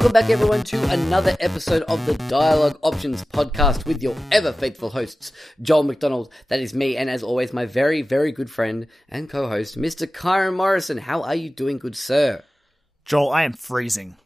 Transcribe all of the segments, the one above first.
Welcome back, everyone, to another episode of the Dialogue Options podcast with your ever faithful hosts, Joel McDonald. That is me, and as always, my very, very good friend and co host, Mr. Kyron Morrison. How are you doing, good sir? Joel, I am freezing.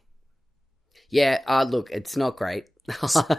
Yeah, uh, look, it's not great.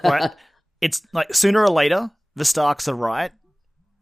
Right? it's like sooner or later, the Starks are right.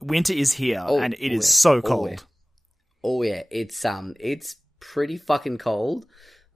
Winter is here, Oh, and it oh is yeah. so Oh, cold. yeah. Oh yeah, it's um, it's pretty fucking cold.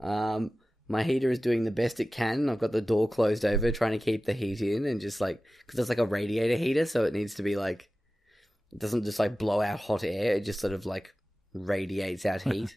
Um, my heater is doing the best it can. I've got the door closed over, trying to keep the heat in, and just like because it's like a radiator heater, so it needs to be like it doesn't just like blow out hot air. It just sort of like radiates out heat.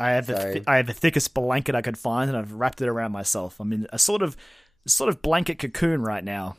I have the So- thi- I have the thickest blanket I could find, and I've wrapped it around myself. I'm in a sort of sort of blanket cocoon right now.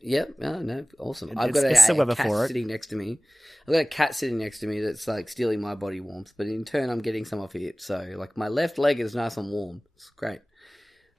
Yep. Oh no, awesome. I've it's- got a, it's a cat for it. sitting next to me. I've got a cat sitting next to me that's like stealing my body warmth, but in turn, I'm getting some off it. So like my left leg is nice and warm. It's great.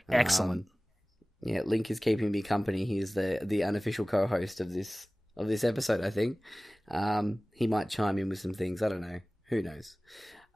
Excellent. Um, yeah, Link is keeping me company. He's the the unofficial co-host of this of this episode. I think um, he might chime in with some things. I don't know. Who knows?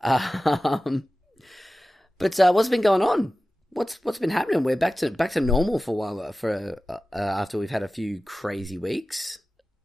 Um, but uh, what's been going on? What's what's been happening? We're back to back to normal for a while. For uh, uh, after we've had a few crazy weeks.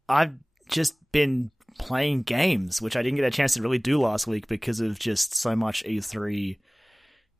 I've just been playing games, which I didn't get a chance to really do last week because of just so much E3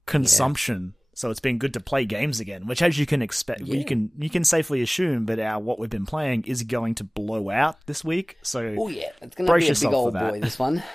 consumption. So it's been good to play games again, which, as you can expect, Yeah. you can you can safely assume that our what we've been playing is going to blow out this week. So Oh yeah, it's gonna Brace be a big old boy. This one.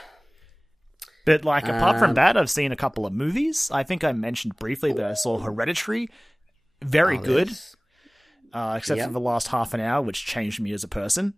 But like apart Um, from that, I've seen a couple of movies. I think I mentioned briefly that I saw Hereditary. Very Oh, good, uh, except yeah. for the last half an hour, which changed me as a person.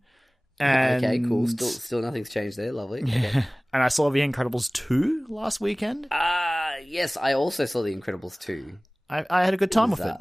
And, Okay, cool. Still, still nothing's changed there. Lovely. Okay. and I saw The Incredibles two last weekend. Ah, yes, I also saw The Incredibles 2. I, I had a good time with was, it. uh,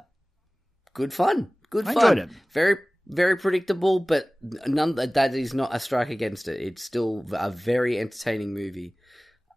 Good fun. Good I fun. enjoyed it. Very, very predictable, but none that is not a strike against it. It's still a very entertaining movie.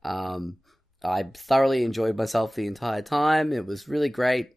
Um, I thoroughly enjoyed myself the entire time. It was really great.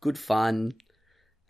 Good fun.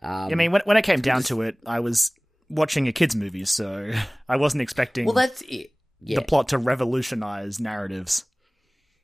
Um, I mean, when when it came down to it, I was watching a kids movie, so I wasn't expecting well, that's it. Yeah. the plot to revolutionize narratives.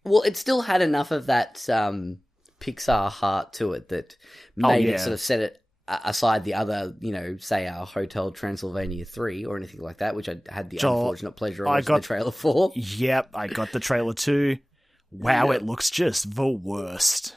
Well, it still had enough of that um, Pixar heart to it that Oh, made yeah. it sort of set it aside the other, you know, say our Hotel Transylvania 3 or anything like that, which I had the Joel, unfortunate pleasure of I got- the trailer for. Yep, I got the trailer too. Wow, Yeah. it looks just the worst.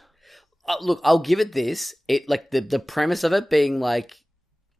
Uh, look, I'll give it this. It like the the premise of it being like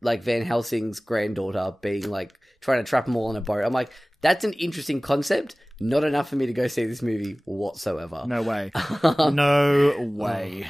like Van Helsing's granddaughter being like trying to trap them all on a boat. I'm like, that's an interesting concept. Not enough for me to go see this movie whatsoever. No way. no way.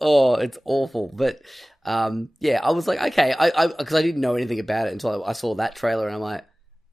Oh, it's awful. But um, yeah, I was like, okay, I because I, didn't know anything about it until I, I saw that trailer, and I'm like,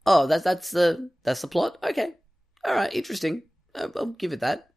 oh, that's that's the that's the plot. Okay, all right, interesting. I'll, I'll give it that.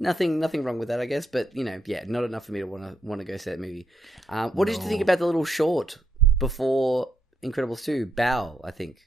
Nothing, nothing wrong with that, I guess. But you know, yeah, not enough for me to want to want to go see that movie. Um, what did you think about the little short before Incredibles two? Bao, I think.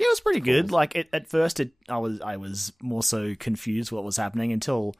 Yeah, it was pretty good. Like it, at first, it I was I was more so confused what was happening until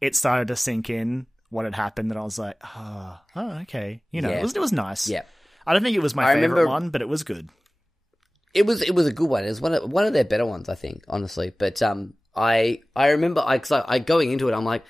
it started to sink in what had happened, and I was like, oh, oh okay, you know, Yeah. it was it was nice. Yeah. I don't think it was my I favorite remember- one, but it was good. It was it was a good one. It was one of one of their better ones, I think, honestly. But um, I I remember I cause I, I going into it, I'm like,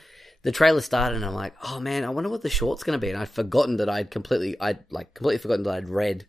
the trailer started, and I'm like, oh man, I wonder what the short's going to be. And I'd forgotten that I'd completely I'd like completely forgotten that I'd read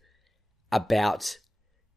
about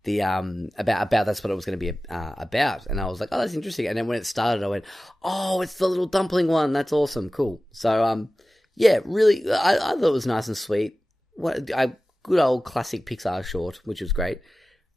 the um about about that's what it was going to be uh, about. And I was like, oh, that's interesting. And then when it started, I went, oh, it's the little dumpling one. That's awesome, cool. So um, yeah, really, I, I thought it was nice and sweet. What a good old classic Pixar short, which was great.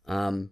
Um,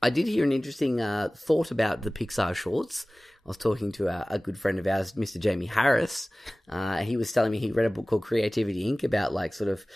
I did hear an interesting uh, thought about the Pixar shorts. I was talking to a, a good friend of ours, Mr. Jamie Harris. Uh, he was telling me he read a book called Creativity Inc. about like sort of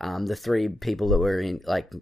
um, the three people that were in like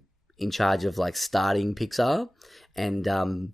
in charge of like starting Pixar, and um,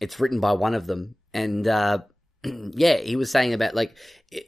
it's written by one of them. And uh, yeah, he was saying about like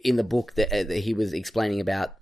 in the book that, uh, that he was explaining about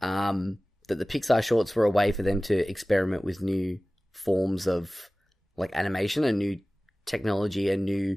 um, that the Pixar shorts were a way for them to experiment with new forms of like animation and new technology and new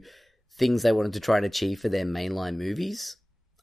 things they wanted to try and achieve for their mainline movies.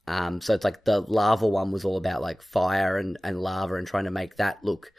Um, so it's like the lava one was all about like fire and, and lava and trying to make that look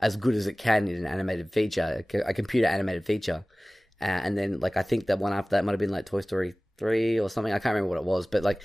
as good as it can in an animated feature, a, computer animated feature. Uh, and then like I think that one after that might have been like Toy Story three or something. I can't remember what it was, but like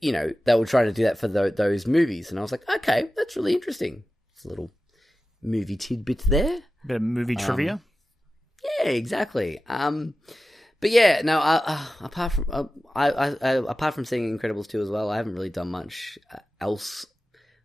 you know, they were trying to do that for tho- those movies, and I was like, okay, that's really interesting. It's a little movie tidbit there. Bit of movie trivia. Yeah, exactly. Um, but yeah, no. Uh, uh, apart from uh, I, I, I, apart from seeing Incredibles two as well, I haven't really done much uh, else.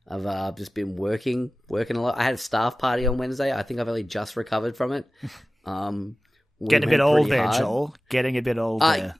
I've uh, just been working, working a lot. I had a staff party on Wednesday. I think I've only just recovered from it. Um, we Getting a bit old there, hard. Joel. Getting a bit old Uh, there.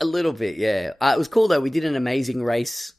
A little bit, yeah. Uh, it was cool though. We did an amazing race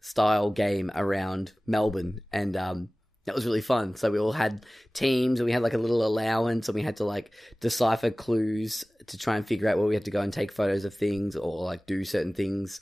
style game around Melbourne, and um, that was really fun. So we all had teams, and we had like a little allowance, and we had to like decipher clues to try and figure out where we had to go and take photos of things or like do certain things.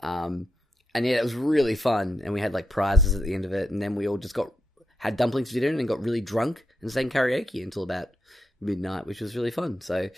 Um, and yeah, it was really fun, and we had like prizes at the end of it, and then we all just got had dumplings for dinner and got really drunk and sang karaoke until about midnight, which was really fun. So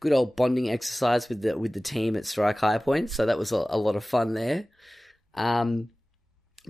good old bonding exercise with the with the team at Strike High Point. So that was a, a lot of fun there. Um,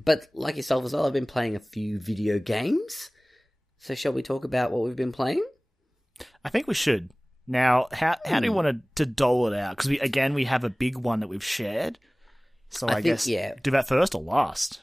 but like yourself as well, I've been playing a few video games. So shall we talk about what we've been playing? I think we should. Now, how how do you Hmm. want to, to dole it out? Because we again we have a big one that we've shared. So I, I think, guess yeah. do that first or last.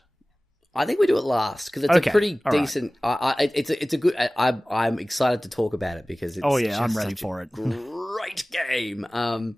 I think we do it last because it's Okay, a pretty all right. decent. I, I, it's a, it's a good. I, I'm I'm excited to talk about it because it's Oh, yeah, I'm ready for it. Great game. Um,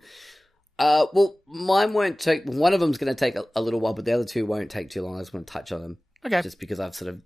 uh, well, mine won't take. One of them's going to take a, a little while, but the other two won't take too long. I just want to touch on them. Okay. just because I've sort of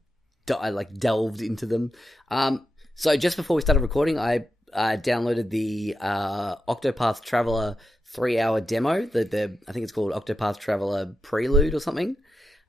I like delved into them. Um, so just before we started recording, I uh, downloaded the uh, Octopath Traveler three hour demo. The the I think it's called Octopath Traveler Prelude or something.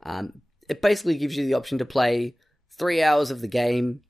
Um, it basically gives you the option to play three hours of the game,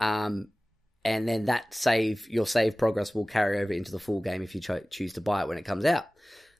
um, and then that save your save progress will carry over into the full game if you cho- choose to buy it when it comes out.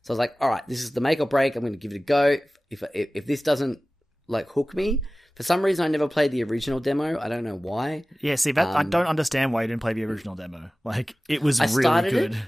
So I was like, all right, this is the make or break. I'm going to give it a go. If if, if this doesn't like hook me, for some reason I never played the original demo. I don't know why. Yeah, see that I Um, don't understand why you didn't play the original demo. Like it was I really good. it.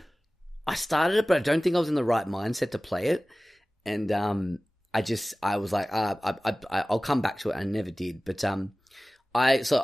I started it, but I don't think I was in the right mindset to play it. And um, I just I was like, uh, I, I, I'll come back to it. I never did, but um, I so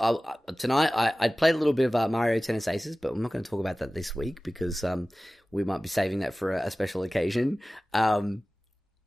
I- tonight I I played a little bit of uh, Mario Tennis Aces, but I'm not going to talk about that this week because um we might be saving that for a, a special occasion. Um,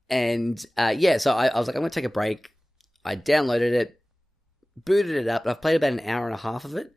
and uh, yeah, so I, I was like, I'm going to take a break. I downloaded it, booted it up, and I've played about an hour and a half of it.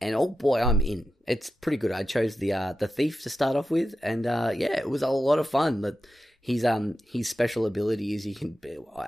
And oh boy, I'm in. It's pretty good. I chose the uh, the thief to start off with, and uh, yeah, it was a lot of fun. But his um his special ability is he can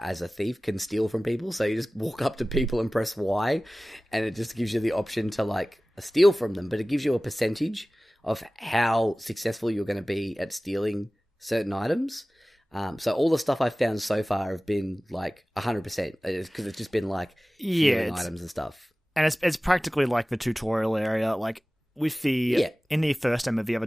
as a thief can steal from people. So you just walk up to people and press Y, and it just gives you the option to like steal from them. But it gives you a percentage of how successful you're going to be at stealing certain items. Um, so all the stuff I've found so far have been like 100% because it's just been like Yeah, items and stuff. and it's it's practically like the tutorial area. Like with the Yeah. in the first demo, the other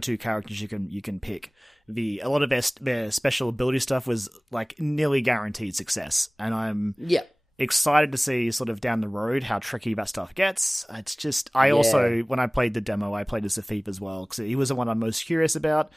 two characters you can you can pick. The a lot of their their special ability stuff was like nearly guaranteed success, and I'm Yeah. excited to see sort of down the road how tricky that stuff gets. It's just I Yeah. also when I played the demo, I played as the thief as well because he was the one I'm most curious about.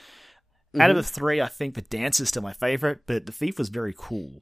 Out of mm-hmm. the three, I think the dance is still my favorite, but the thief was very cool.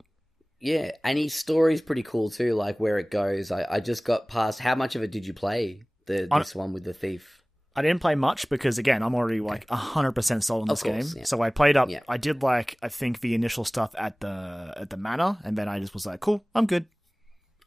Yeah, and his story's pretty cool too, like where it goes. I, I just got past how much of it did you play? The On- this one with the thief. I didn't play much because again, I'm already like hundred percent sold on this course, game. yeah. So I played up. Yeah. I did like I think the initial stuff at the at the manor, and then I just was like, cool, I'm good.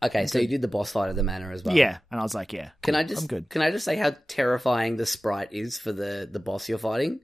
Okay, so you did the boss fight of the manor as well. yeah, and I was like, yeah, Can cool, I just I'm good. can I just say how terrifying the sprite is for the the boss you're fighting?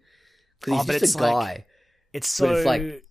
Because Oh, he's but just it's a like- guy, It's but so it's like-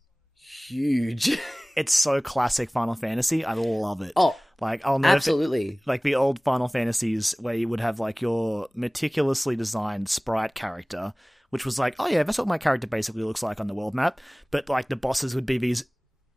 huge. it's so classic Final Fantasy. I love it. oh, like I'll never absolutely. like the old Final Fantasies where you would have like your meticulously designed sprite character, which was like, oh yeah, that's what my character basically looks like on the world map. But like the bosses would be these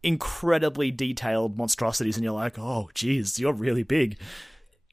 incredibly detailed monstrosities, and you're like, oh geez, you're really big.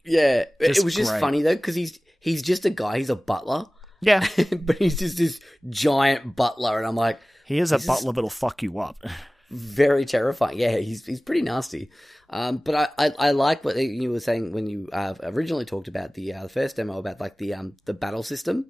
Yeah, it- Just it was just great. funny though because he's he's just a guy. He's a butler, Yeah, but he's just this giant butler, and I'm like, he is a This is- butler that'll fuck you up. very terrifying. Yeah, he's he's pretty nasty. Um, but I, I, I like what you were saying when you uh, originally talked about the uh, the first demo about like the um the battle system.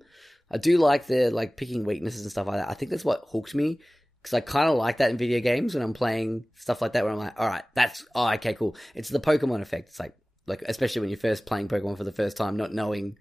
I do like the like picking weaknesses and stuff like that. I think that's what hooked me because I kind of like that in video games when I'm playing stuff like that. Where I'm like, all right, that's oh okay, cool. It's the Pokemon effect. It's like like especially when you're first playing Pokemon for the first time, not knowing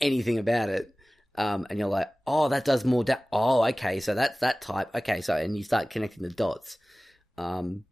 anything about it. Um, and you're like, oh, that does more. Da- oh, okay, so that's that type. Okay, so and you start connecting the dots. Um,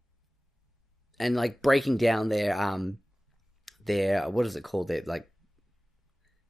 and like breaking down their um their what is it called? Their like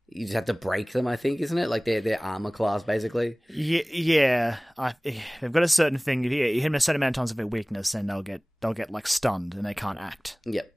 you just have to break them. I think, isn't it? Like their their armor class, basically. Yeah, yeah. I, they've got a certain thing. Yeah, you hit them a certain amount of times of their weakness, and they'll get they'll get like stunned, and they can't act. Yep.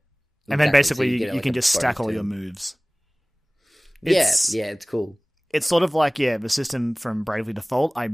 And then basically So you, you like, can just stack all your moves. Yeah, yeah, it's cool. It's sort of like yeah, the system from Bravely Default. I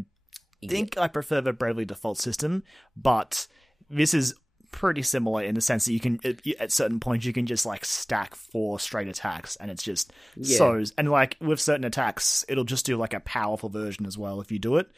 think I prefer the Bravely Default system, but this is pretty similar in the sense that you can at- at certain points you can just like stack four straight attacks, and it's just Yeah. so and like with certain attacks, it'll just do like a powerful version as well if you do it.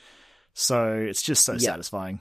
So it's just so Yeah. satisfying.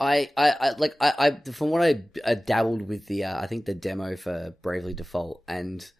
I, I, I like I, I from what I, I dabbled with the uh, I think the demo for Bravely Default and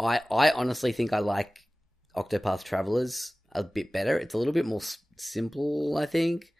I I honestly think I like Octopath Travelers a bit better. It's a little bit more s- simple. I think.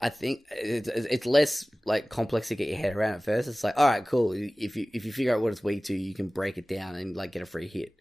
I think it's, it's less like complex to get your head around at first. It's like, all right, cool. If you if you figure out what it's weak to, you can break it down and like get a free hit.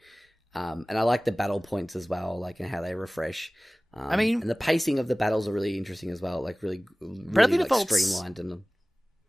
Um, and I like the battle points as well, like and how they refresh. Um, I mean- and the pacing of the battles are really interesting as well. Like really, really like, streamlined in them.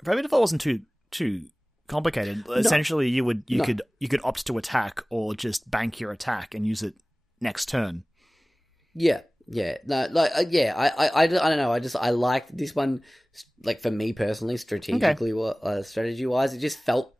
Bravely Default wasn't too too complicated. Essentially, you would you No. could you could opt to attack or just bank your attack and use it next turn. Yeah, yeah, no, like uh, yeah, I, I, I, don't- I don't know. I just I liked this one, like for me personally, strategically, wa- uh, strategy wise, it just felt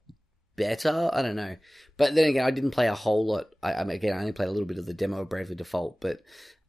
better. I don't know, but then again, I didn't play a whole lot. I, I mean, again, I only played a little bit of the demo of Bravely Default, but,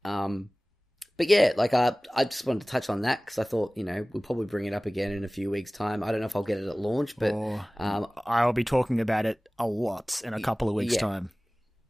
um, but yeah, like I, I just wanted to touch on that because I thought you know we'll probably bring it up again in a few weeks' time. I don't know if I'll get it at launch, but or um, I'll be talking about it a lot in a couple of weeks' yeah. time.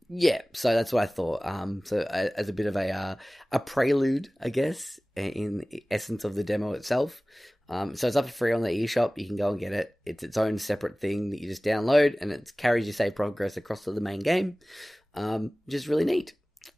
Yeah, so that's what I thought. Um, so uh, as a bit of a uh, a prelude, I guess, in essence of the demo itself. Um, so it's up for free on the eShop. You can go and get it. It's its own separate thing that you just download, and it carries your save progress across to the main game, um, which is really neat.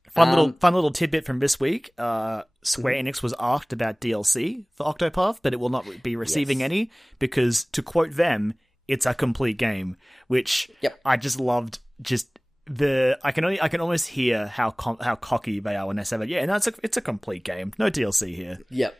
Fun little Um, fun little tidbit from this week. Uh, Square Enix was asked about DLC for Octopath, but it will not be receiving Yes. any because, to quote them, it's a complete game. Which Yep. I just loved. Just the I can only I can almost hear how com- how cocky they are when they say that. Yeah, no, it's a it's a complete game. No DLC here. Yep.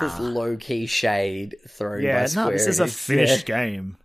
This low key shade thrown Yeah, Square no, this is a finished game.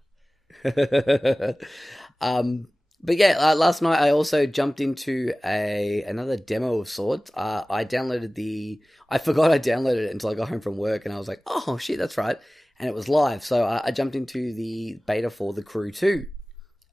um, but yeah, uh, last night I also jumped into a another demo of sorts. Uh, I downloaded the. I forgot I downloaded it until I got home from work, and I was like, "Oh shit, that's right!" And it was live, so I, I jumped into the beta for the Crew Two.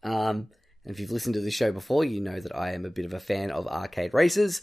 Um, and if you've listened to the show before, you know that I am a bit of a fan of arcade races.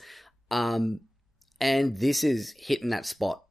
Um, and this is hitting that spot.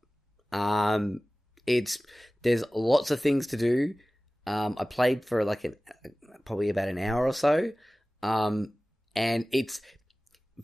Um, it's there's lots of things to do. Um, I played for like an probably about an hour or so. Um, and it's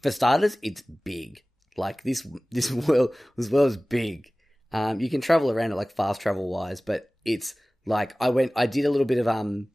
for starters, it's big. Like this, this world, this world is big. Um, you can travel around it like fast travel wise, but it's like I went, I did a little bit of um.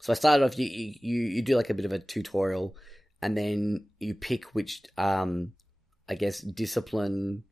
So I started off. You you you do like a bit of a tutorial, and then you pick which um, I guess discipline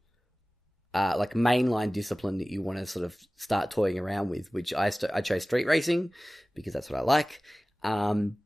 uh, like mainline discipline that you want to sort of start toying around with, which I st- I chose street racing because that's what I like. Um,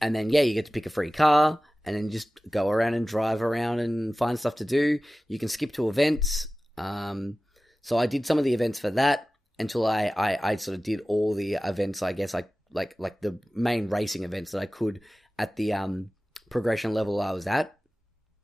and then yeah, you get to pick a free car and then just go around and drive around and find stuff to do. You can skip to events. Um, so I did some of the events for that until I, I, I sort of did all the events. I guess like like like the main racing events that I could at the um progression level I was at.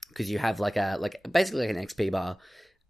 Because you have like a like basically like an XP bar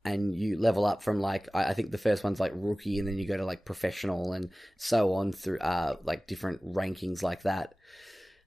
and you level up from like I, I think the first one's like rookie and then you go to like professional and so on through uh like different rankings like that.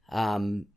Um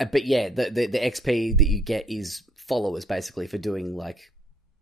uh, but yeah the, the the xp that you get is followers basically for doing like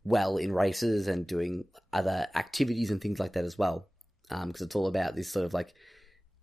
well in races and doing other activities and things like that as well. Um because it's all about this sort of like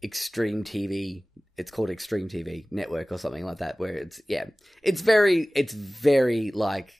extreme tv it's called extreme tv network or something like that where it's yeah it's very it's very like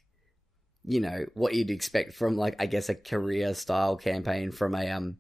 you know what you'd expect from like I guess a career style campaign from a um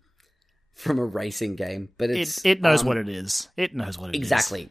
from a racing game, but it's It it knows um, what it is. It knows what it is. exactly,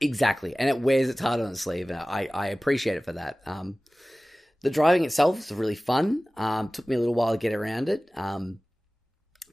exactly, and it wears its heart on its sleeve, and I I appreciate it for that. Um, the driving itself is really fun. Um, took me a little while to get around it. Um,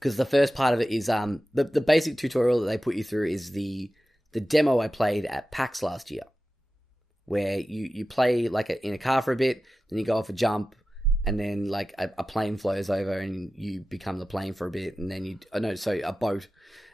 because the first part of it is um the the basic tutorial that they put you through is the the demo I played at PAX last year, where you you play like a, in a car for a bit, then you go off a jump, and then like a, a plane flows over and you become the plane for a bit, and then you oh no, so a boat,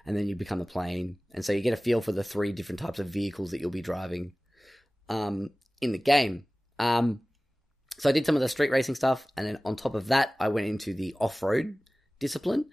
and then you become the plane, and so you get a feel for the three different types of vehicles that you'll be driving, um, in the game. Um, so I did some of the street racing stuff, and then on top of that, I went into the off road discipline,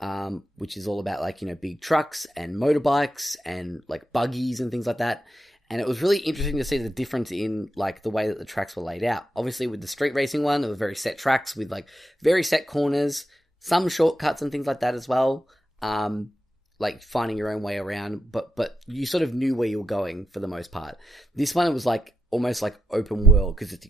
um, which is all about like you know big trucks and motorbikes and like buggies and things like that. And it was really interesting to see the difference in like the way that the tracks were laid out. Obviously, with the street racing one, there were very set tracks with like very set corners, some shortcuts and things like that as well. Um, like finding your own way around, but but you sort of knew where you were going for the most part. This one it was like almost like open world because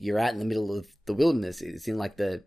you're out in the middle of the wilderness. It's in like the,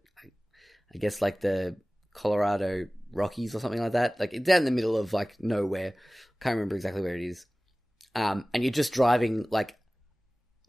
I guess like the Colorado Rockies or something like that. Like it's out in the middle of like nowhere. Can't remember exactly where it is. Um, and you're just driving like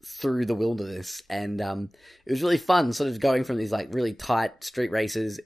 through the wilderness, and um, it was really fun. Sort of going from these like really tight street races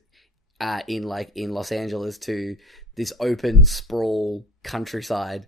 uh, in like in Los Angeles to this open sprawl countryside.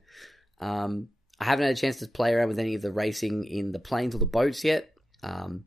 Um, I haven't had a chance to play around with any of the racing in the planes or the boats yet, um,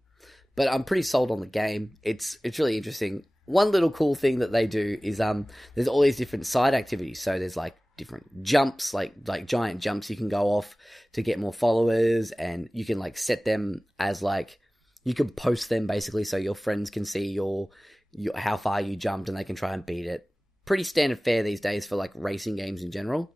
but I'm pretty sold on the game. It's it's really interesting. One little cool thing that they do is um, there's all these different side activities. So there's like different jumps, like like giant jumps you can go off to get more followers, and you can like set them as like you can post them basically so your friends can see your, your how far you jumped and they can try and beat it. Pretty standard fare these days for like racing games in general.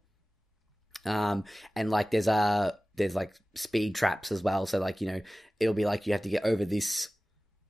Um, and like there's a there's like speed traps as well. So like you know it'll be like you have to get over this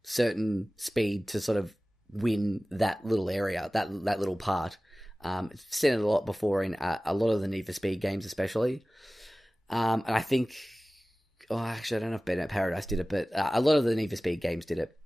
certain speed to sort of win that little area, that that little part. Um, I've seen it a lot before in uh, a lot of the Need for Speed games, especially. Um, and I think, oh, actually, I don't know if Burnout Paradise did it, but uh, a lot of the Need for Speed games did it.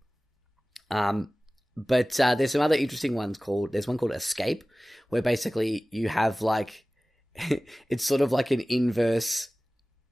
Um, but uh, there's some other interesting ones called. There's one called Escape, where basically you have like it's sort of like an inverse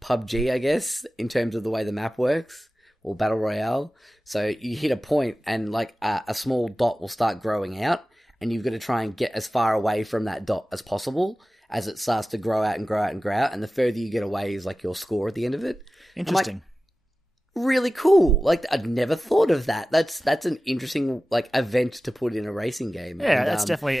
PUBG, I guess, in terms of the way the map works or battle royale. So you hit a point and like a, a, small dot will start growing out, and you've got to try and get as far away from that dot as possible as it starts to grow out and grow out and grow out. And the further you get away is like your score at the end of it. Interesting. Like, really cool. Like I'd never thought of that. That's that's an interesting like event to put in a racing game. Yeah, and, that's um, definitely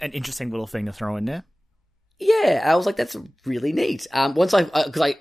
an interesting little thing to throw in there. Yeah, I was like, that's really neat. Um, once I, because uh, I,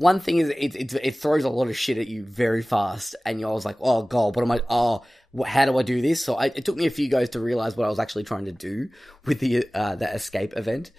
one thing is it, it, it throws a lot of shit at you very fast, and I was like, oh god, what am I? Oh, what, how do I do this? So I, it took me a few goes to realize what I was actually trying to do with the uh, escape event,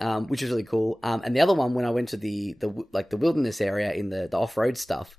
um, which is really cool. Um, and the other one when I went to the the like the wilderness area in the the off road stuff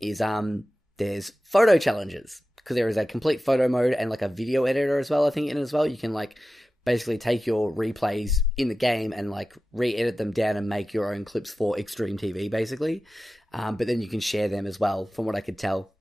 is um there's photo challenges because there is a complete photo mode and like a video editor as well. I think in as well you can like basically take your replays in the game and like re-edit them down and make your own clips for Extreme TV, basically. Um, but then you can share them as well, from what I could tell,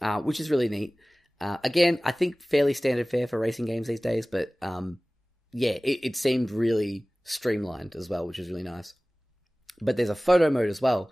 uh, which is really neat. Uh, again, I think fairly standard fare for racing games these days, but um, yeah, it, it seemed really streamlined as well, which is really nice. But there's a photo mode as well,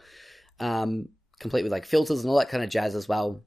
um, complete with like filters and all that kind of jazz as well.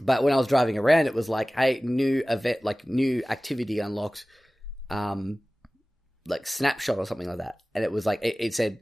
But when I was driving around, it was like, hey, new event, like new activity unlocked um, like snapshot or something like that, and it was like it, it said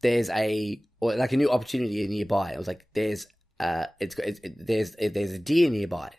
there's a or like a new opportunity nearby. It was like there's uh, it's, it's it, there's it, there's a deer nearby,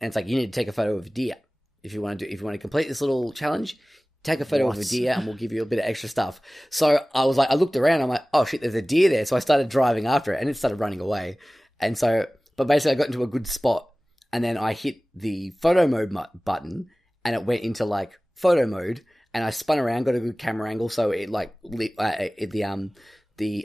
and it's like you need to take a photo of a deer if you want to do if you want to complete this little challenge. Take a photo what? of a deer and we'll give you a bit of extra stuff. So I was like, I looked around, I'm like, oh shit, there's a deer there. So I started driving after it and it started running away. And so, but basically I got into a good spot and then I hit the photo mode button and it went into like photo mode, and I spun around, got a good camera angle, so it like lit, uh, it, the um the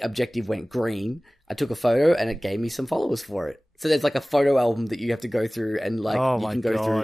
objective went green. I took a photo, and it gave me some followers for it. So there's like a photo album that you have to go through, and like oh you can go God. through.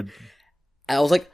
And I was like,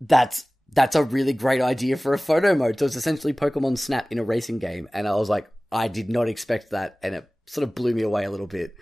that's that's a really great idea for a photo mode. So it's essentially Pokemon Snap in a racing game, and I was like, I did not expect that, and it sort of blew me away a little bit.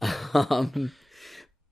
um,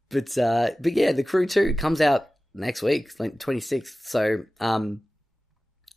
but uh, but yeah, the Crew Two comes out next week, like 26th. So, um,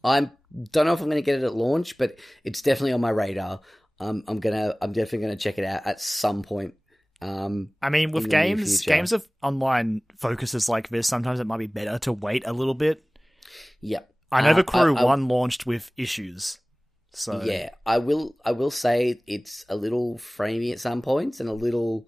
I don't know if I'm going to get it at launch, but it's definitely on my radar. Um, I'm gonna, I'm definitely going to check it out at some point. Um, I mean, with games, games of online focuses like this, sometimes it might be better to wait a little bit. Yep. I know uh, the Crew I, I, One launched with issues, so yeah, I will. I will say it's a little framey at some points and a little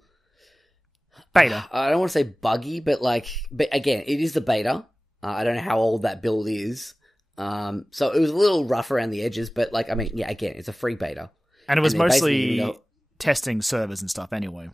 Beta. I don't want to say buggy, but like, but again, it is the beta. Uh, I don't know how old that build is. Um, so it was a little rough around the edges, but like, I mean, yeah, again, it's a free beta. And it was And mostly testing servers and stuff anyway.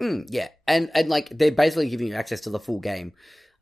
Mm, yeah, and and like they're basically giving you access to the full game.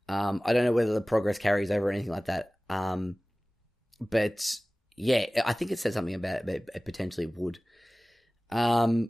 Um, I don't know whether the progress carries over or anything like that. Um, but yeah, I think it said something about it, but it potentially would. Um,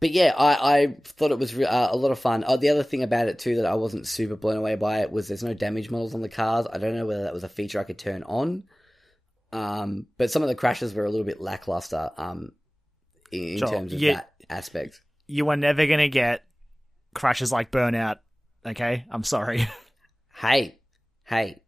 but yeah, I, I thought it was re- uh, a lot of fun. Oh, the other thing about it too that I wasn't super blown away by it was there's no damage models on the cars. I don't know whether that was a feature I could turn on. Um, but some of the crashes were a little bit lackluster. Um, in, in terms of yeah. that aspect. You were never going to get crashes like Burnout, okay? I'm sorry. hey, hey,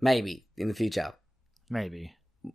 maybe in the future, Maybe.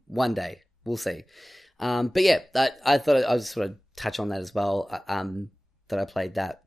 one day, we'll see. Um, but yeah, I, I thought I was sort of touch on that as well. uh, Um, that I played that.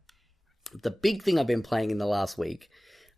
The big thing I've been playing in the last week,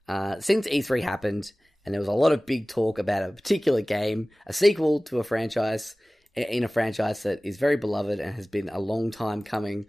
uh, since E3 happened, and there was a lot of big talk about a particular game, a sequel to a franchise, in a franchise that is very beloved and has been a long time coming,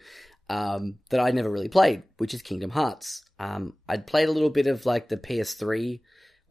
um, that I never really played, which is Kingdom Hearts. Um, I'd played a little bit of like the PS3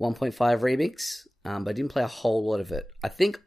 1.5 remix, um, but I didn't play a whole lot of it. I think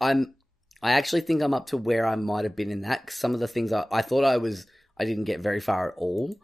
I'm, I actually think I'm up to where I might have been in that. 'cause some of the things I, I thought I was, I didn't get very far at all,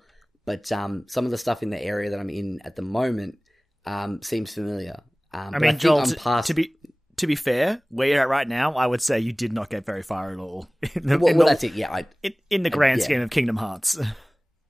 but um, some of the stuff in the area that I'm in at the moment um, seems familiar. Um, I mean, think Joel, past. to be to be fair, where you're at right now, I would say you did not get very far at all. In the, well, in well, the- that's it. Yeah, I, in, in the grand yeah. scheme of Kingdom Hearts.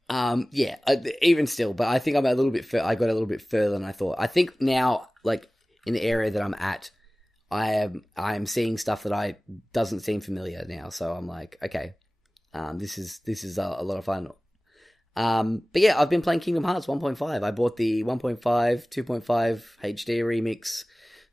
Um, yeah, uh, even still, but I think I'm a little bit. Fur- I got a little bit further than I thought. I think now, like in the area that I'm at, I am I am seeing stuff that I doesn't seem familiar now. So I'm like, okay, um, this is this is a, a lot of fun. Um, but yeah, I've been playing Kingdom Hearts 1.5. I bought the 1.5, 2.5 HD remix,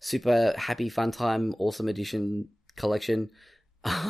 super happy fun time, awesome edition collection.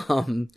Um,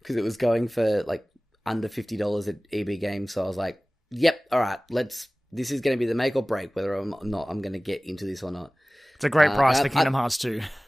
because it was going for like under fifty dollars at EB Games. So I was like, "Yep, all right, let's. This is going to be the make or break whether I'm not. I'm going to get into this or not." It's a great Uh, price I- for Kingdom Hearts 2.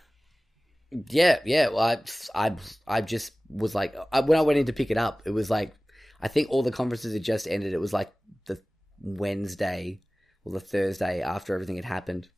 Yeah, yeah. Well, I, I, I just was like, I, when I went in to pick it up, it was like, I think all the conferences had just ended. It was like the Wednesday or the Thursday after everything had happened.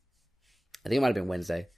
I think it might have been Wednesday.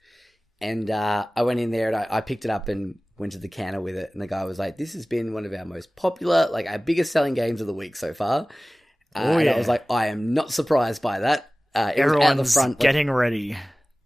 And uh, I went in there and I, I picked it up and went to the counter with it. And the guy was like, "This has been one of our most popular, like our biggest selling games of the week so far." Uh, Oh, and yeah. I was like, "I am not surprised by that." Uh, Everyone's front, like, getting ready.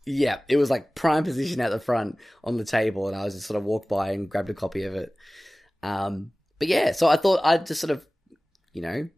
Yeah, it was like prime position at the front on the table, and I was just sort of walked by and grabbed a copy of it. Um, but yeah, so I thought I'd just sort of, you know,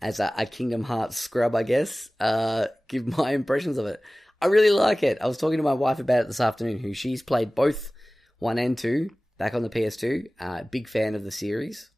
as a, a Kingdom Hearts scrub, I guess, uh, give my impressions of it. I really like it. I was talking to my wife about it this afternoon, who she's played both one and two back on the PS2. Uh, big fan of the series.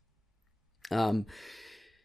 Um,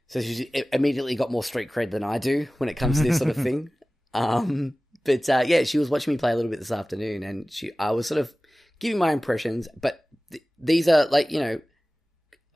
so she immediately got more street cred than I do when it comes to this sort of thing. Um, but uh, yeah, she was watching me play a little bit this afternoon, and she I was sort of giving my impressions. But th- these are like you know,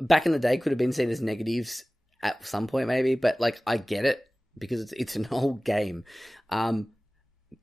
back in the day could have been seen as negatives at some point maybe, but like I get it because it's it's an old game. Um,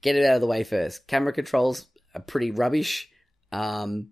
get it out of the way first. Camera controls are pretty rubbish. Um,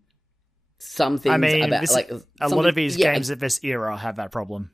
some things I mean, about this- like A lot of these yeah, games of this era have that problem.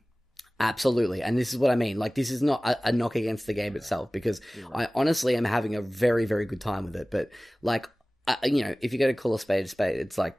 Absolutely, and this is what I mean. Like, this is not a, a knock against the game itself because I honestly am having a very, very good time with it. But like, uh, you know, if you go to call a spade a spade, it's like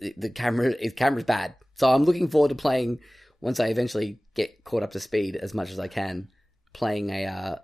the, the camera, the camera's bad. So I'm looking forward to playing once I eventually get caught up to speed as much as I can, playing a uh,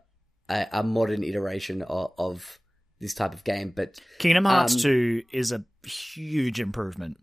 a, a modern iteration of, of this type of game. But Kingdom Hearts Um, 2 is a huge improvement.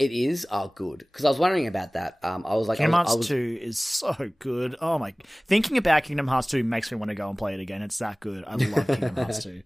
It is oh good because I was wondering about that. Um, I was like, I Kingdom was, I Hearts was 2 is so good. Oh my. Thinking about Kingdom Hearts 2 makes me want to go and play it again. It's that good. I love Kingdom Hearts 2.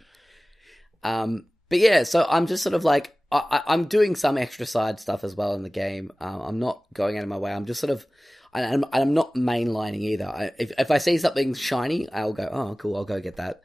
Um, but yeah, so I'm just sort of like I, I- I'm doing some extra side stuff as well in the game. Um, I'm not going out of my way. I'm just sort of, and I'm, I'm not mainlining either. I, if if I see something shiny, I'll go, oh cool, I'll go get that.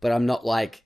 But I'm not like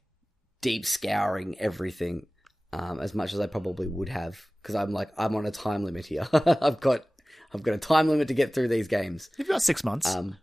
deep scouring everything um, as much as I probably would have because I'm like I'm on a time limit here. I've got I've got a time limit to get through these games. You've got six months. Um,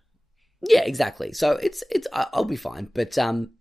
yeah, exactly. So it's it's I'll be fine. But um,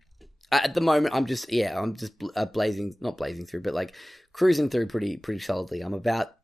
at the moment, I'm just yeah, I'm just uh, blazing, not blazing through, but like cruising through pretty pretty solidly. I'm about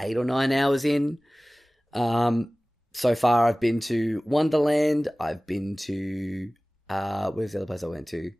eight or nine hours in. Um, so far I've been to Wonderland. I've been to uh, where's the other place I went to?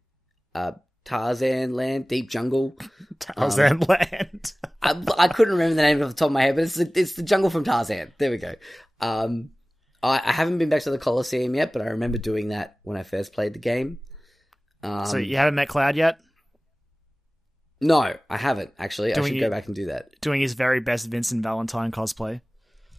Uh, Tarzan Land, Deep Jungle. Tarzan Land. I, I couldn't remember the name off the top of my head, but it's the, it's the jungle from Tarzan. There we go. Um, I, I haven't been back to the Colosseum yet, but I remember doing that when I first played the game. Um, so you haven't met Cloud yet? no, I haven't actually. I should go back and do that. Doing his very best Vincent Valentine cosplay.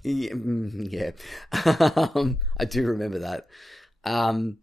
Yeah, mm, yeah. um, I do remember that. Um,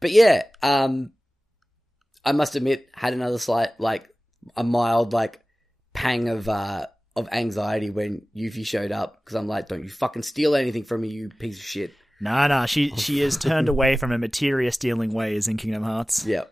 but yeah, um, I must admit, had another slight, like, a mild, like, pang of, uh, of anxiety when Yuffie showed up because I'm like, don't you fucking steal anything from me, you piece of shit. Nah, nah. She she is turned away from her materia stealing ways in Kingdom Hearts. Yeah.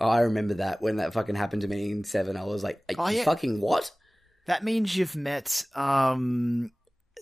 I remember that when that fucking happened to me in seven. I was like, Oh, yeah. fucking what? That means you've met um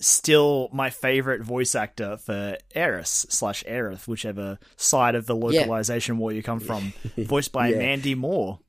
still my favorite voice actor for Aeris slash Aerith, whichever side of the localization war you come from, voiced by Yeah. Mandy Moore.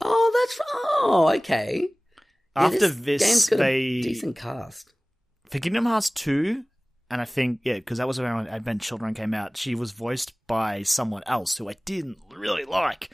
Oh, that's oh, okay. Yeah, After this this, game's got they a decent cast. for Kingdom Hearts 2, and I think, yeah, because that was around when Advent Children came out, she was voiced by someone else who I didn't really like.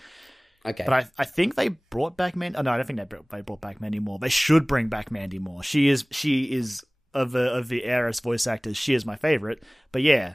Okay, But I, I think they brought back Mandy. Oh, no, I don't think they brought, they brought back Mandy Moore. They should bring back Mandy Moore. She is she is of the of the Aeris voice actors. She is my favorite. But yeah,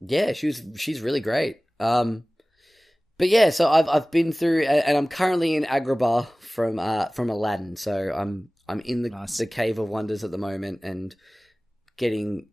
yeah, she was she's really great. Um, but yeah, so I've I've been through, and and I'm currently in Agrabah from uh from Aladdin. So I'm I'm in the Nice. the Cave of Wonders at the moment and getting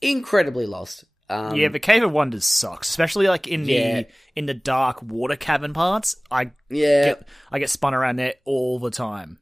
incredibly lost. Um, yeah, the Cave of Wonders sucks, especially like in Yeah. the in the dark water cavern parts. I yeah, get I get spun around there all the time.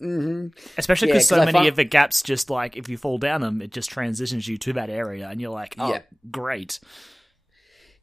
Hmm Especially Yeah, so many find- of the gaps just like if you fall down them, it just transitions you to that area, and you're like, oh, Yeah. great.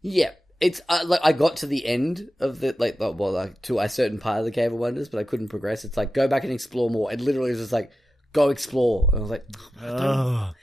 Yeah, it's uh, like I got to the end of the like well like to a certain part of the Cave of Wonders, but I couldn't progress. It's like go back and explore more. It literally was just like go explore, and I was like, I don't.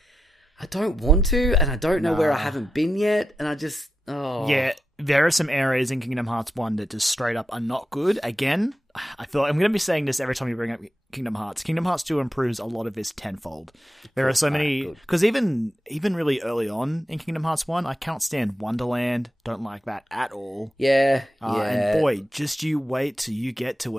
I don't want to, and I don't know where I haven't been yet, and I just oh Yeah, there are some areas in Kingdom Hearts 1 that just straight up are not good. Again, I feel like I'm going to be saying this every time you bring up Kingdom Hearts. Kingdom Hearts 2 improves a lot of this tenfold. There are so many because even even really early on in Kingdom Hearts 1, I can't stand Wonderland. Don't like that at all. yeah Uh, yeah. And boy, just you wait till you get to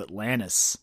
Atlantis.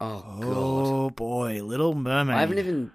oh god, Oh boy, Little Mermaid. I haven't even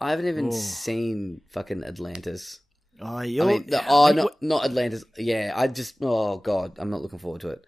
I haven't even Oh. seen fucking Atlantis. Oh, I you're, mean, the, oh like, not not Atlantis. Yeah, I just oh god, I'm not looking forward to it.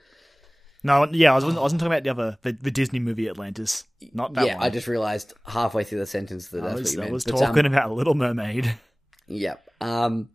No, yeah, I wasn't, I wasn't talking about the other the, the Disney movie Atlantis. Not that yeah, one. I just realized halfway through the sentence that I that's was, what you I meant. was But, um, talking about Little Mermaid. Yep. Um.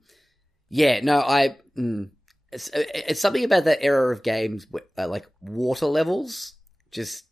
Yeah. No. I. Mm, it's it's something about that era of games, uh, like water levels, just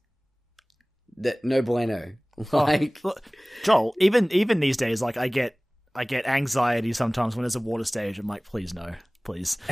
that no bueno. Like, Oh, look, Joel, even even these days, like I get I get anxiety sometimes when there's a water stage. I'm like, please no, please.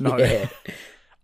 No. yeah.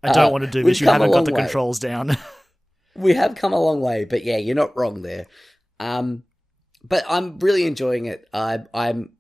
I don't Uh, want to do this. You haven't got the way. controls down. we have come a long way, but yeah, you're not wrong there. Um, but I'm really enjoying it. I, I'm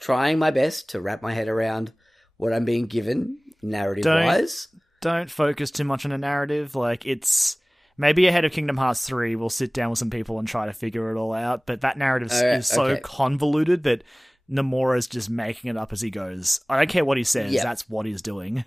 trying my best to wrap my head around what I'm being given narrative wise. don't focus too much on the narrative. Like it's maybe ahead of Kingdom Hearts three, we'll sit down with some people and try to figure it all out. But that narrative is so okay. convoluted that Nomura's just making it up as he goes. I don't care what he says. Yeah. That's what he's doing.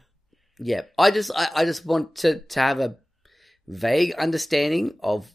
Yeah, I just I, I just want to to have a vague understanding of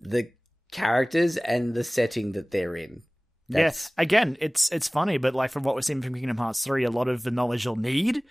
the characters and the setting that they're in. Yes. Again, it's it's funny, but like from what we're seeing from Kingdom Hearts three, a lot of the knowledge you'll need,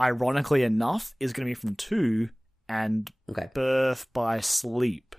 ironically enough, is going to be from two and Okay. Birth by Sleep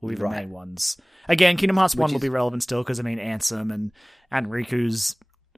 will be the Right. main ones. Again, Kingdom Hearts Which one will be relevant still because I mean Ansem and and Riku's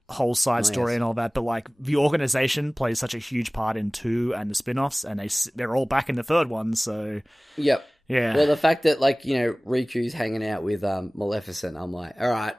whole side Oh, story yes. and all that, but like the organization plays such a huge part in two and the spin-offs, and they they're all back in the third one. So Yep. yeah, Well, the fact that like you know Riku's hanging out with um Maleficent, I'm like, all right,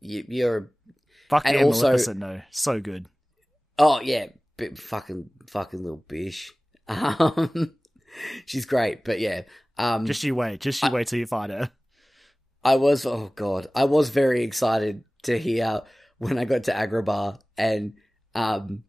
you, you're fuck and yeah, also- Maleficent, no, so good. oh yeah, bit fucking fucking little bish. Um, she's great, but yeah, um, Just you wait, just you I- wait till you find her. I was oh god, I was very excited to hear when I got to Agrabah and um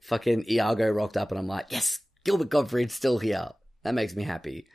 fucking Iago rocked up and I'm like, yes, Gilbert Gottfried's still here. That makes me happy.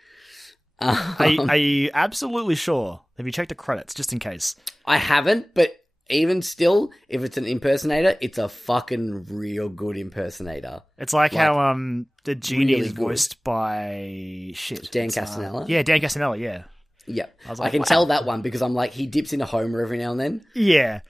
Um, Are, you- are you absolutely sure? Have you checked the credits just in case? I haven't, but even still, if it's an impersonator, it's a fucking real good impersonator. It's like, Like, how um the genie really is good. voiced by shit Dan it's, uh, yeah, Dan Castellaneta. Yeah, Yeah, I was I, can wow. tell that one because I'm like he dips into Homer every now and then, yeah.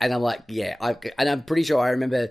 and I'm like, yeah, I and I'm pretty sure I remember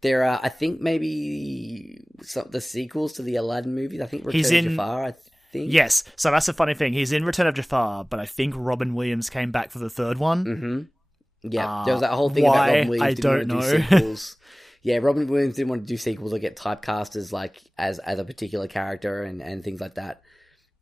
there are I think maybe some the sequels to the Aladdin movies. I think Return He's of in- Jafar. I think. Yes, so that's the funny thing. He's in Return of Jafar, but I think Robin Williams came back for the third one. Mm-hmm. Yeah, Uh, there was that whole thing about? Robin Williams I didn't don't want to know. do sequels. yeah, Robin Williams didn't want to do sequels or get typecast as like as as a particular character and and things like that.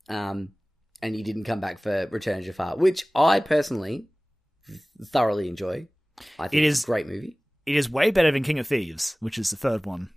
Um, and he didn't come back for Return of Jafar, which I personally thoroughly enjoy. I think It it's a great movie. It is way better than King of Thieves, which is the third one.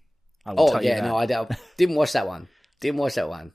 I will Oh tell you yeah, no, I didn't watch that one. Didn't watch that one.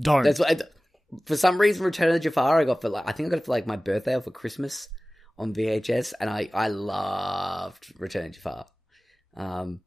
don't. That's what. For some reason, Return of Jafar, I got for like I think I got it for like my birthday or for Christmas on VHS, and I I loved Return of Jafar. Um,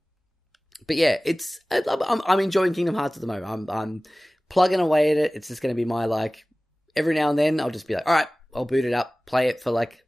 but yeah, it's I'm I'm enjoying Kingdom Hearts at the moment. I'm I'm plugging away at it. It's just going to be my like every now and then I'll just be like, all right, I'll boot it up, play it for like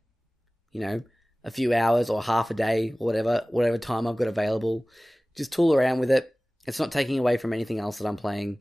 you know a few hours or half a day or whatever whatever time I've got available. Just tool around with it. It's not taking away from anything else that I'm playing.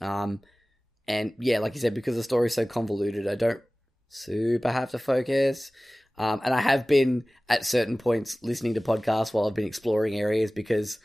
Um, and yeah, like you said, because the story's so convoluted, I don't super have to focus. Um, and I have been at certain points listening to podcasts while I've been exploring areas because,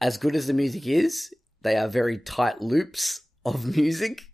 as good as the music is, they are very tight loops of music,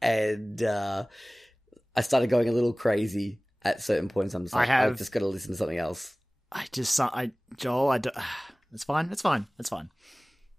and uh, I started going a little crazy at certain points. I'm just I like, have- I've just got to listen to something else. I just, I Joel, I don't. It's fine. It's fine. It's fine.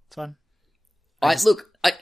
It's fine. I I, just- look, I,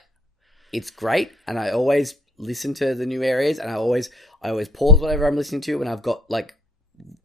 it's great, and I always listen to the new areas, and I always, I always pause whatever I'm listening to when I've got like,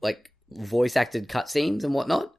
like voice acted cutscenes and whatnot.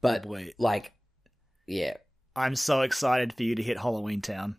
But Wait, like, yeah, I'm so excited for you to hit Halloween Town.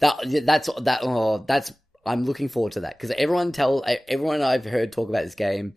That that's that. Oh, that's I'm looking forward to that because everyone tell everyone I've heard talk about this game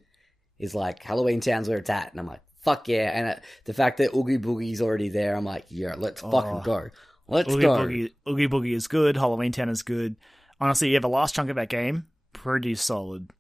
is like Halloween Town's where it's at, and I'm like, fuck yeah! And uh, the fact that Oogie Boogie's already there, I'm like, yeah, let's Oh. fucking go, let's Oogie go. Boogie, Oogie Boogie is good. Halloween Town is good. Honestly, yeah, the last chunk of that game, pretty solid.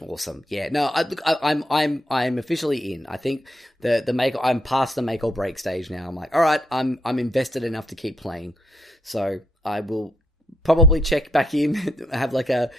Awesome. Yeah. No, I, look, I, I'm I'm I'm officially in. I think the the make I'm past the make or break stage now. I'm like, all right, I'm I'm invested enough to keep playing. So I will probably check back in, have like a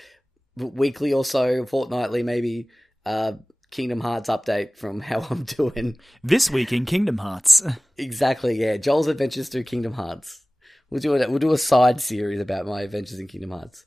weekly or so, fortnightly maybe, uh, Kingdom Hearts update from how I'm doing. This week in Kingdom Hearts. Exactly. Yeah. Joel's adventures through Kingdom Hearts. We'll do it. We'll do a side series about my adventures in Kingdom Hearts.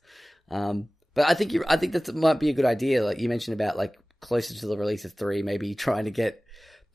Um, but I think you, I think that might be a good idea. Like you mentioned about like closer to the release of three, maybe trying to get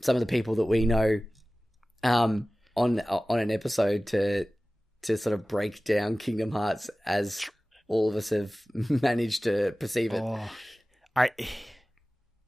some of the people that we know, um, on on an episode to to sort of break down Kingdom Hearts as all of us have managed to perceive it. Oh, I.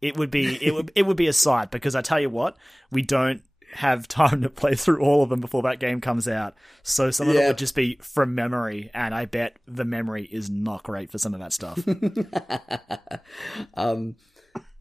It would be it would it would be a sight because I tell you what, we don't have time to play through all of them before that game comes out. So some of it would just be from memory, and I bet the memory is not great for some of that stuff. um,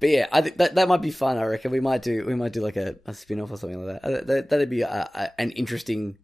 but yeah, I think that that might be fun. I reckon we might do we might do like a, a spin off or something like that. Uh, that that'd be a, a, an interesting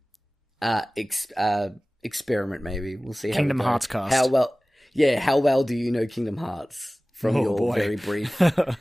uh, ex, uh, experiment. Maybe we'll see. Kingdom go. Hearts cast. How well? Yeah, how well do you know Kingdom Hearts from Oh, your boy. very brief,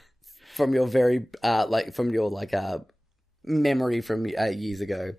from your very uh, like from your like uh memory from uh, years ago.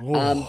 Um,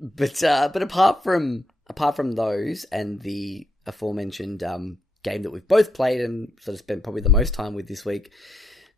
but uh, but apart from apart from those and the aforementioned um, game that we've both played and sort of spent probably the most time with this week,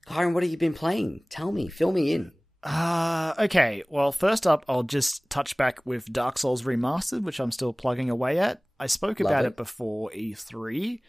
Kyron, what have you been playing? Tell me, fill me in. Uh, okay, well, first up, I'll just touch back with Dark Souls Remastered, which I'm still plugging away at. I spoke Love about it. it before E3,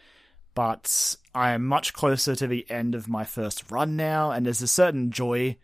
but I am much closer to the end of my first run now, and there's a certain joy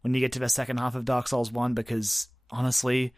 when you get to the second half of Dark Souls 1 because, honestly,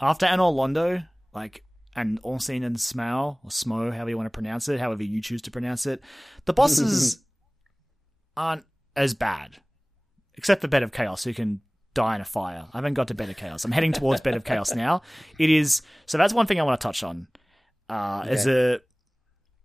after Anor Londo, like, and Ornstein and Smaug, or Smo, however you want to pronounce it, however you choose to pronounce it, the bosses aren't as bad except for Bed of Chaos, who can die in a fire. I haven't got to Bed of Chaos. I'm heading towards Bed of Chaos now. It is so that's one thing I want to touch on. Uh, There's a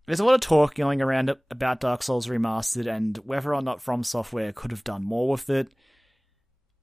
there's a lot of talk going around about Dark Souls Remastered and whether or not From Software could have done more with it.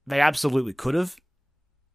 They absolutely could have.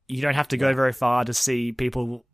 You don't have to go very far to see people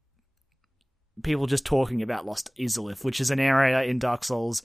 people just talking about Lost Izalith, which is an area in Dark Souls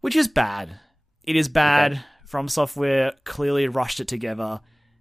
which is bad. It is bad. Okay. From Software clearly rushed it together.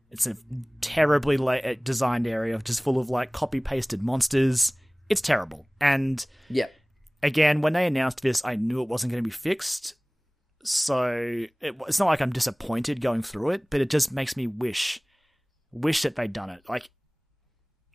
It's a terribly la- eh, designed area, just full of like copy pasted monsters. It's terrible. And yeah, again, when they announced this, I knew it wasn't going to be fixed. So it, it's not like I'm disappointed going through it, but it just makes me wish, wish that they'd done it. Like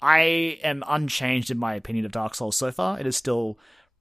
I am unchanged in my opinion of Dark Souls so far. It is still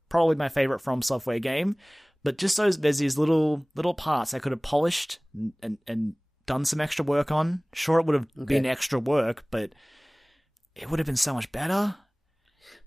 probably my favorite From Software game, but just those there's these little little parts I could have polished and and, done some extra work on. Sure, it would have okay. been extra work, but it would have been so much better.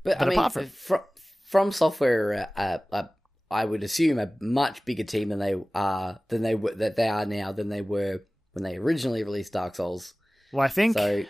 But, but I mean, from, from, from software, uh, uh, I would assume a much bigger team than they are than they were that they are now than they were when they originally released Dark Souls. Well, I think so,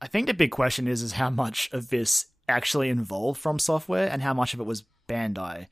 I think the big question is is how much of this actually involved from software and how much of it was Bandai.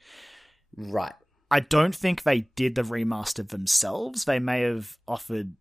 Right. I don't think they did the remaster themselves. They may have offered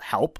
help,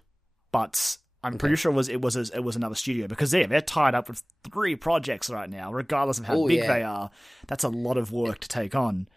but I'm okay. pretty sure it was it was a, it was another studio because yeah, they're tied up with three projects right now, regardless of how Ooh, big yeah. they are. That's a lot of work to take on.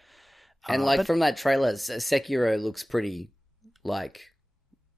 And uh, like but, from that trailer, Sekiro looks pretty like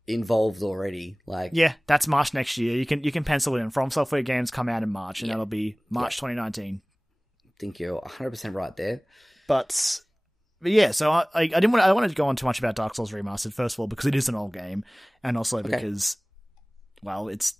involved already. Like yeah, that's March next year. You can you can pencil it in. From Software games come out in March, and yeah. that'll be March yeah. 2019. I think you're 100 percent right there. But but yeah, so I, I, didn't want I wanted to go on too much about Dark Souls Remastered first of all because it is an old game, and also okay. because, well, it's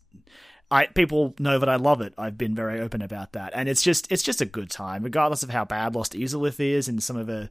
I people know that I love it. I've been very open about that, and it's just it's just a good time, regardless of how bad Lost Izalith is, and some of the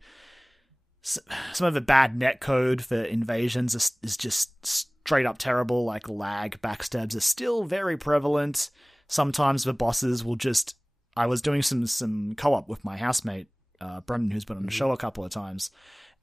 some of the bad net code for invasions is, is just straight up terrible. Like lag, backstabs are still very prevalent. Sometimes the bosses will just. I was doing some some co op with my housemate uh, Brendan, who's been on the mm-hmm. show a couple of times,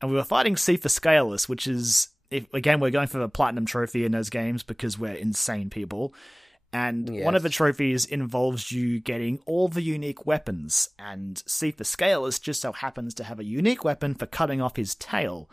and we were fighting Seath the Scaleless, which is if, again we're going for the platinum trophy in those games because we're insane people. And yes. one of the trophies involves you getting all the unique weapons, and Seath the Scaleless just so happens to have a unique weapon for cutting off his tail.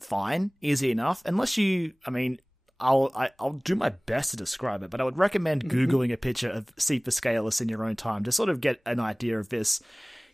Fine, easy enough. Unless you, I mean, I'll I, will i will do my best to describe it, but I would recommend mm-hmm. googling a picture of Seath the Scaleless in your own time to sort of get an idea of this.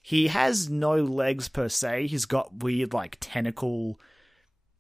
He has no legs per se. He's got weird like tentacle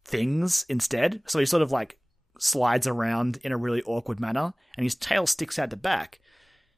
things instead. So he sort of like slides around in a really awkward manner and his tail sticks out the back.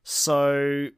So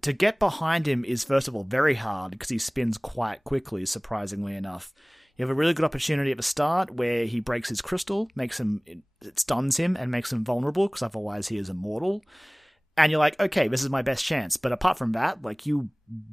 to get behind him is first of all very hard because he spins quite quickly surprisingly enough. You have a really good opportunity at the start where he breaks his crystal, makes him it stuns him and makes him vulnerable because otherwise he is immortal and you're like, okay, this is my best chance. But apart from that, like you,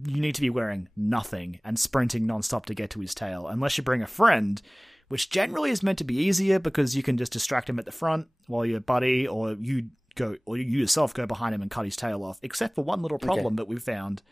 you need to be wearing nothing and sprinting nonstop to get to his tail, unless you bring a friend, which generally is meant to be easier because you can just distract him at the front while your buddy or you go or you yourself go behind him and cut his tail off. Except for one little problem okay. that we found,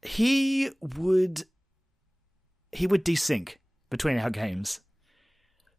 he would he would desync between our games.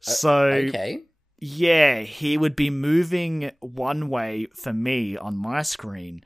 Uh, so okay yeah, he would be moving one way for me on my screen,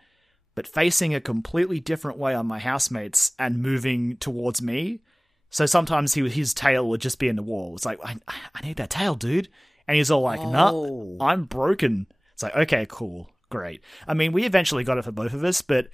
but facing a completely different way on my housemates and moving towards me. So sometimes he his tail would just be in the wall. It's like I, I need that tail, dude, and he's all like, oh. "Nah, I'm broken." It's like, okay, cool, great. I mean, we eventually got it for both of us, but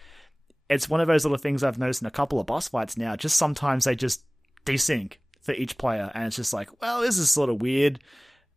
it's one of those little things I've noticed in a couple of boss fights now. Just sometimes they just desync for each player, and it's just like, well, this is sort of weird.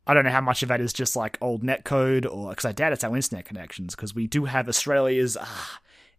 I don't know how much of that is just like old netcode or because I doubt it's our internet connections because we do have Australia's uh,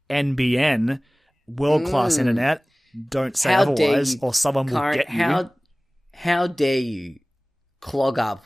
NBN world class mm. internet. Don't say how otherwise, you, or someone will get you. How how dare you clog up?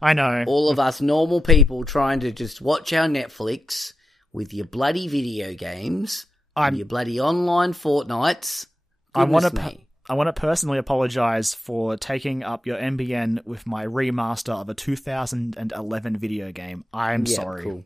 I know all of us normal people trying to just watch our Netflix with your bloody video games, I'm, your bloody online Fortnites. I want to. I want to personally apologize for taking up your NBN with my remaster of a 2011 video game. I'm yeah, sorry. Cool.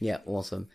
Yeah, awesome.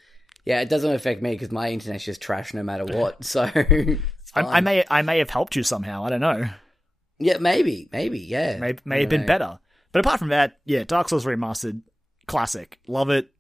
Yeah, it doesn't affect me because my internet's just trash no matter what. So I, I, may I may have helped you somehow. I don't know. Yeah, maybe, maybe, yeah. May may have been know. better. But apart from that, yeah, Dark Souls remastered, classic. Love it.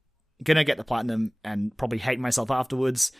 Gonna get the platinum and probably hate myself afterwards.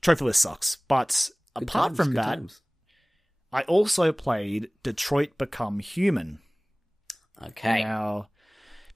Trophy list sucks, but good apart times, from that, times. I also played Detroit Become Human. Okay. Now,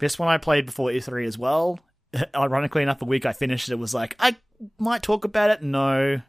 this one I played before E3 as well. Ironically enough, the week I finished it was like, I might talk about it. No.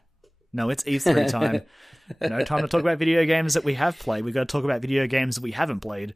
No, it's E3 time. no time to talk about video games that we have played. We've got to talk about video games that we haven't played.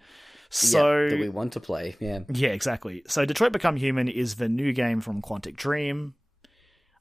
So yeah, that we want to play. Yeah. Yeah, exactly. So Detroit Become Human is the new game from Quantic Dream.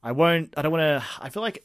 I won't I don't want to I feel like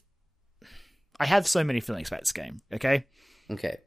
I have so many feelings about this game, okay? Okay.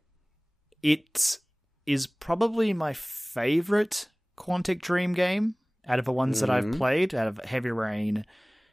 It is probably my favorite Quantic Dream game out of the ones that I've Mhm. played, out of Heavy Rain,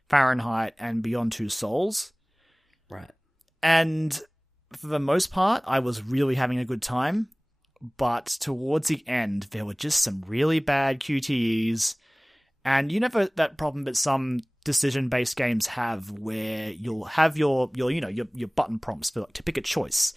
Fahrenheit, and Beyond Two Souls. Right. And for the most part, I was really having a good time. But towards the end, there were just some really bad QTEs. And you never that problem that some decision based games have where you'll have your, your you know, your, your button prompts for like, to pick a choice.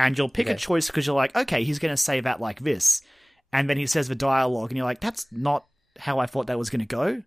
And you'll pick a choice because you're like, okay, he's going to say that like this. And then he says the dialogue, and you're like, that's not how I thought that was going to go.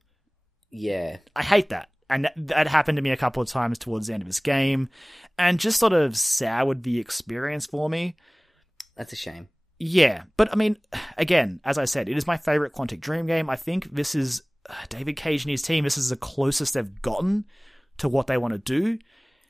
Yeah. I hate that. And that, that happened to me a couple of times towards the end of this game and just sort of soured the experience for me. That's a shame. Yeah, but I mean, again, as I said, it is my favorite Quantic Dream game. I think this is uh, David Cage and his team. This is the closest they've gotten to what they want to do.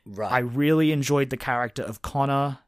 Right. I really enjoyed the character of Connor.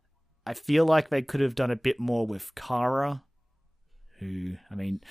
I feel like they could have done a bit more with Kara, who, I mean,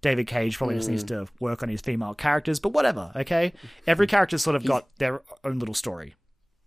David Cage probably just Mm. needs to work on his female characters, but whatever, okay? Every character's sort of He's- got their own little story.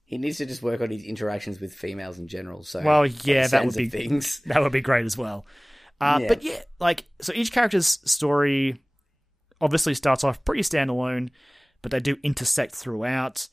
he needs to just work on his interactions with females in general. So, Well, yeah, that would be- things. That would be great as well. Uh, Yeah. But yeah, like, so each character's story obviously starts off pretty standalone, but they do intersect throughout.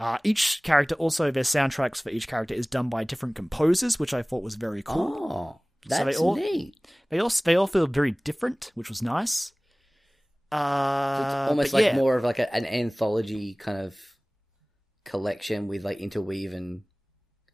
Uh, each character, also their soundtracks for each character is done by different composers, which I thought was very cool. Oh, So they that's all- neat. They all they all feel very different, which was nice. Uh, It's almost like yeah. more of like a, an anthology kind of collection with like interweaving.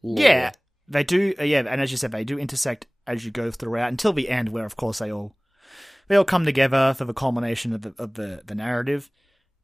lore. Yeah, they do. Uh, yeah, and as you said, they do intersect as you go throughout until the end, where of course they all they all come together for the culmination of the of the, the narrative.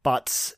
But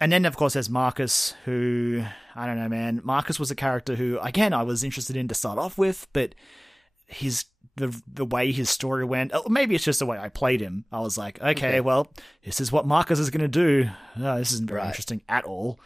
and then of course there's Marcus, who I don't know, man. Marcus was a character who again I was interested in to start off with, but his the the way his story went. oh, Maybe it's just the way I played him. I was like, okay, Okay. well, this is what Marcus is going to do. Oh, this isn't very Right. interesting at all.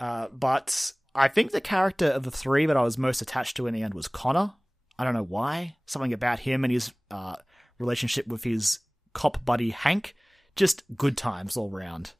Uh, but I think the character of the three that I was most attached to in the end was Connor. I don't know why. Something about him and his uh, relationship with his cop buddy Hank. Just good times all round.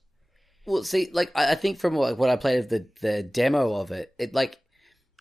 Well, see, like I, think from what, what I played of the the demo of it, it like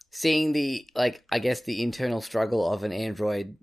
seeing the like I guess the internal struggle of an android,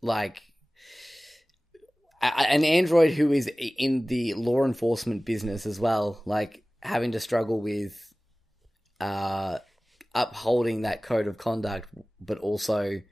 like an android who is in the law enforcement business as well, like having to struggle with uh upholding that code of conduct, but also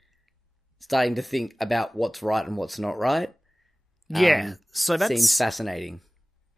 starting to think about what's right and what's not right. Yeah, Um, so that's Seems fascinating.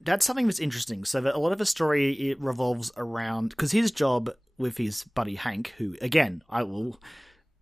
That's something that's interesting. So that a lot of the story it revolves around because his job with his buddy Hank, who again I will,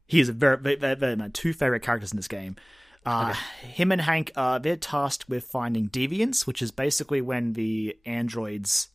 he is a very, very, very, very my two favorite characters in this game. Uh, Him and Hank, uh, they're tasked with finding deviance, which is basically when the androids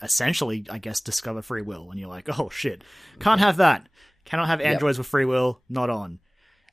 essentially, I guess, discover free will, and you're like, oh shit, can't have that. Cannot have Yep. androids with free will. Not on.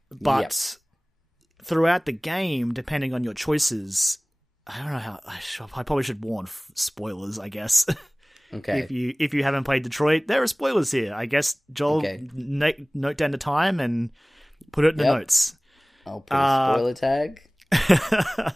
But throughout the game, depending on your choices, I don't know how. I, should, I probably should warn f- spoilers. I guess Okay. if you if you haven't played Detroit, there are spoilers here. I guess Joel Okay. note note down the time and put it in the notes. I'll put a Uh, spoiler tag. but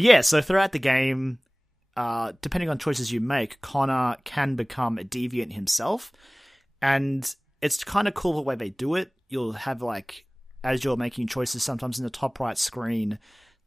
yeah, so throughout the game, uh, depending on choices you make, Connor can become a deviant himself, and it's kind of cool the way they do it. You'll have like as you're making choices, sometimes in the top right screen,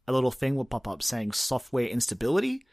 a little thing will pop up saying software instability.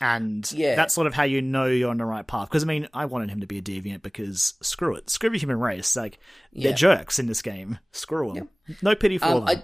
And Yeah. that's sort of how you know you're on the right path. Because I mean, I wanted him to be a deviant because screw it, screw the human race. Like they're jerks in this game. Screw them. No pity for Um, them. I,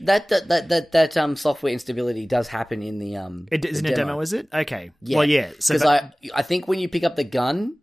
that, that that that that um software instability does happen in the um. It the isn't a demo, is it? Okay. Well, yeah. So because that- I I think when you pick up the gun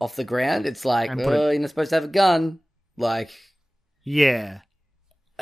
off the ground, it's like put it- oh, you're not supposed to have a gun. Like yeah,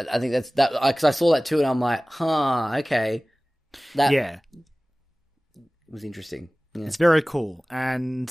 I, I think that's that because I saw that too, and I'm like, huh, okay, that yeah. was interesting. Yeah. It's very cool. And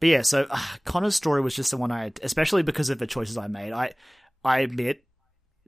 but yeah, so uh, Connor's story was just the one I, especially because of the choices I made. I I admit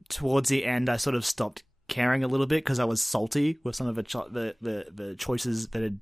towards the end I sort of stopped caring a little bit because I was salty with some of the, cho- the the the choices that had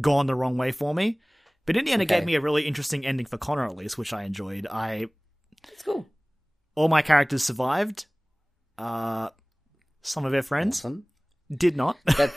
gone the wrong way for me. But in the end, it gave me a really interesting ending for Connor, at least, which I enjoyed. I It's cool. all my characters survived. Uh, some of their friends Awesome. did not. That,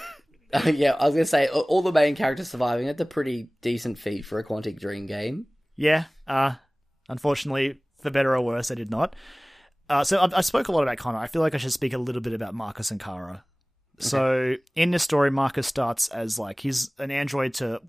uh, yeah, I was gonna say all- the main characters surviving. That's a pretty decent feat for a Quantic Dream game. yeah. Uh, unfortunately, for better or worse, I did not. Uh, so I, I spoke a lot about Connor. I feel like I should speak a little bit about Marcus and Kara. So in this story, Marcus starts as like he's an android to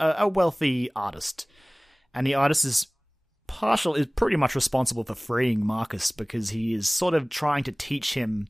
a, a wealthy artist, and the artist is partial is pretty much responsible for freeing Marcus because he is sort of trying to teach him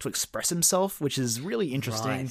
to express himself, which is really interesting.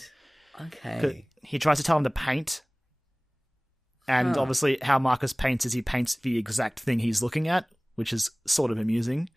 Right. Okay. He tries to tell him to paint, and Huh. obviously, how Marcus paints is he paints the exact thing he's looking at, which is sort of amusing.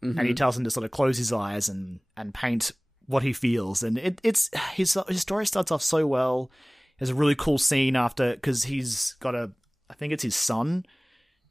And he Mhm. tells him to sort of close his eyes and and paint what he feels. And it, it's his his story starts off so well. There's a really cool scene after because he's got a I think it's his son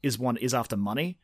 is one is after money.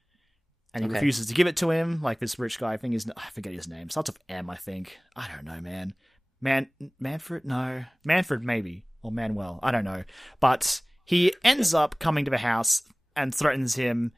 And he Okay. refuses to give it to him, like this rich guy. I think his I forget his name. Starts with M, I think. I don't know, man. Man Manfred? No. Manfred maybe. Or Manuel. I don't know. But he ends up coming to the house and threatens him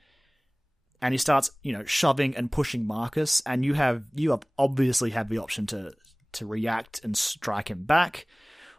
and he starts, you know, shoving and pushing Marcus, and you have you have obviously have the option to to react and strike him back,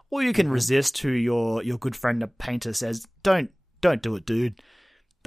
or you can mm-hmm. resist. Who your your good friend the painter says, "Don't don't do it, dude."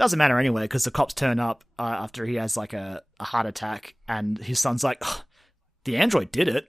Doesn't matter anyway because the cops turn up uh, after he has like a, a heart attack, and his son's like, "Ugh, "The android did it,"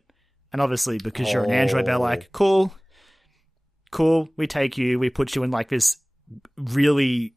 and obviously because you're an android, they're Oh. like, "Cool, cool, we take you, we put you in like this really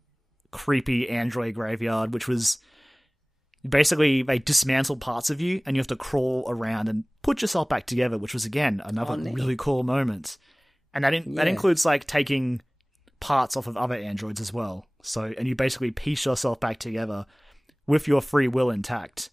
creepy android graveyard, which was basically they dismantle parts of you and you have to crawl around and put yourself back together, which was again another Oh, really cool moment. And that in, that includes like taking parts off of other androids as well. So and you basically piece yourself back together with your free will intact.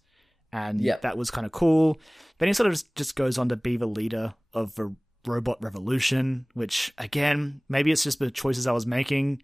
And Yep. that was kind of cool. Then he sort of just- goes on to be the leader of the robot revolution, which again, maybe it's just the choices I was making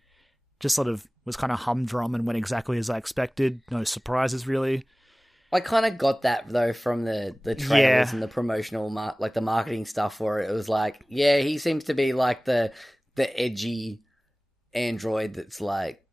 just sort of was kind of humdrum and went exactly as I expected. No surprises really. I kind of got that though from the the trailers Yeah. and the promotional mar- like the marketing stuff for it. It was like, yeah, he seems to be like the the edgy android that's like,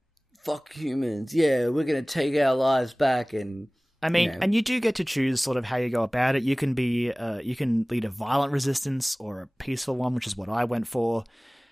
fuck humans, yeah, we're gonna take our lives back and I mean, know. and you do get to choose sort of how you go about it. You can be, uh, you can lead a violent resistance or a peaceful one, which is what I went for,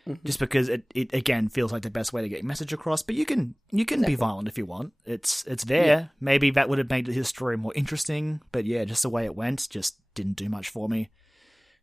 Mm-hmm. just because it, it again feels like the best way to get your message across. But you can, you can be violent if you want. It's, it's there. Yeah. Maybe that would have made his story more interesting. But yeah, just the way it went, just didn't do much for me.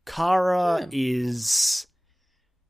Kara Yeah. is.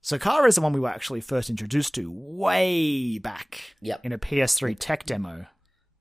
So Kara is the one we were actually first introduced to way back Yep. in a PS3 tech demo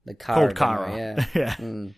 the Kara called demo, Kara. yeah. yeah. Mm.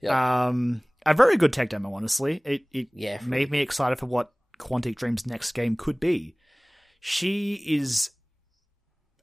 Yep. Um, a very good tech demo, honestly. It it Yeah, made me excited for what Quantic Dream's next game could be. She is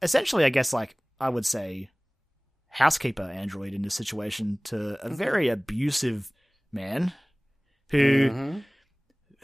essentially, I guess, like I would say, housekeeper android in this situation to a very abusive man who Mhm.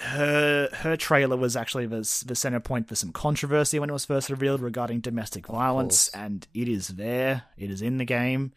Her her trailer was actually the the center point for some controversy when it was first revealed regarding domestic violence, and it is there. It is in the game.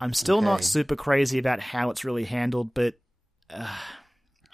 I'm still not super crazy about how it's really handled, but uh,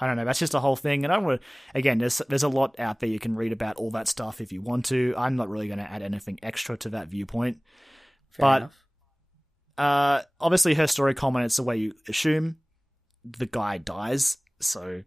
I don't know. That's just a whole thing, and I don't want to. Again, there's there's a lot out there you can read about all that stuff if you want to. I'm not really going to add anything extra to that viewpoint. Fair but- Uh, obviously, her story culminates the way you assume. The guy dies, so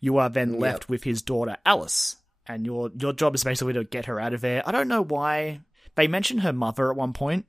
you are then Yep. left with his daughter Alice, and your your job is basically to get her out of there. I don't know why they mention her mother at one point,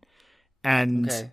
and Okay.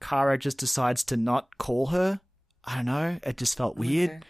Kara just decides to not call her. I don't know. It just felt weird, Okay.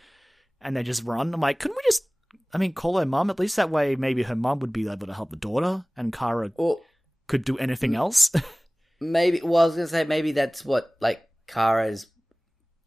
and they just run. I'm like, couldn't we just? I mean, call her mum. At least that way, maybe her mum would be able to help the daughter, and Kara Or could do anything Mm. else. maybe well I was gonna say maybe that's what like Kara's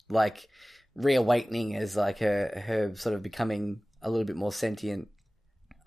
like reawakening as like her her sort of becoming a little bit more sentient.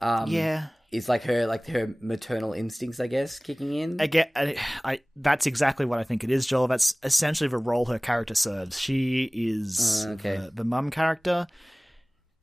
Um yeah. is like her like her maternal instincts, I guess, kicking in. Again, I, I that's exactly what I think it is, Joel. That's essentially the role her character serves. She is Uh, okay. the, the mum character.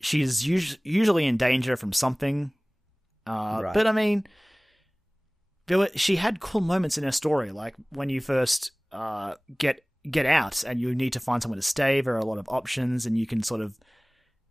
She's us- usually in danger from something, uh, Right. but I mean, there were, she had cool moments in her story, like when you first uh, get get out and you need to find somewhere to stay. There are a lot of options, and you can sort of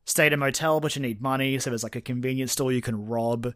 stay at a motel, but you need money. So there's like a convenience store you can rob,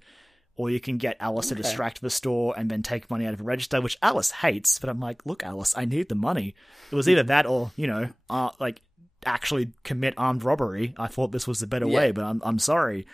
or you can get Alice to distract the store and then take money out of a register, which Alice hates. But I'm like, look, Alice, I need the money. It was either that or you know, uh, like actually commit armed robbery. I thought this was the better Yeah. way, but I'm I'm sorry.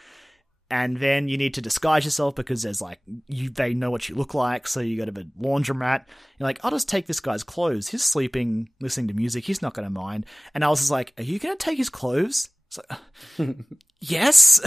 And then you need to disguise yourself because there's like you they know what you look like, so you go to the laundromat. You're like, I'll just take this guy's clothes. He's sleeping, listening to music. He's not going to mind. And Alice is like, Are you going to take his clothes? It's like, yes.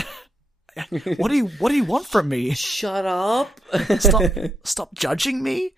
what do you What do you want from me? Shut up. Stop Stop judging me.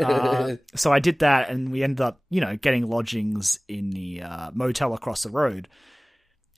Uh, so I did that, and we ended up, you know, getting lodgings in the uh, motel across the road,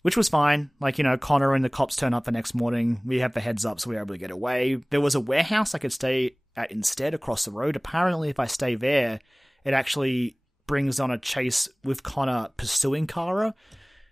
which was fine. Like, you know, Connor and the cops turn up the next morning. We have the heads up, so we're able to get away. There was a warehouse I could stay at instead across the road. Apparently, if I stay there, it actually brings on a chase with Connor pursuing Kara,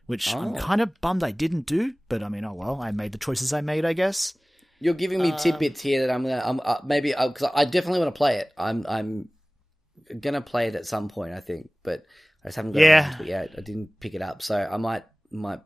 which I'm Oh. kind of bummed I didn't do. But I mean, oh well, I made the choices I made, I guess. You're giving Uh, me tidbits here that I'm gonna, I'm uh, maybe because I definitely want to play it. I'm, I'm gonna play it at some point, I think, but I just haven't got Yeah. it yet. I didn't pick it up, so I might, might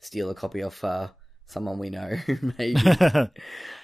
steal a copy off uh, someone we know, maybe.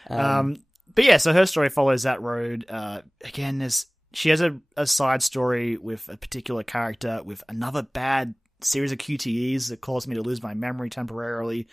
Um, but yeah, so her story follows that road. Uh, again, there's she has a, a side story with a particular character with another bad series of QTEs that caused me to lose my memory temporarily.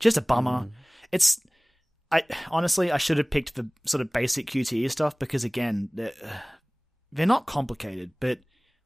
Just a bummer. It's I honestly I should have picked the sort of basic QTE stuff because again they're, they're not complicated. But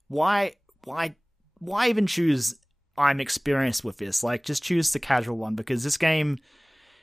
why why why even choose? I'm experienced with this. Like just choose the casual one because this game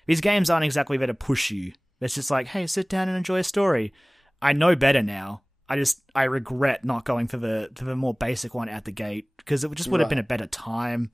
these games aren't exactly there to push you. It's just like, hey, sit down and enjoy a story. I know better now. I just I regret not going for the for the more basic one at the gate because it just would have Right. been a better time.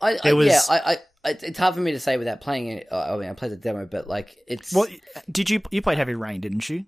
I, I was- yeah, I, I, I- it's hard for me to say without playing it. uh, I mean, I played the demo, but like, it's Well, did you you played Heavy Rain, didn't you?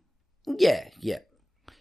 yeah, yeah,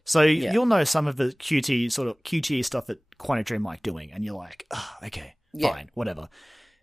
So Yeah. you'll know some of the QT sort of QT stuff that Quantic Dream like doing, and you're like, oh, okay, Yeah. fine, whatever.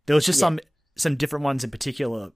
There was just Yeah. some some different ones in particular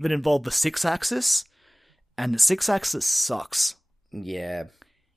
that involved the Sixaxis, and the Sixaxis sucks. yeah.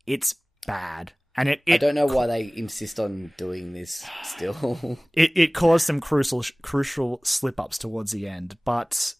It's bad, and it I don't know why they insist on doing this still. it, it caused some crucial crucial slip ups towards the end, but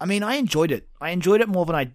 I mean, I enjoyed it. I enjoyed it more than I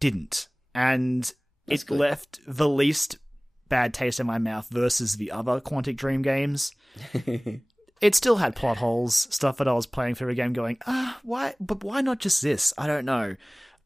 didn't, and That's it good. left the least bad taste in my mouth versus the other Quantic Dream games. It still had plot holes, stuff that I was playing through a game, going, ah, why? But why not just this? I don't know,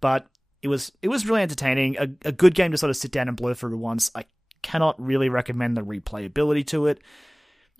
but it was it was really entertaining. A, a good game to sort of sit down and blow through once. I cannot really recommend the replayability to it.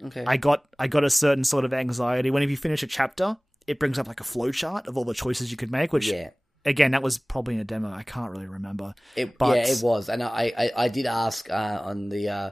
okay. I got I got a certain sort of anxiety whenever you finish a chapter. It brings up like a flowchart of all the choices you could make, which yeah. Again that was probably in a demo. I can't really remember. It, But- yeah, it was, and I, I, I did ask uh, on the uh,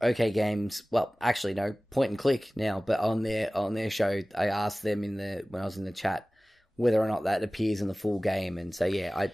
OK Games. Well, actually, no, point and click now, but on their on their show, I asked them in the when I was in the chat whether or not that appears in the full game, and so yeah, I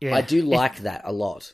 Yeah, I do like that a lot.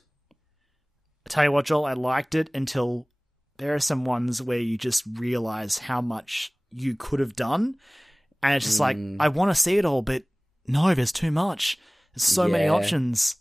I tell you what, Joel, I liked it until there are some ones where you just realize how much you could have done, and it's just like Mm. I want to see it all, but no, there's too much. There's so many options,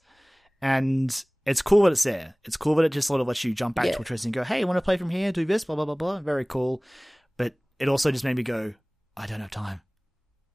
and it's cool that it's there. It's cool that it just sort of lets you jump back Yeah. to a choice and go, "Hey, you want to play from here? Do this, blah blah blah blah." Very cool, but it also just made me go, "I don't have time.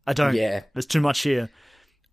I don't. Yeah, There's too much here."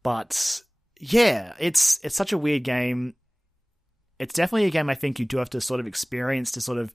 But yeah, it's it's such a weird game. It's definitely a game I think you do have to sort of experience to sort of.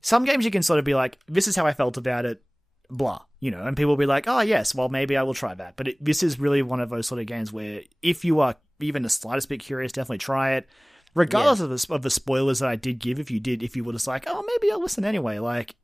Some games you can sort of be like, "This is how I felt about it," blah, you know, and people will be like, "Oh yes, well maybe I will try that." But it, this is really one of those sort of games where if you are even the slightest bit curious, definitely try it. Regardless of the of the spoilers that I did give, if you did, if you were just like, "Oh, maybe I'll listen anyway," like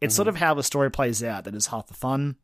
it's sort mm-hmm. of how the story plays out that is half the fun.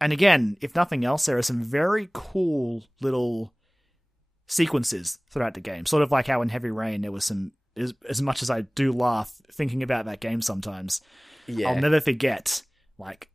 And again, if nothing else, there are some very cool little sequences throughout the game. Sort of like how in Heavy Rain there was some as, as much as I do laugh thinking about that game sometimes. yeah. I'll never forget like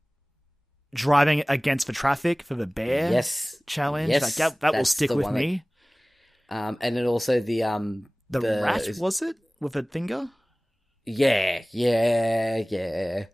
driving against the traffic for the bear yes, challenge. Yes, like that that will stick with one that- me. um, and then also the um, The, the- rat is- was it with a finger? yeah, yeah, yeah,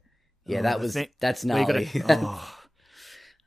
yeah. Oh, that was thing- that's gnarly. gotta- oh.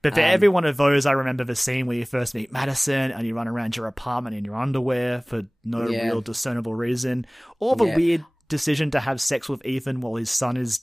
But for Um, every one of those, I remember the scene where you first meet Madison and you run around your apartment in your underwear for no Yeah. real discernible reason, or the Yeah. weird decision to have sex with Ethan while his son is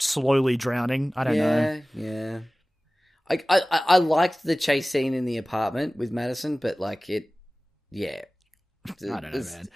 slowly drowning. I don't know. yeah, yeah. I, I I- I liked the chase scene in the apartment with Madison, but like it yeah. I don't know, man.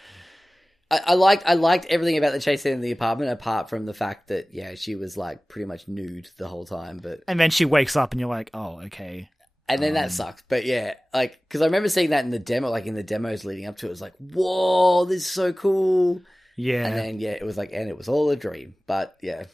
I, I liked I liked everything about the chase scene in the apartment, apart from the fact that yeah, she was like pretty much nude the whole time. But And then she wakes up, and you're like, oh, okay. and then Um, that sucks. But yeah, like because I remember seeing that in the demo, like in the demos leading up to it, it was like, whoa, this is so cool. Yeah. And then yeah, it was like, and it was all a dream. But yeah,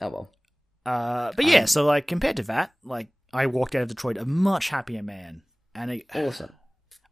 oh well. Uh, but yeah, Um, so like compared to that, like I walked out of Detroit a much happier man, and it, Awesome.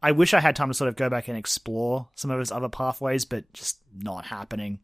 I wish I had time to sort of go back and explore some of his other pathways, but just not happening.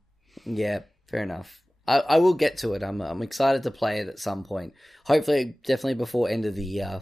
Yeah, fair enough. I, I will get to it. I'm I'm excited to play it at some point. Hopefully, definitely before end of the year.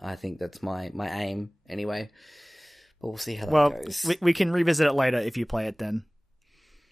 I think that's my my aim anyway. But we'll see how that well, goes. we, we can revisit it later if you play it then.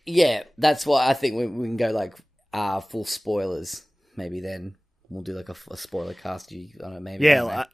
yeah, that's why I think we, we can go like uh full spoilers. Maybe then we'll do like a, a spoiler cast. You, I don't know, maybe. Yeah. I,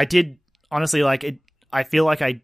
I did honestly like it. I feel like I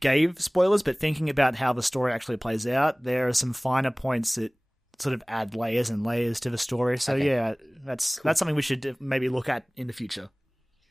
gave spoilers, but thinking about how the story actually plays out, there are some finer points that sort of add layers and layers to the story. So Okay. yeah, that's that's something we should maybe look at in the future.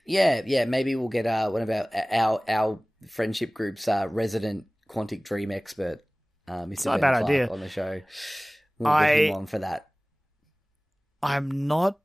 yeah, yeah. Maybe we'll get uh one of our our our friendship group's uh, resident Quantic Dream expert, uh, Mr. not a bad Clark, idea. on the show. We'll I- get him on for that. I'm not.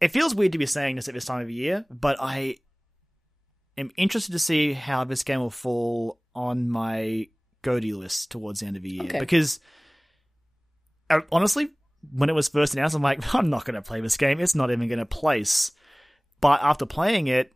It feels weird to be saying this at this time of year, but I am interested to see how this game will fall on my Goaty list towards the end of the year. Okay. Because uh, honestly, when it was first announced, I'm like, I'm not going to play this game. It's not even going to place. But after playing it,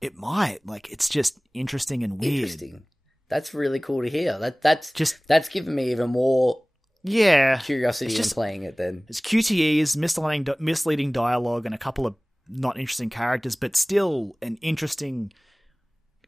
it might. Like, it's just interesting and weird. Interesting. That's really cool to hear. That that's Just that's given me even more yeah, curiosity It's in just- playing it. Then It's QTEs, misleading, misleading dialogue, and a couple of not interesting characters, but still an interesting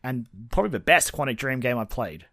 and probably the best Quantic Dream game I've played.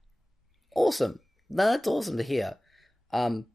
awesome. No, that's awesome to hear. Um,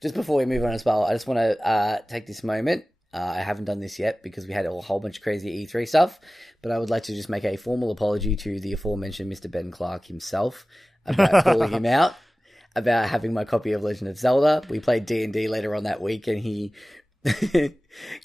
just before we move on as well, I just want to uh, take this moment. Uh, I haven't done this yet because we had a whole bunch of crazy E3 stuff, but I would like to just make a formal apology to the aforementioned Mr. Ben Clark himself about calling him out about having my copy of Legend of Zelda. We played D and D later on that week, and he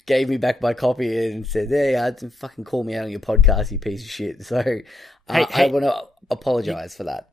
gave me back my copy and said, "Hey, I didn't fucking call me out on your podcast, you piece of shit." So uh, Hey, I want to apologize for that.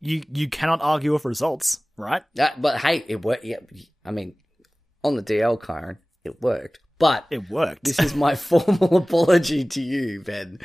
You you cannot argue with results, right? Uh, but hey, it worked. Yeah, I mean, on the DL, Kyron, it worked. But It worked. this is my formal apology to you, Ben.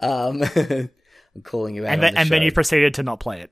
Um, I'm calling you out. and on then, the and then you proceeded to not play it.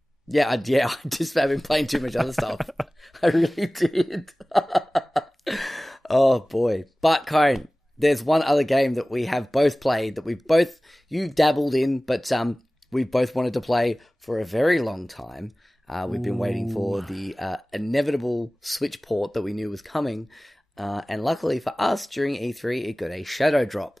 Yeah, I, yeah. I just have been playing too much other stuff. I really did. oh boy! But Kyron, there's one other game that we have both played that we've both you dabbled in, but um, we both wanted to play for a very long time. Uh, we've been waiting for the uh, inevitable Switch port that we knew was coming, uh, and luckily for us, during E3, it got a shadow drop,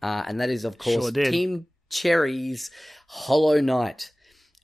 uh, and that is of course Sure. Team Cherry's Hollow Knight.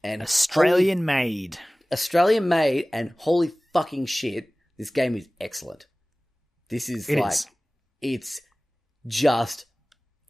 And holy Australian made. Australian made and holy fucking shit, this game is excellent. This is It like is. it's just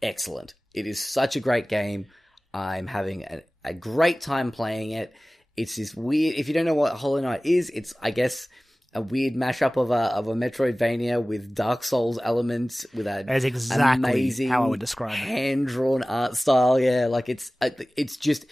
excellent. It is such a great game. I'm having a, a great time playing it. It's this weird. If you don't know what Hollow Knight is, it's I guess a weird mashup of a of a Metroidvania with Dark Souls elements with a That is exactly amazing how I would describe it. hand drawn art style. Yeah, like it's uh, it's just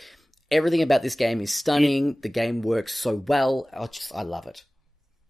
everything about this game is stunning. the game works so well. I just I love it.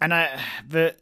and I the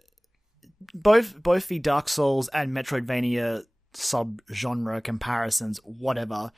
both both the Dark Souls and Metroidvania sub genre comparisons, whatever,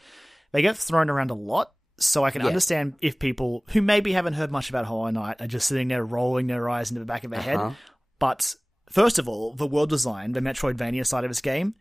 they get thrown around a lot. So I can Yeah. understand if people who maybe haven't heard much about Hollow Knight are just sitting there rolling their eyes into the back of their Uh-huh. head. But first of all, the world design, the Metroidvania side of this game,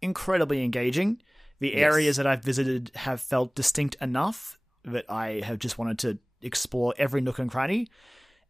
incredibly engaging. The Yes. areas that I've visited have felt distinct enough that I have just wanted to explore every nook and cranny.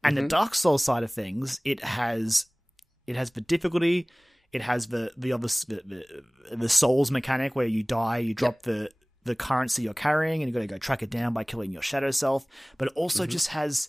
And Mhm. the Dark Souls side of things, it has it has the difficulty, it has the the other the, the, the souls mechanic where you die, you drop the the currency you're carrying, and you got to go track it down by killing your shadow self. But it also Mm-hmm. just has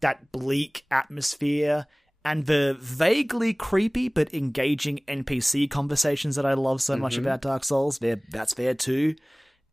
that bleak atmosphere and the vaguely creepy but engaging NPC conversations that I love so much Mhm. about Dark Souls. There, that's there too,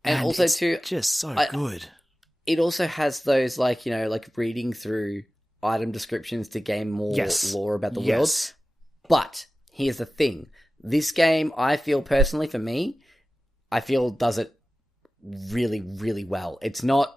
And also it's too- just so I- good. It also has those like you know like reading through item descriptions to gain more Yes. lore about the world. But here's the thing: this game, I feel personally, for me, I feel does it really, really well. It's not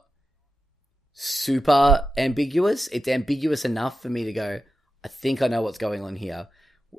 super ambiguous. It's ambiguous enough for me to go, I think I know what's going on here.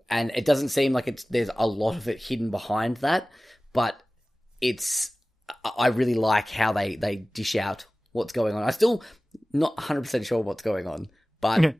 And it doesn't seem like it's there's a lot of it hidden behind that, but it's I really like how they they dish out what's going on. I still not 100% sure what's going on, but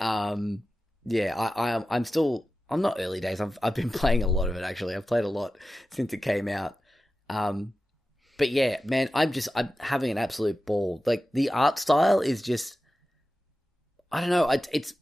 um yeah, I, I I'm still I'm not early days. I've I've been playing a lot of it actually. I've played a lot since it came out. Um but yeah, man, I'm just I'm having an absolute ball. Like the art style is just I don't know, it's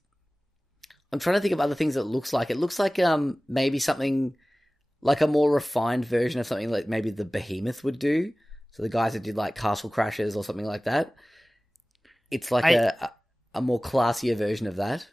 I'm trying to think of other things that it looks like. It looks like um maybe something like a more refined version of something like maybe the Behemoth would do. So the guys that did like Castle Crashers or something like that. It's like I, a a more classier version of that.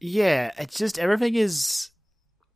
Yeah, it's just everything is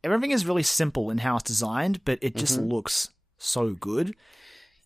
everything is really simple in how it's designed, but it just mm-hmm. looks so good.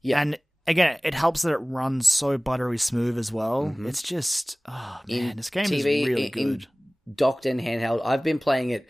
Yeah. And again, it helps that it runs so buttery smooth as well. Mm-hmm. It's just oh man, in this game TV, is really in, good. In docked and handheld. I've been playing it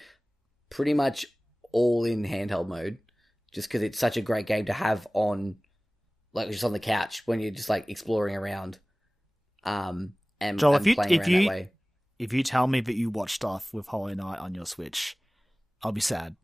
pretty much all in handheld mode, just because it's such a great game to have on, like just on the couch when you're just like exploring around. Um, and, Joel, and if you if you if you tell me that you watch stuff with Hollow Knight on your Switch, I'll be sad.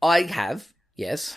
I have, yes.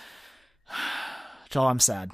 Joel, I'm sad.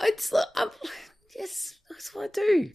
It's I'm, yes, that's what I do.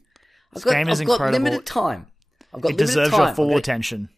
I've this got, game is I've incredible. got limited time. I've got it deserves time. your full attention.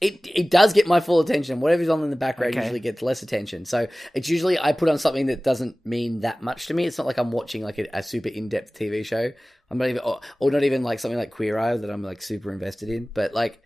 It it does get my full attention. Whatever's on in the background okay. usually gets less attention. So it's usually I put on something that doesn't mean that much to me. It's not like I'm watching like a, a super in depth TV show. I'm not even, or, or, not even like something like Queer Eye that I'm like super invested in. But like,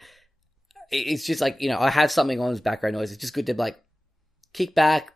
it's just like you know I have something on as background noise. It's just good to like kick back,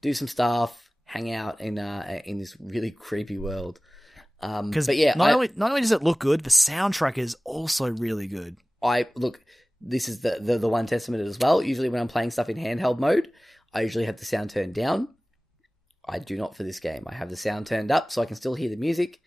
do some stuff, hang out in uh in this really creepy world. Um, but yeah, not I, only not only does it look good, the soundtrack is also really good. I look. This is the, the the one testament as well. Usually, when I'm playing stuff in handheld mode, I usually have the sound turned down. I do not for this game. I have the sound turned up so I can still hear the music,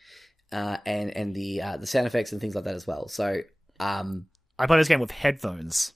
uh, and and the uh, the sound effects and things like that as well. So, um, I play this game with headphones.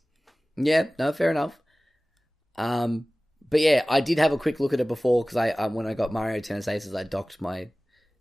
Yeah, no, fair enough. Um, but yeah, I did have a quick look at it before because I um, when I got Mario Tennis Aces, I docked my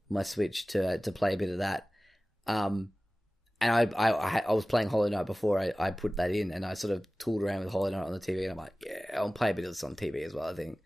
my Switch to to play a bit of that. Um, and I I I was playing Hollow Knight before I, I put that in, and I sort of tooled around with Hollow Knight on the TV, and I'm like, yeah, I'll play a bit of this on TV as well. I think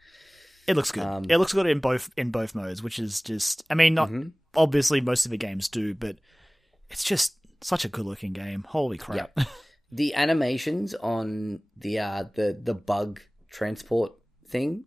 it looks good. Um, it looks good in both in both modes, which is just I mean, not mm-hmm. obviously most of the games do, but it's just such a good looking game. Holy crap! The animations on the uh the the bug transport thing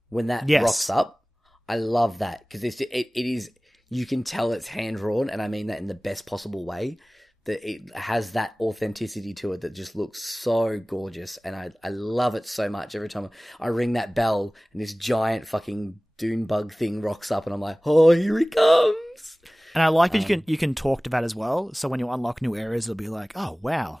when that yes. rocks up. I love that because it's it, it is you can tell it's hand drawn, and I mean that in the best possible way. That it has that authenticity to it that just looks so gorgeous, and I I love it so much. Every time I ring that bell and this giant fucking dune bug thing rocks up, and I'm like, oh, here he comes. And I like that um, you can um, you can talk to that as well. So when you unlock new areas, it'll be like, oh wow,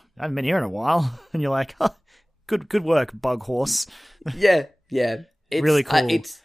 I haven't been here in a while, and you're like, oh, good good work, bug horse. yeah, yeah, it's, really cool. Uh, it's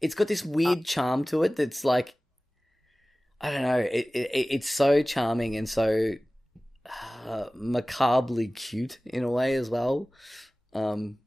it's got this weird uh, charm to it that's like I don't know. It, it it's so charming and so uh, macabrely cute in a way as well. Um,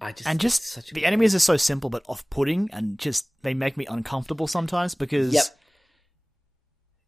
I just and just the enemies are so simple but off-putting, and just they make me uncomfortable sometimes because. Yep.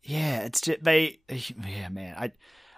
Yeah, it's just they. Yeah, man. I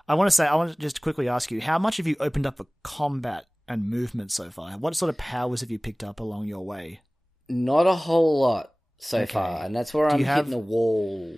I want to say I want to just quickly ask you how much have you opened up for combat and movement so far? What sort of powers have you picked up along your way? Not a whole lot so okay. far, and that's where do I'm have... hitting a wall.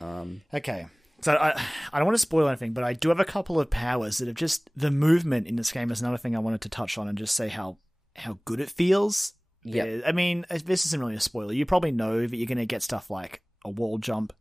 Um, okay. So I, I don't want to spoil anything, but I do have a couple of powers that have just the movement in this game is another thing I wanted to touch on and just say how how good it feels. Yeah, I mean, this isn't really a spoiler. You probably know that you're going to get stuff like a wall jump,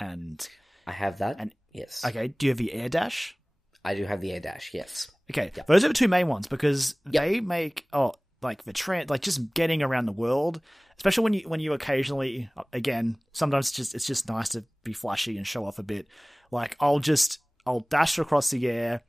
and I have that. And yes, okay. Do you have the air dash? I do have the air dash. Yes. Okay, yep. those are the two main ones because yep. they make oh like the trend like just getting around the world, especially when you when you occasionally again sometimes it's just it's just nice to be flashy and show off a bit. Like I'll just I'll dash across the air,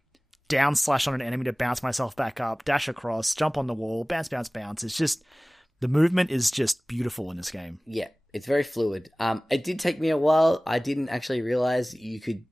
down slash on an enemy to bounce myself back up, dash across, jump on the wall, bounce, bounce, bounce. It's just the movement is just beautiful in this game. Yeah, it's very fluid. Um, it did take me a while. I didn't actually realize you could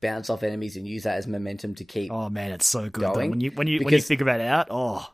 bounce off enemies and use that as momentum to keep. Oh man, it's so good going. when you when you because, when you figure that out. Oh,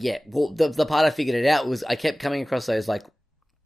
yeah. Well, the the part I figured it out was I kept coming across those like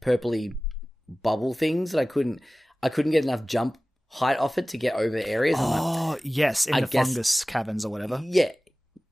purpley bubble things that I couldn't I couldn't get enough jump height off it to get over areas. I'm like, Oh yes, in I the guess- fungus caverns or whatever. yeah,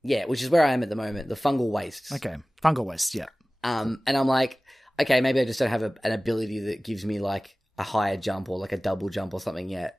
yeah, which is where I am at the moment, the fungal wastes. Okay, fungal waste. Yeah. Um, and I'm like, okay, maybe I just don't have a, an ability that gives me like a higher jump or like a double jump or something yet.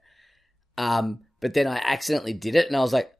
Um, but then I accidentally did it, and I was like,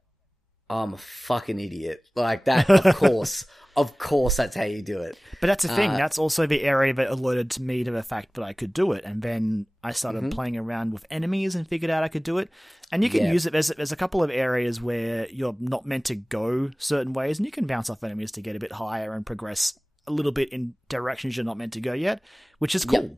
oh, I'm a fucking idiot. Like that, of course, of course, that's how you do it. But that's the thing. Uh, that's also the area that alerted to me to the fact that I could do it, and then I started Mhm. playing around with enemies and figured out I could do it. And you can Yeah. use it. There's there's a couple of areas where you're not meant to go certain ways, and you can bounce off enemies to get a bit higher and progress a little bit in directions you're not meant to go yet, which is cool. Yep.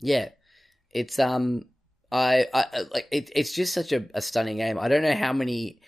Yeah, it's um, I, I I- like it, it's just such a, a stunning game. I don't know how many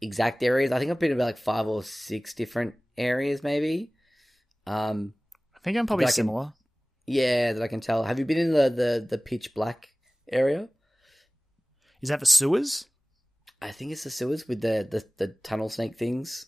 exact areas. I think I've been about like five or six different areas, maybe. Um, I think I'm probably can- similar. yeah, that I can tell. Have you been in the the the pitch black area? Is that the sewers? I think it's the sewers with the the, the tunnel snake things.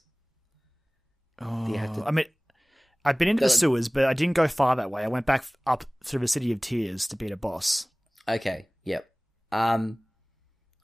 Oh, to- I mean, I've been into the The- sewers, but I didn't go far that way. I went back up through the city of tears to beat a boss. Okay, yep. Um,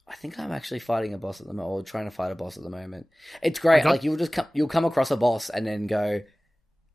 I think I'm actually fighting a boss at the moment, or trying to fight a boss at the moment. It's great. Got- Like you'll just come, you'll come across a boss and then go,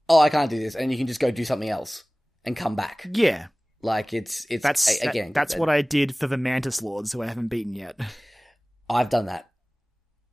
"Oh, I can't do this," and you can just go do something else and come back. Yeah, Like it's it's that's a- again. that's what I did for the Mantis Lords, who I haven't beaten yet. I've done that.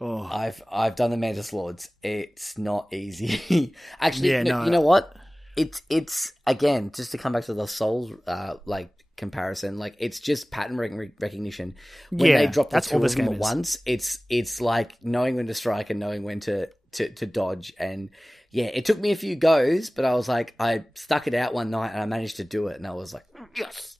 Oh, I've I've done the Mantis Lords. It's not easy. Actually, Yeah, no, no. you know what? It's it's again just to come back to the Souls uh like comparison. Like it's just pattern rec- recognition. When Yeah, they drop the that's two all of them at once, it's it's like knowing when to strike and knowing when to to to dodge. And yeah, it took me a few goes, but I was like, I stuck it out one night and I managed to do it, and I was like, mm, yes,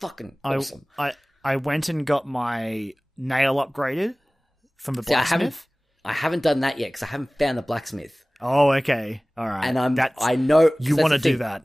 fucking I, awesome. I I went and got my nail upgraded from the See, I haven't blacksmith. I haven't done that yet because I haven't found the blacksmith. Oh, okay, all right. And I'm that I know you want to do that.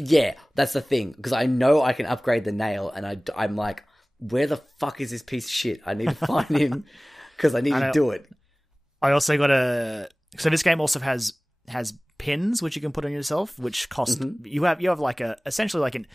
Yeah, that's the thing because I know I can upgrade the nail, and I I'm like, where the fuck is this piece of shit? I need to find him because I need I to do it. I also got a. So this game also has has pins which you can put on yourself, which cost Mm-hmm. you have you have like a essentially like an.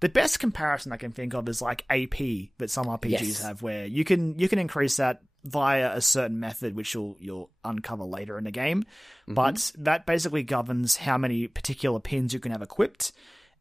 The best comparison I can think of is like AP that some RPGs Yes. have, where you can you can increase that via a certain method, which you'll you'll uncover later in the game. Mm-hmm. But that basically governs how many particular pins you can have equipped.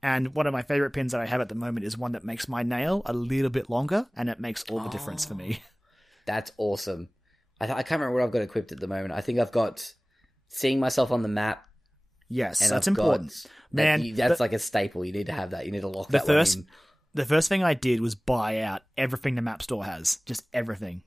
And one of my favorite pins that I have at the moment is one that makes my nail a little bit longer, and it makes all the difference for me. That's awesome. I, th- I can't remember what I've got equipped at the moment. I think I've got seeing myself on the map. Yes, And that's I've important, that- man. you- that's the- like a staple. You need to have that. You need to lock The that first- the first thing I did was buy out everything the map store has, just everything.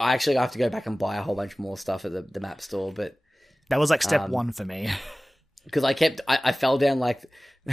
I actually have to go back and buy a whole bunch more stuff at the, the map store, but That was like step Um, one for me. because I kept I, I fell down like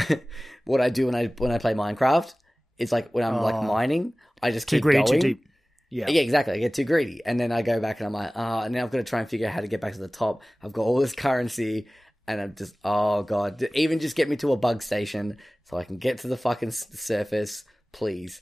what I do when I when I play Minecraft. It's like when I'm like Oh. mining, I just keep greedy, going. too deep. Yeah. Yeah, exactly. I get too greedy, and then I go back and I'm like, oh, and now I've got to try and figure out how to get back to the top. I've got all this currency, and I'm just, oh god, even just get me to a bug station so I can get to the fucking surface, please.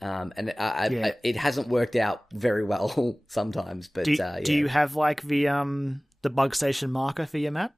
Um, and I, I, Yeah. I, it hasn't worked out very well sometimes, but Do, uh, yeah. do you have like the um the bug station marker for your map?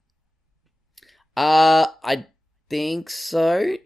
Uh, I think so.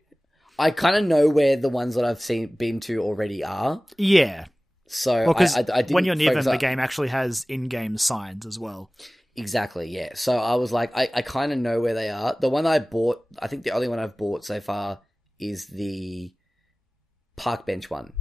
I kind of know where the ones that I've seen been to already are. Yeah, So because I when you're near them, the game actually has in-game signs as well. Exactly, yeah. So I was like, I, I kind of know where they are. The one I bought, I think the only one I've bought so far is the park bench one.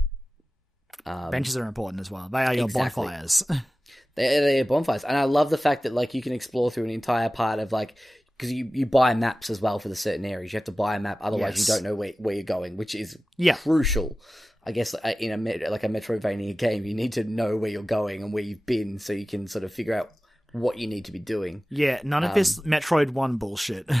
Um, Benches are important as well. They are your exactly. bonfires. They're, they're bonfires, and I love the fact that like you can explore through an entire part of like because you you buy maps as well for the certain areas. You have to buy a map, otherwise Yes. you don't know where where you're going, which is yeah, crucial. I guess uh, in a like a Metroidvania game, you need to know where you're going and where you've been, so you can sort of figure out what you need to be doing. yeah. None of Um, this Metroid One bullshit.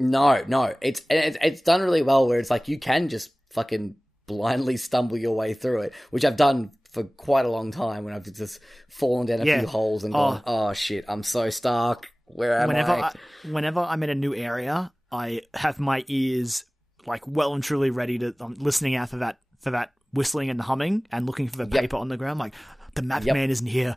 No, no, it's it's done really well. Where it's like you can just fucking blindly stumble your way through it, which I've done for quite a long time. When I've just fallen down a Yeah. few holes and gone, oh. shit, I'm so stuck. Where am whenever I? I, whenever I'm in a new area, I have my ears like well and truly ready to. I'm listening out for that for that whistling and humming and looking for the Yep. paper on the ground. Like the map Yep. man isn't here.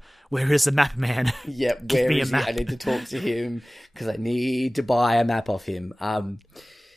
Where is the map man? Yep, Give where is he? I need to talk to him because I need to buy a map off him. Um,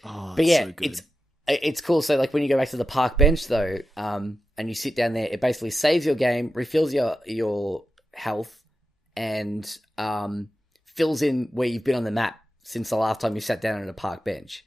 Oh, but yeah, so good. it's it- it's cool. So like when you go back to the park bench though, um, and you sit down there, it basically saves your game, refills your your health, and um, fills in where you've been on the map since the last time you sat down on a park bench,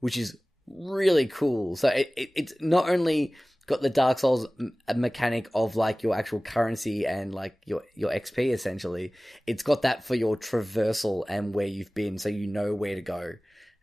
which is really cool. So it, it it's not only got the Dark Souls mechanic of like your actual currency and like your your XP essentially. It's got that for your traversal and where you've been, so you know where to go.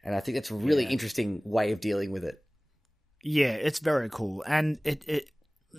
And I think that's a really Yeah. interesting way of dealing with it. Yeah, it's very cool, and it it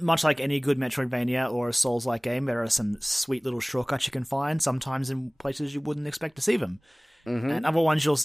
much like any good Metroidvania or a Souls-like game, there are some sweet little shortcuts you can find. Sometimes in places you wouldn't expect to see them, hmm and other ones you'll.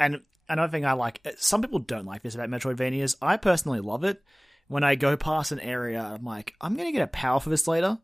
And another thing I like, uh, some people don't like this about Metroidvanias. I personally love it. When I go past an area, I'm like, I'm gonna get a power for this later.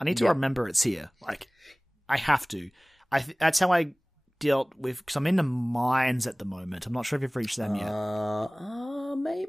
I need to Yeah. remember it's here. Like, I have to. I th- that's how I dealt with. Because I'm in the mines at the moment. I'm not sure if you've reached them yet. Uh, uh, maybe,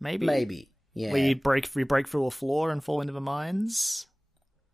Maybe, maybe, yeah. where you break you break through a floor and fall into the mines.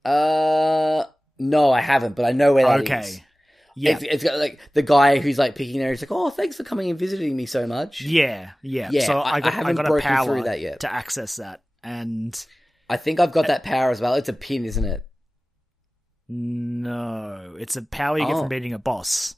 Uh, no, I haven't, but I know where that is. okay, yeah, It's, it's got like the guy who's like picking there. He's like, "Oh, thanks for coming and visiting me so much." yeah, yeah. Yeah, so I- I, I got, I, haven't got a power through that yet. to access that, and I think I've got that power as well. It's a pin, isn't it? No, it's a power you get Oh. from beating a boss.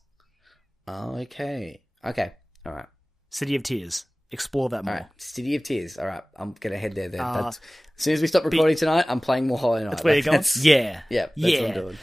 Oh, okay, okay, all right, City of Tears. Explore that all more. right. City of Tears. All right, I'm gonna head there then. Uh, that's, as soon as we stop recording tonight, I'm playing more Hollow Knight. That's where you're going. that's- Yeah, yeah, that's what Yeah. I'm doing.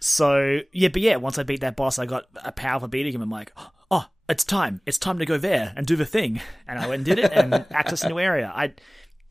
So yeah, but yeah, once I beat that boss, I got a power for beating him. I'm like, oh, it's time. It's time to go there and do the thing. And I went and did it and access a new area. I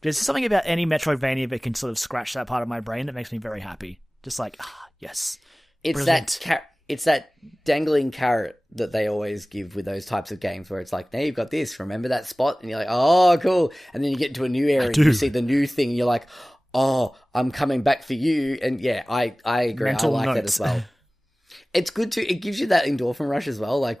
there's something about any Metroidvania that can sort of scratch that part of my brain that makes me very happy. Just like, ah, yes, It's Brilliant. that car- it's that dangling carrot that they always give with those types of games, where it's like, now you've got this. Remember that spot, and you're like, oh, cool. And then you get into a new area, and you see the new thing, and you're like, oh, I'm coming back for you. And yeah, I I agree. Mental I like that as well. it's good to it gives you that endorphin rush as well, like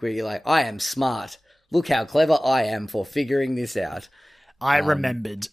where you're like, I am smart. Look how clever I am for figuring this out. I Um, remembered.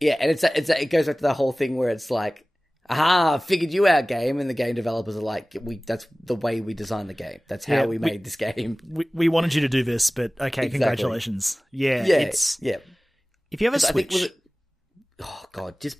Yeah, and it's a, it's a, it goes back to the whole thing where it's like, aha, figured you out, game, and the game developers are like, we that's the way we designed the game. That's how Yeah, we we- made this game. We, we wanted you to do this, but okay, Exactly. congratulations. Yeah, Yeah, it's yeah. if you have a think Switch, was it. Oh god, just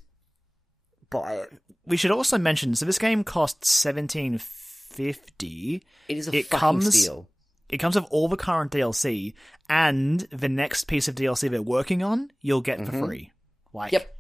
buy it. we should also mention. So this game costs seventeen fifty. It is a It fucking comes- steal. It comes with all the current DLC, and the next piece of DLC they're working on, you'll get for Mhm. free. Like, Yep.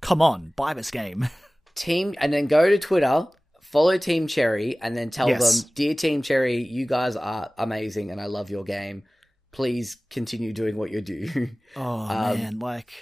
come on, buy this game. Team, and then go to Twitter, follow Team Cherry, and then tell Yes. them, dear Team Cherry, you guys are amazing, and I love your game. Please continue doing what you do. Oh Um, man, like,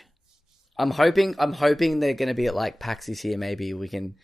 I'm hoping I'm hoping they're going to be at like PAX this year. Maybe we can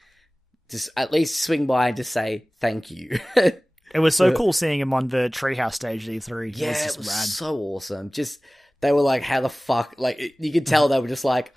just at least swing by and just say thank you. it was so cool seeing him on the Treehouse stage at E3. yeah, it was it was rad. so awesome. Just they were like, how the fuck? Like you could tell they were just like,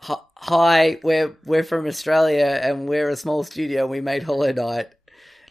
"Hi- we're we're from Australia and we're a small studio. and We made Hollow Knight.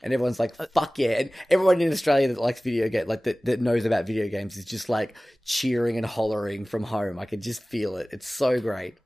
And everyone's like, "Fuck yeah!" And everyone in Australia that likes video game, like that, that knows about video games, is just like cheering and hollering from home. I can just feel it. It's so great.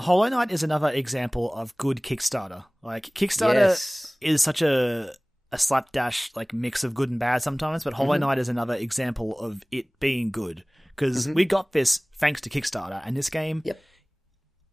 Hollow Knight is another example of good Kickstarter. Like Kickstarter yes, is such a a slapdash like mix of good and bad sometimes, but Hollow Mhm. Knight is another example of it being good because Mhm. we got this thanks to Kickstarter, and this game. Yep.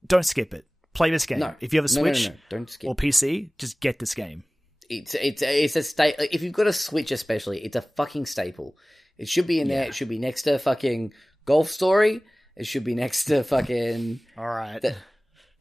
Don't skip it. Play this game. No. If you have a No, no, no, Switch Don't skip. or PC, just get this game. it's it's it's a state. If you've got a Switch, especially, it's a fucking staple. It should be in there. Yeah. It should be next to fucking Golf Story. It should be next to fucking. All right. The-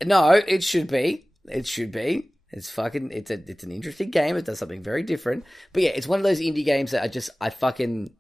no, it should be. It should be. It's fucking. It's a. It's an interesting game. It does something very different. But yeah, it's one of those indie games that I just. I fucking.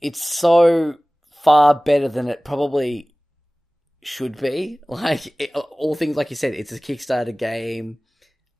It's so far better than it probably should be. Like it, all things, like you said, it's a Kickstarter game.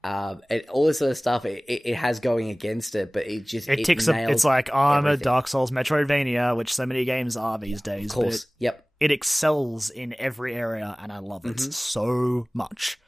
Um, and all this sort of stuff, it, it, it has going against it, but it just it ticks. A, it's like I'm a. Dark Souls Metroidvania, which so many games are these days. Of course. it, Yep. it excels in every area, and I love it Mhm. so much.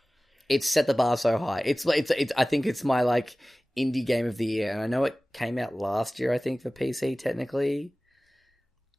It's set the bar so high. It's it's it's. I think it's my like indie game of the year, and I know it came out last year. I think for PC technically.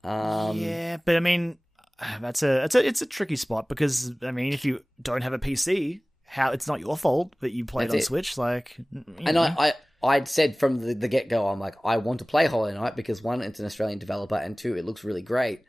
Um, yeah, but I mean, that's a it's a it's a tricky spot because I mean, if you don't have a PC, how it's not your fault that you played That's on it. Switch. Like, and know. I, I I'd said from the, the get go, I'm like, I want to play Hollow Knight because one, it's an Australian developer, and two, it looks really great.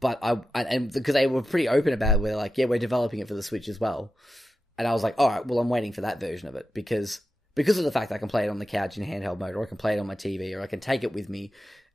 but I and, and because they were pretty open about it, we're like, yeah, we're developing it for the Switch as well. And I was like, all right, well, I'm waiting for that version of it because because of the fact I can play it on the couch in handheld mode, or I can play it on my TV, or I can take it with me.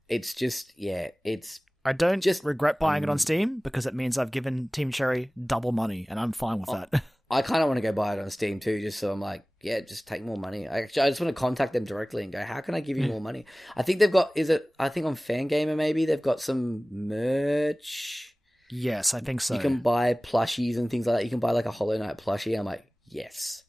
It's just, yeah, it's I don't Just- regret buying it on um, Steam because it means I've given Team Cherry double money, and I'm fine with Oh, that. I kind of want to go buy it on Steam too, just so I'm like, yeah, just take more money. I actually, I just want to contact them directly and go, how can I give you more money? I think they've got, is it? I think on Fangamer maybe they've got some merch. yes, I think so. You can buy plushies and things like that. You can buy like a Hollow Knight plushie. I'm like, yes,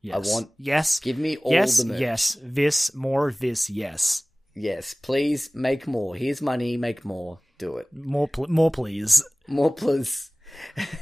yes. I want- yes, give me all yes, the merch. yes. This more of this. Yes, yes, please make more. Here's money, make more. Do it. more, pl- more, please. More, please.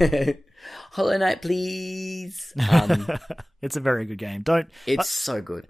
Hollow Knight, please. Um, it's a very good game. Don't. it's so good.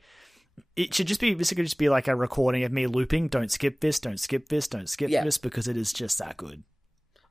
It should just be. This could just be like a recording of me looping. Don't skip this. Don't skip this. Don't skip Yeah. this because it is just that good.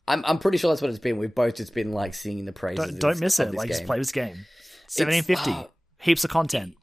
I'm I'm pretty sure that's what it's been. We've both just been like singing the praises. Don't, don't miss it. Like just game. play this game. Seventeen fifty. oh. Heaps of content.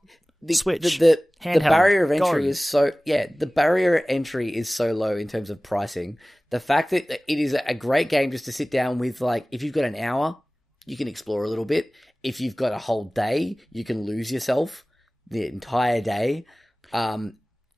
The, Switch. The, the, the barrier of entry Go. is so yeah. The barrier entry is so low in terms of pricing. The fact that it is a great game just to sit down with, like, if you've got an hour, you can explore a little bit. If you've got a whole day, you can lose yourself the entire day. Um,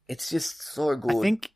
it's just so good. I think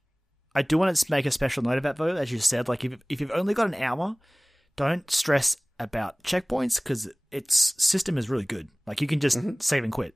I do want to make a special note about though, as you said, like if if you've only got an hour, don't stress about checkpoints because its system is really good. Like you can just Mhm. save and quit.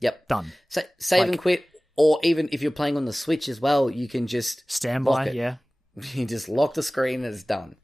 Yep, yep. Done. Sa- save and quit, or even if you're playing on the Switch as well, you can just Standby, yeah. you just lock the screen and it's done.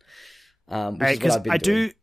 Um, which is what Because I've been I doing. do,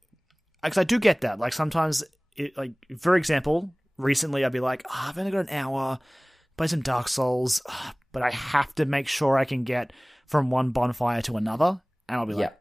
because I do get that. Like sometimes, it, like for example, recently I'd be like, oh, I've only got an hour, play some Dark Souls, ah, but I have to make sure I can get from one bonfire to another, and I'll be like,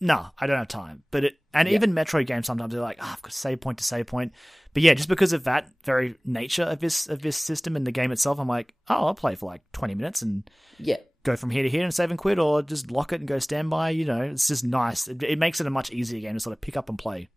no, I don't have time. But it, and Yeah. even Metroid games sometimes they're like, oh, I've got save point to save point. But yeah, just because of that very nature of this of this system and the game itself, I'm like, oh, I'll play for like 20 minutes and Yeah, go from here to here and save and quit, or just lock it and go standby. You know, it's just nice. It, it makes it a much easier game to sort of pick up and play.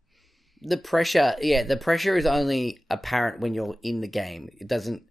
the pressure. Yeah, the pressure is only apparent when you're in the game. It doesn't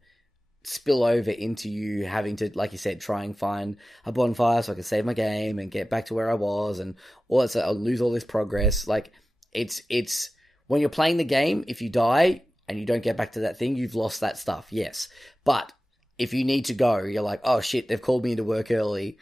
spill over into you having to, like you said, try and find a bonfire so I can save my game and get back to where I was, and all that. I'll lose all this progress. Like it's it's when you're playing the game. If you die and you don't get back to that thing, you've lost that stuff. Yes, but if you need to go, you're like, oh shit, they've called me into work early.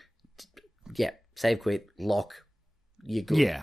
Yeah, save, quit, lock. You're good. Yeah,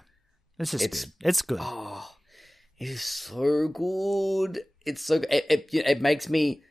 it's just It's- good. It's good. Oh, it is so good. It's so it, it it makes me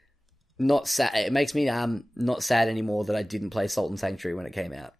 not sad. It makes me um not sad anymore that I didn't play Salt and Sanctuary when it came out.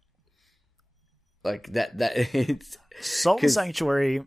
Like that that it's Salt and Sanctuary.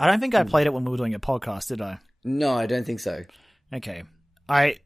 I don't think I played it when we were doing a podcast, did I? no, I don't think so. Okay, I.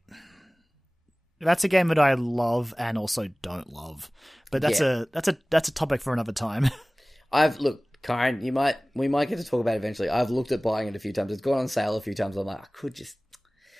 That's a game that I love and also don't love, but that's Yeah. a that's a that's a topic for another time. I've look, Karen, you might we might get to talk about it eventually. I've looked at buying it a few times. It's gone on sale a few times. I'm like, I could just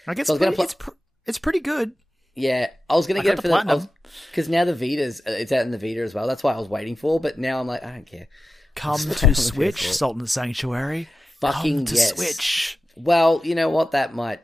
I guess So I pretty, pl- it's pr- it's pretty good. yeah. I was gonna I get it for the because now the Vita's uh, it's out in the Vita as well. That's why I was waiting for. But now I'm like, I don't care. Come That's what I to Switch. Salt and Sanctuary. Fucking Come to yes. Switch. Well, you know what? That might,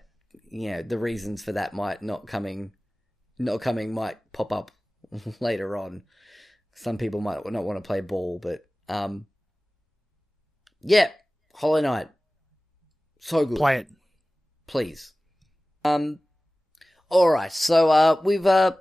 you know, the reasons for that might not coming, not coming might pop up later on. Some people might not want to play ball, but um, yeah, Hollow Knight, so good. Play it. please. Um, all right. So uh, we've uh,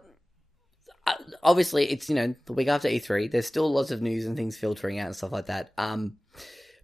uh, obviously it's you know the week after E3. There's still lots of news and things filtering out and stuff like that. Um,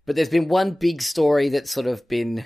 but there's been one big story that's sort of been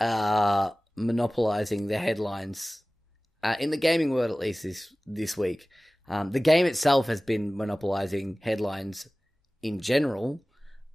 uh monopolizing the headlines uh, in the gaming world at least this this week. Um, the game itself has been monopolizing headlines in general.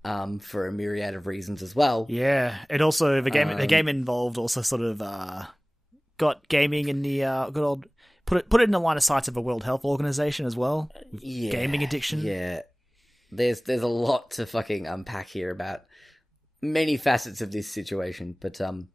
Um, for a myriad of reasons as well. Yeah, it also the game the Um, game involved also sort of uh, got gaming in the uh, good old put it put it in the line of sights of a World Health Organization as well. yeah, gaming addiction. Yeah, there's there's a lot to fucking unpack here about many facets of this situation, but um,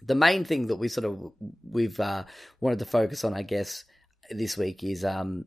the main thing that we sort of we've uh, wanted to focus on, I guess, this week is um,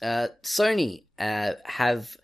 uh, Sony uh, have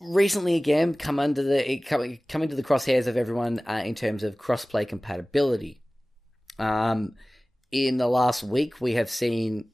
recently again come under the come, come the crosshairs of everyone uh, in terms of crossplay compatibility. Um, in the last week, we have seen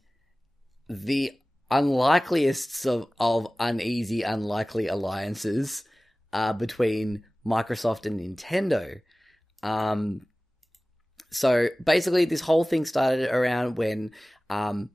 the unlikeliest of, of uneasy, unlikely alliances uh, between Microsoft and Nintendo. Um, so basically, this whole thing started around when, um,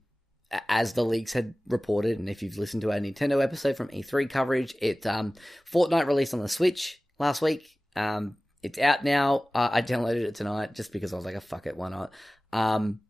as the leaks had reported, and if you've listened to our Nintendo episode from E3 coverage, it um, Fortnite released on the Switch last week. Um, it's out now. Uh, I downloaded it tonight just because I was like, oh, "Fuck it, why not?" Um,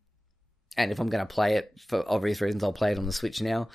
and if I'm going to play it for obvious reasons, I'll play it on the Switch now.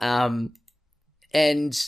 Um, and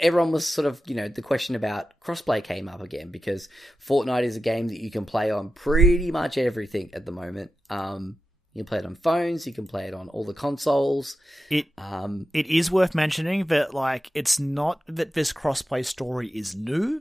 everyone was sort of, you know, the question about crossplay came up again because Fortnite is a game that you can play on pretty much everything at the moment. Um, you can play it on phones, you can play it on all the consoles. It um, it is worth mentioning that like it's not that this crossplay story is new.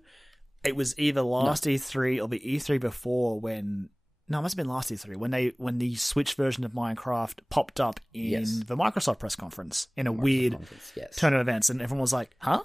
It was either last no. E3 or the E3 before when no, it must have been last E3 when they when the Switch version of Minecraft popped up in yes. the Microsoft press conference in a Microsoft weird yes. turn of events, and everyone was like, "Huh?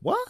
What?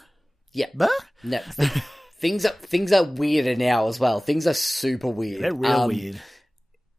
Yeah, but no." things are things are weirder now as well. Things are super weird. They're real um, weird.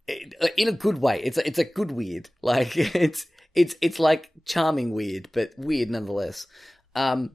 Uh, in a good way. It's a, it's a good weird. Like it's it's it's like charming weird, but weird nonetheless. Um,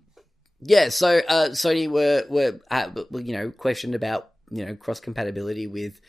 yeah. So uh, Sony were were uh, you know questioned about you know cross compatibility with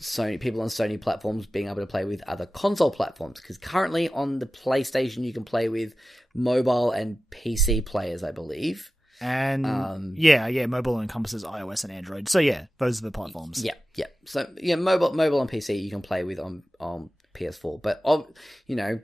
Sony people on Sony platforms being able to play with other console platforms because currently on the PlayStation you can play with mobile and PC players, I believe. And um, yeah, yeah, mobile encompasses iOS and Android. So yeah, those are the platforms. Yeah, yeah. So yeah, mobile, mobile and PC you can play with on on PS4, but you know,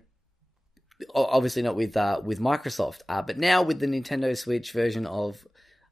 obviously not with uh, with Microsoft. Uh, but now with the Nintendo Switch version of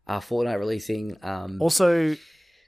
uh, Fortnite releasing, um, also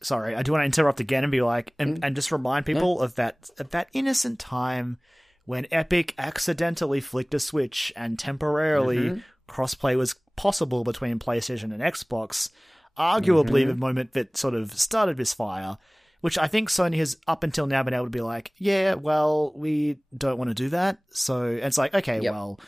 sorry, I do want to interrupt again and be like, and, mm. and just remind people of that of that innocent time when Epic accidentally flicked a switch and temporarily mm-hmm. crossplay was possible between PlayStation and Xbox. Arguably, mm-hmm. the moment that sort of started this fire, which I think Sony has up until now been able to be like, yeah, well, we don't want to do that. So it's like, okay, yep. well,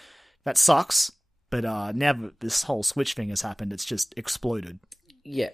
that sucks. But uh, now that this whole Switch thing has happened, it's just exploded. Yeah,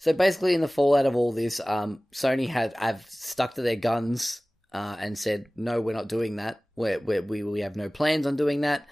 so basically, in the fallout of all this, um, Sony had have stuck to their guns uh, and said, "No, we're not doing that. We're, we're, we we have no plans on doing that.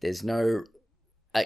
There's no." Uh,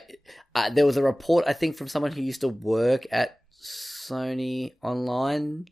uh, there was a report, I think, from someone who used to work at Sony Online,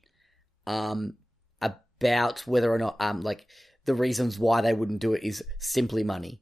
um, about whether or not, um, like the reasons why they wouldn't do it is simply money,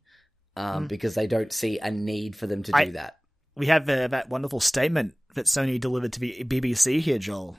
um, mm. because they don't see a need for them to do that. We have uh, that wonderful statement that Sony delivered to the BBC here, Joel,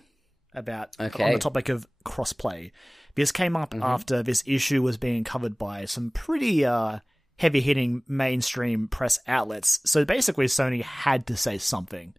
about okay. on the topic of crossplay. This came up mm-hmm. after this issue was being covered by some pretty uh, heavy hitting mainstream press outlets. So basically, Sony had to say something.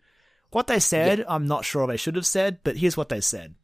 What they said, yeah. I'm not sure they should have said, but here's what they said.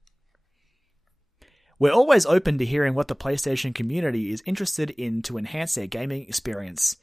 We're always open to hearing what the PlayStation community is interested in to enhance their gaming experience.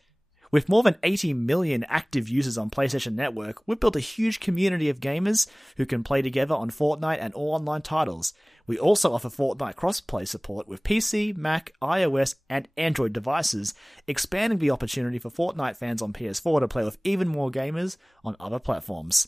With more than 80 million active users on PlayStation Network, we've built a huge community of gamers who can play together on Fortnite and all online titles. We also offer Fortnite crossplay support with PC, Mac, iOS, and Android devices, expanding the opportunity for Fortnite fans on PS4 to play with even more gamers on other platforms.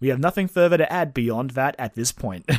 We have nothing further to add beyond that at this point.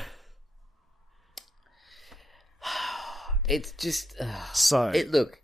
it's just uh, so. It look.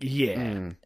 Yeah. Mm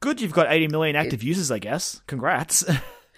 good you've got 80 million active it, users, I guess. Congrats.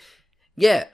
yeah.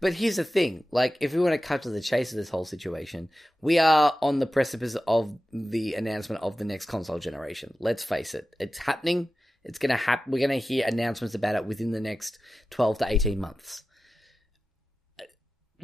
But here's the thing, like, if we want to cut to the chase of this whole situation, we are on the precipice of the announcement of the next console generation. Let's face it, it's happening. It's gonna happen. We're gonna hear announcements about it within the next twelve to eighteen months.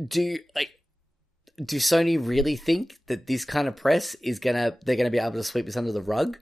Do like, do Sony really think that this kind of press is gonna they're gonna be able to sweep this under the rug?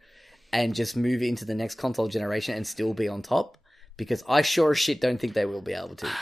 And just move into the next console generation and still be on top? Because I sure as shit don't think they will be able to.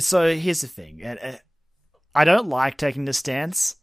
So here's the thing. I don't like taking the stance.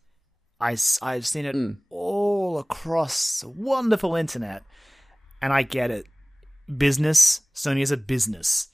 I, I've seen it mm. all across the wonderful internet, and I get it. Business, Sony is a business.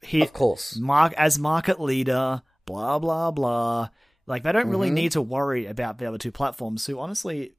He, of course. Mark as market leader, blah blah blah. Like they don't really mm-hmm. need to worry about the other two platforms, who honestly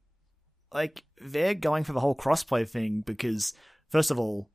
like they're going for the whole crossplay thing because first of all,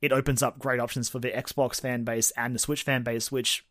it opens up great options for the Xbox fan base and the Switch fan base, which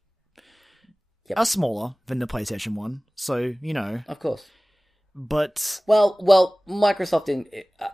yep. are smaller than the PlayStation One. So you know, of course. But Well, well, Microsoft in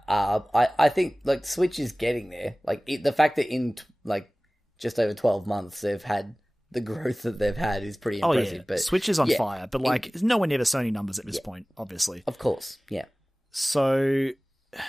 uh, I I think like Switch is getting there. Like it, the fact that in like just over twelve months they've had the growth that they've had is pretty oh yeah, But Switch is on yeah, fire. But like, it's nowhere near the Sony numbers at this point, obviously. of course, yeah, So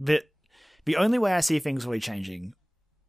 the the only way I see things really changing.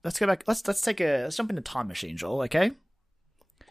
Let's go back. Let's let's take a let's jump into time machine, Joel. Okay,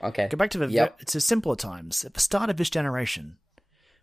okay, go back to the Yep. to simpler times at the start of this generation,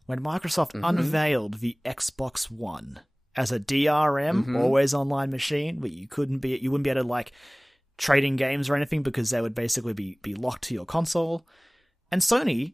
when Microsoft Mm-hmm. unveiled the Xbox One as a DRM, Mm-hmm. always online machine, where you couldn't be you wouldn't be able to like trading games or anything because they would basically be be locked to your console. And Sony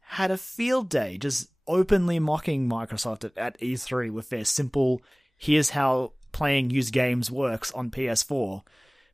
had a field day just openly mocking Microsoft at, at E3 with their simple here's how playing used games works on PS4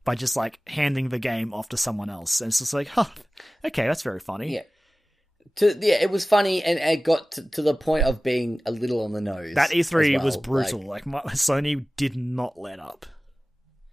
by just like handing the game off to someone else. And it's just like, huh, okay, that's very funny. yeah. To yeah, it was funny and it got to, to the point of being a little on the nose. That E3 well. was brutal. Like, Like, my, Sony did not let up.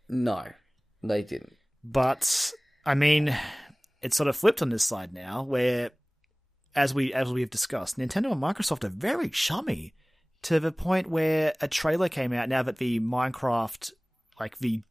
no, they didn't. But I mean, it's sort of flipped on this side now, where as we as we've discussed, Nintendo and Microsoft are very chummy to the point where a trailer came out now that the Minecraft, like the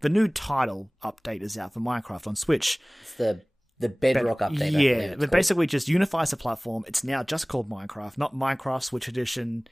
the new title update is out for Minecraft on Switch. It's the the Bedrock update. Yeah, but basically just unifies the platform. It's now just called Minecraft, not Minecraft Switch Edition,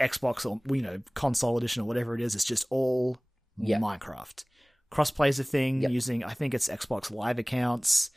Xbox or you know console edition or whatever it is. It's just all Yeah. Minecraft. Crossplay is a thing Yep. using I think it's Xbox Live accounts,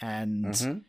and Mhm.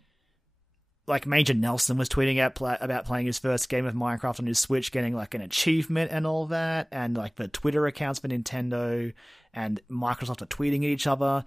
Like Major Nelson was tweeting out pla about playing his first game of Minecraft on his Switch, getting like an achievement and all that, and like the Twitter accounts for Nintendo and Microsoft are tweeting at each other.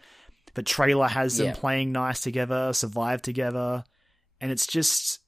The trailer has them Yeah. playing nice together, survive together, and it's just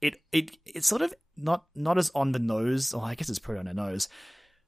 it it it's sort of not not as on the nose, or I guess it's pretty on the nose,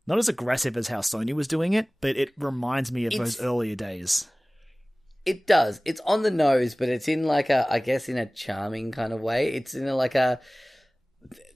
not as aggressive as how Sony was doing it, but it reminds me of those earlier days. It does. It's on the nose, but it's in like a, I guess, in a charming kind of way. It's in a, like a,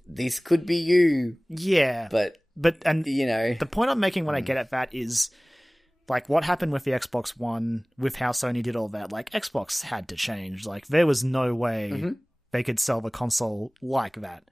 this could be you, Yeah, but but and you know, the point I'm making when I get at that is like what happened with the Xbox One, with how Sony did all that. Like Xbox had to change. Like there was no way Mhm. they could sell the console like that.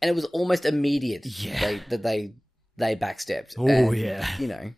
and it was almost immediate. Yeah. they, that they they backstepped. Oh, yeah. you know,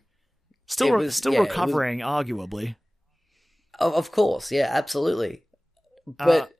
Still, re- was- still yeah, it was- recovering, arguably. Of, of course, yeah, absolutely, Uh, but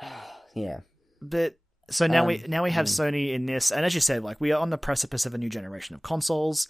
yeah, But so now Um, we now we have mm. Sony in this, and as you said, like we are on the precipice of a new generation of consoles.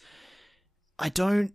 I don't.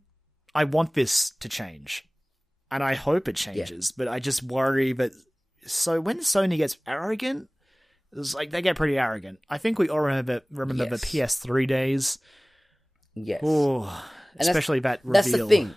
I want this to change, and I hope it changes. But I just worry that. So when Sony gets arrogant, it's like they get pretty arrogant. I think we all remember remember the PS3 days. yes. Oh, that's- especially that reveal. That's the thing.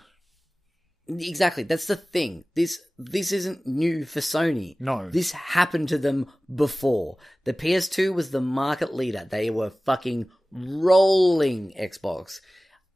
Exactly. That's the thing. This this isn't new for Sony. No. This happened to them before. The PS2 was the market leader. They were fucking rolling Xbox.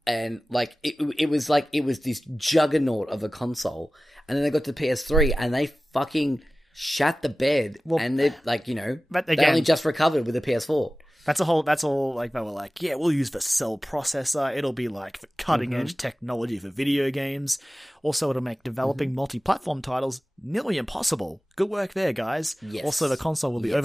And like it it was like it was this juggernaut of a console. And then they got to the PS3 and they fucking shat the bed Well, and they like, you know, but they only just recovered with the PS4. That's a whole. That's all. Like they were like, yeah, we'll use the cell processor. It'll be like the cutting Mm-hmm. edge technology for video games. Also, it'll make developing Mm-hmm. multi-platform titles nearly impossible. Good work there, guys. Yes. Also, the console will be Yes.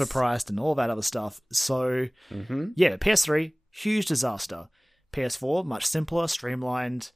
overpriced and all that other stuff. So, Mm-hmm. yeah, PS3 huge disaster. PS4 much simpler, streamlined,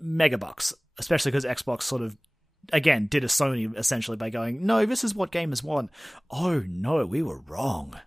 Mega megabucks. Especially because Xbox sort of again did a Sony essentially by going, no, this is what gamers want. Oh no, we were wrong.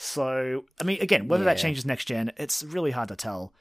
So, I mean, again, whether that changes next gen, it's really hard to tell.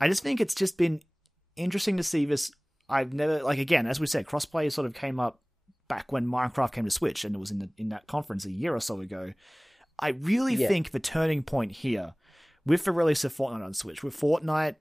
I just think it's just been interesting to see this. I've never, like, again, as we said, crossplay sort of came up back when Minecraft came to Switch, and it was in the, in that conference a year or so ago. I really Yeah. think the turning point here, with the release of Fortnite on Switch, with Fortnite,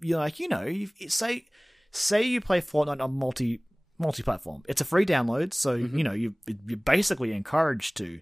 you're like, you know, you, say say you play Fortnite on multi multi platform, it's a free download, so Mm-hmm. you know you you're basically encouraged to.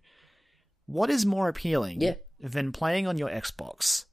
What is more appealing Yeah. than playing on your Xbox,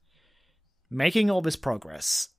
making all this progress,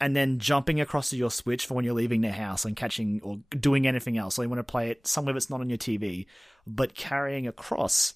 and then jumping across to your Switch for when you're leaving the house and catching or doing anything else, or you want to play it somewhere that's not on your TV, but carrying across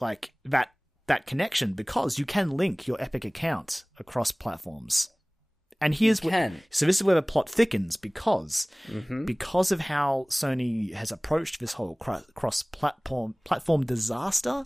like that that connection because you can link your Epic account across platforms. And here's can. so this is where the plot thickens because Mm-hmm. because of how Sony has approached this whole cross platform platform disaster.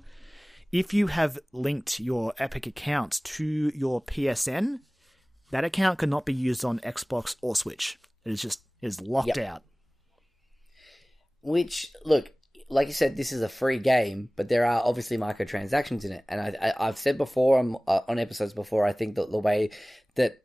If you have linked your Epic account to your PSN, that account cannot be used on Xbox or Switch. It is just it is locked Yep. out. Which, look, like you said, this is a free game, but there are obviously microtransactions in it. And I, I, I've said before on, uh, on episodes before, I think that the way that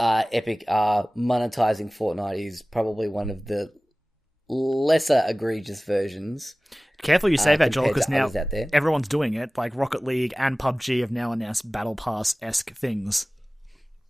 uh, Epic are monetizing Fortnite is probably one of the lesser egregious versions. Careful you say uh, that, Joel, because now everyone's doing it. Like Rocket League and PUBG have now announced Battle Pass esque things.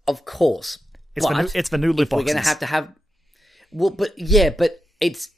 Of course, It's the new, it's the new loot if we're going to have to have, well, but yeah, but it's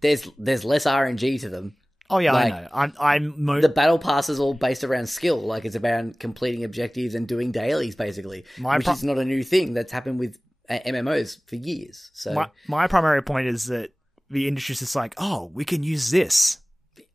there's there's less RNG to them. Oh yeah, like, I know. I'm I'm mo- the battle pass is all based around skill. Like it's about completing objectives and doing dailies, basically, My which pro- is not a new thing that's happened with uh, MMOs for years. So my my primary point is that the industry's just like, oh, we can use this.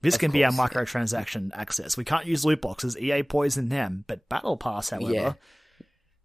This Of can be our course, microtransaction access. We can't use loot boxes. EA poisoned them, but Battle Pass, however, Yeah.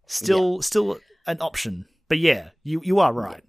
still still an option. But yeah, you you are right.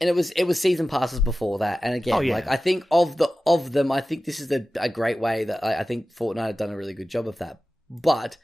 And it was it was season passes before that. And again, Oh, yeah. like I think of the of them, I think this is a, a great way that I, I think Fortnite have done a really good job of that. But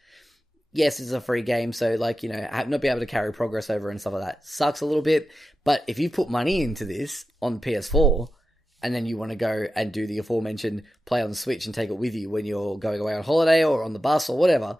yes, it's a free game, so like you know, not be able to carry progress over and stuff like that sucks a little bit. But if you put money into this on PS4, and then you want to go and do the aforementioned play on the Switch and take it with you when you're going away on holiday or on the bus or whatever,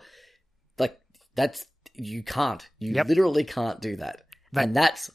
like that's you can't. You Yep. literally can't do that, That- and that's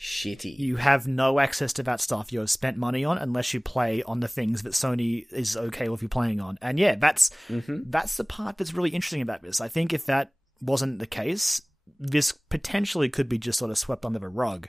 shitty. You have no access to that stuff you have spent money on unless you play on the things that Sony is okay with you playing on. And yeah, that's Mm-hmm. that's the part that's really interesting about this. I think if that wasn't the case, this potentially could be just sort of swept under the rug.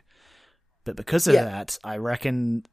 But because of Yeah. that, I reckon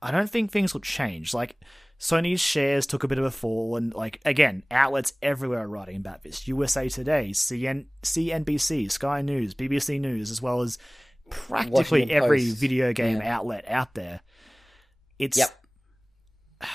I don't think things will change. Like Sony's shares took a bit of a fall, and like again, outlets everywhere are writing about this. USA Today, CN, CNBC, Sky News, BBC News, as well as practically every Post. video game Yeah. outlet out there. It's Yep.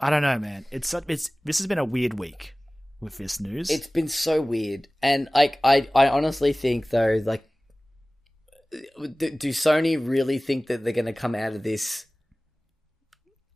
I don't know, man. It's it's this has been a weird week with this news. It's been so weird, and like I, I honestly think though, like, do, do Sony really think that they're going to come out of this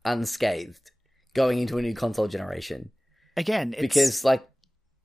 unscathed, going into a new console generation? again it's, Because like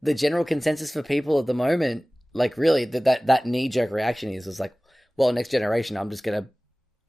the general consensus for people at the moment, like really that that, that knee jerk reaction is was like, well, next generation, I'm just gonna,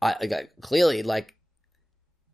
I, I clearly like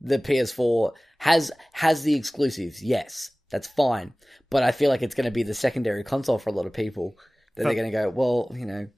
the PS4 has has the exclusives, yes, that's fine, but I feel like it's going to be the secondary console for a lot of people that But- they're going to go, well, you know,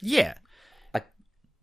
yeah.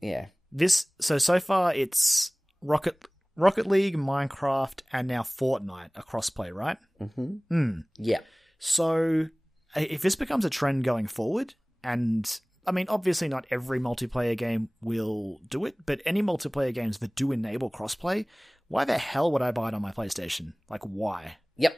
yeah, This so so far it's Rocket Rocket League, Minecraft, and now Fortnite a crossplay, right? hmm Hmm. yeah, So if this becomes a trend going forward, and I mean, obviously not every multiplayer game will do it, but any multiplayer games that do enable crossplay, why the hell would I buy it on my PlayStation? Like, why? Yep,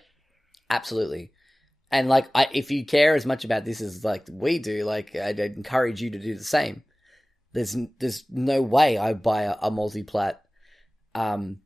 absolutely. And like, I, if you care as much about this as like we do, like I'd encourage you to do the same. There's there's no way I buy a, a multi-plat, um,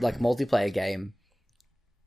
like multiplayer game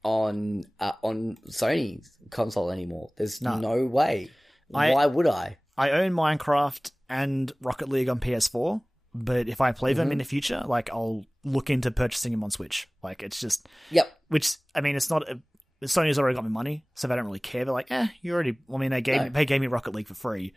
on uh, on Sony's console anymore. There's No. no, way. I- Why would I? I own Minecraft and Rocket League on PS4, but if I play them Mhm. in the future, like I'll look into purchasing them on Switch. Like it's just, Yep. which I mean, it's not. A, Sony's already got me money, so they don't really care. They're like, eh, you already. I mean, they gave No. they gave me Rocket League for free,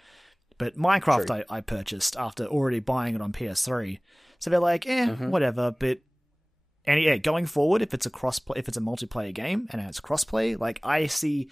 but Minecraft I, I purchased after already buying it on PS3. So they're like, eh, Mhm. whatever. But and yeah, going forward, if it's a cross if it's a multiplayer game and it's crossplay, like I see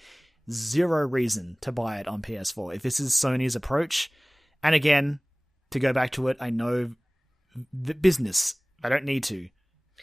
zero reason to buy it on PS4 if this is Sony's approach. And again, to go back to it, I know the business. I don't need to.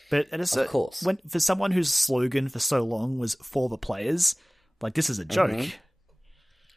But at a certain, course. when for someone whose slogan for so long was for the players, like this is a joke. Mhm.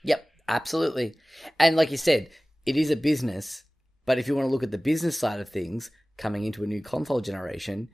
Yep, absolutely. And like you said, it is a business, but if you want to look at the business side of things, coming into a new console generation,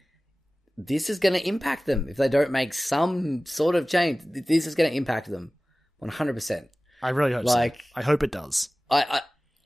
this is going to impact them. If they don't make some sort of change, this is going to impact them 100%. I really hope Like- so. I hope it does. I, I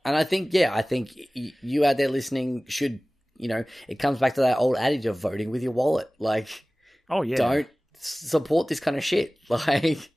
and I think yeah, I think y- you out there listening should, you know, it comes back to that old adage of voting with your wallet. Like Oh yeah. don't support this kind of shit. Like,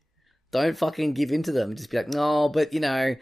don't fucking give in to them. Just be like, no, but you know,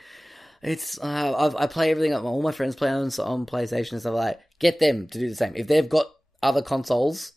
it's uh, I've, I play everything. All my friends play on on PlayStation and stuff like. That. Get them to do the same. If they've got other consoles,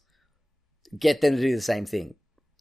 get them to do the same thing.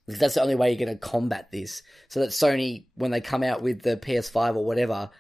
Because that's the only way you're going to combat this. So that Sony, when they come out with the PS5 or whatever,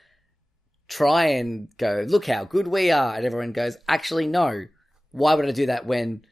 try and go, look how good we are. And everyone goes, actually, no. Why would I do that when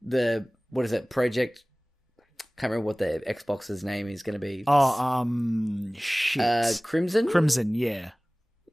the, what is it, Project, can't remember what the Xbox's name is going to be. Oh, um, shit. Uh, Crimson? Crimson, yeah.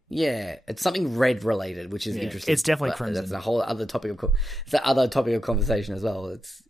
Yeah, it's something red related, which is Yeah, interesting. it's definitely But Crimson. That's a whole other topic of co- it's that other topic of conversation as well. It's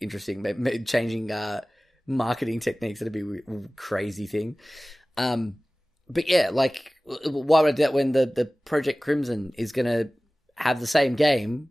interesting, changing uh, marketing techniques. That'd be a crazy thing. Um, but yeah, like, why would that when the the Project Crimson is gonna have the same game,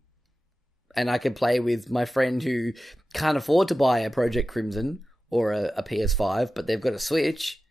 and I can play with my friend who can't afford to buy a Project Crimson or a, a PS5, but they've got a Switch,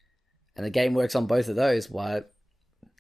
and the game works on both of those. Why?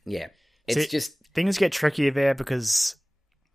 Yeah, it's See- just Things get trickier there because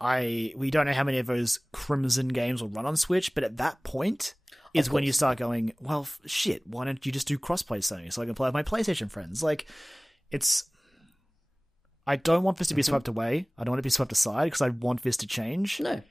I we don't know how many of those Crimson games will run on Switch, but at that point is when you start going, well, f- shit, why don't you just do crossplay Sony so I can play with my PlayStation friends? Like, it's. I don't want this to be Mm-hmm. swept away. I don't want it to be swept aside because I want this to change. no,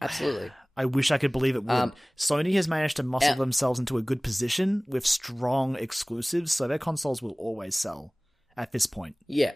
absolutely. I wish I could believe it would. Um, Sony has managed to muscle yeah. themselves into a good position with strong exclusives, so their consoles will always sell at this point. Yeah,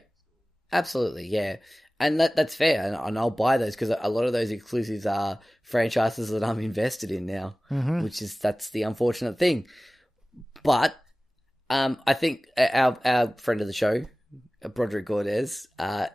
absolutely. Yeah, and that that's fair, and, and I'll buy those because a lot of those exclusives are franchises that I'm invested in now, Mm-hmm. which is that's the unfortunate thing. But um, I think our our friend of the show, Broderick Gordes, uh,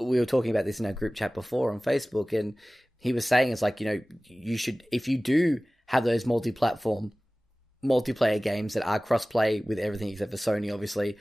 we were talking about this in our group chat before on Facebook, and he was saying it's like you know you should if you do have those multi-platform multiplayer games that are cross-play with everything except for Sony, obviously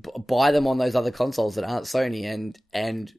b- buy them on those other consoles that aren't Sony and and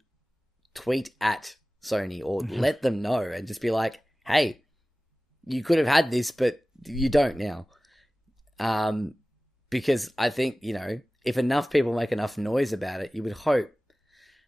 tweet at Sony or Mhm. let them know and just be like, "Hey, you could have had this, but you don't now." Um, because I think you know if enough people make enough noise about it, you would hope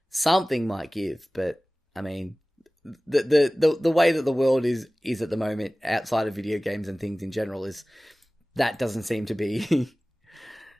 something might give. But I mean, the the the, the way that the world is is at the moment, outside of video games and things in general, is that doesn't seem to be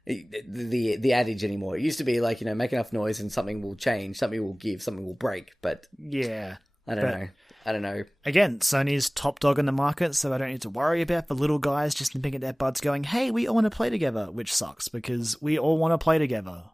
the the adage anymore. It used to be like you know make enough noise and something will change, something will give, something will break. But Yeah. I don't know. I don't know. Again, Sony's top dog in the market, so I don't need to worry about the little guys just nipping at their buds going, hey, we all want to play together, which sucks because we all want to play together.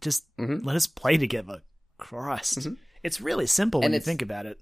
Just Mhm. let us play together. Christ. Mhm. It's really simple And when you think about it.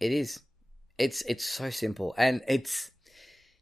It is. It's it's so simple, and it's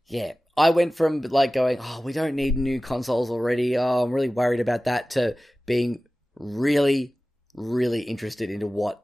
yeah. I went from like going, oh, we don't need new consoles already. Oh, I'm really worried about that. To being really, really interested into what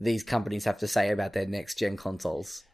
these companies have to say about their next gen consoles.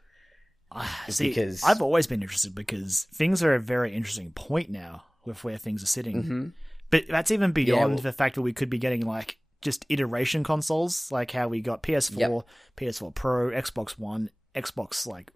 It's See, because- I've always been interested because things are a very interesting point now with where things are sitting. hmm But that's even beyond well- the fact that we could be getting like just iteration consoles, like how we got PS4, PS4 Pro, Xbox One, Xbox like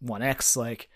One X, like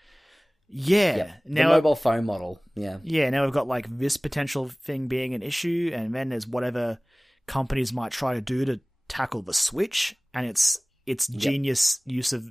yeah. Yeah, the Now mobile phone model. Yeah, yeah, now we've got like this potential thing being an issue, and then there's whatever companies might try to do to tackle the Switch and its its Yep. genius use of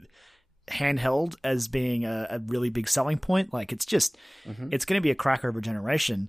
handheld as being a, a really big selling point. Like it's just Mhm. it's going to be a cracker of a generation,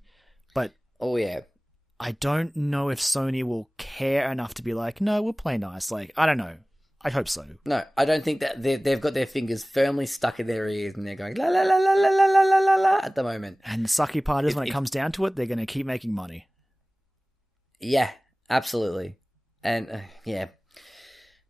but oh yeah, I don't know if Sony will care enough to be like, no, we'll play nice. Like I don't know. I hope so. No, I don't think that they they've got their fingers firmly stuck in their ears and they're going la la la la la la la la la la at the moment. And the sucky part is If- when it if- comes down to it, they're going to keep making money. Yeah, absolutely, and uh, yeah,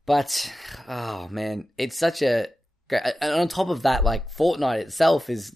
but oh man, it's such a great. And on top of that, like Fortnite itself is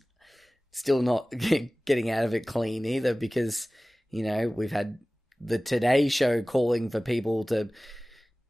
still not getting out of it clean either because you know we've had the Today Show calling for people to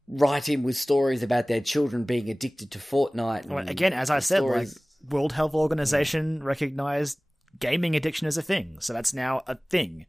write in with stories about their children being addicted to Fortnite. Well, again, as I said, like World Health Organization recognized gaming addiction as a thing, so that's now a thing.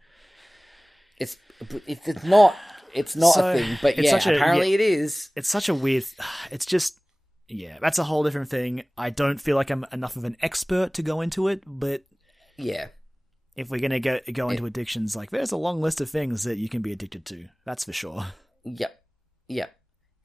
It's it's not, it's not So, a thing. But yeah, such a- apparently it is. It's such a weird. It's just yeah, that's a whole different thing. I don't feel like I'm enough of an expert to go into it, but Yeah, if we're gonna go go into addictions, like there's a long list of things that you can be addicted to. That's for sure. yep, yep.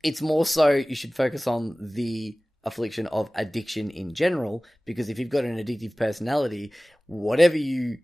It's more so you should focus on the affliction of addiction in general because if you've got an addictive personality, whatever you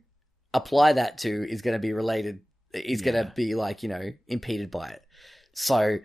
apply that to is going to be related. is going to be like you know impeded by it. So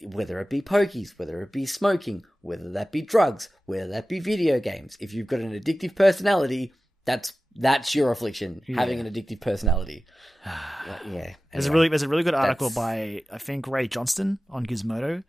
whether it be pokies, whether it be smoking, whether that be drugs, whether that be video games, if you've got an addictive personality, that's that's your affliction, having an addictive personality. yeah. There's a really there's a really good article That's- by I think Ray Johnston on Gizmodo.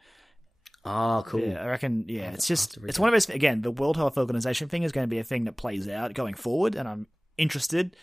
Oh, cool. Yeah, I reckon. Yeah, it's just have to read it's one of those. Again, the World Health Organization thing is going to be a thing that plays out going forward, and I'm interested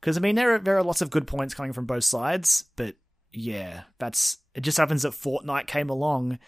because I mean there are there are lots of good points coming from both sides, but yeah, that's it. Just happens that Fortnite came along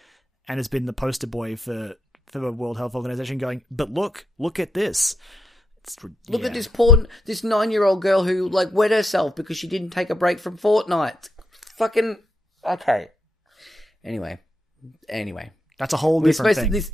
and has been the poster boy for for the World Health Organization, going, but look, look at this. It's, Look at this poor, this nine-year-old girl who like wet herself because she didn't take a break from Fortnite. Fucking okay. Anyway, anyway, That's a whole different thing. to this.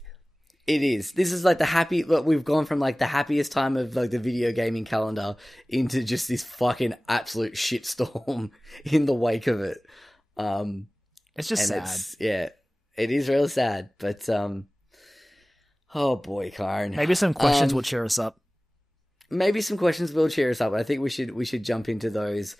It is. This is like the happy. Look, we've gone from like the happiest time of like the video gaming calendar into just this fucking absolute shitstorm in the wake of it. Um, it's just sad. it's yeah, it is real sad. But um, oh boy, Karen. Maybe some questions Um, will cheer us up. Maybe some questions will cheer us up. I think we should we should jump into those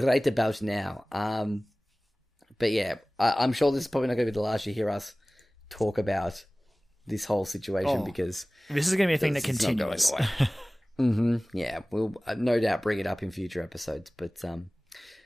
right about now. Um, but yeah, I, I'm sure this is probably not going to be the last you hear us talk about this whole situation Oh, because This is going to be a thing that it's not going continues. away. hmm Yeah, we'll uh, no doubt bring it up in future episodes. But um,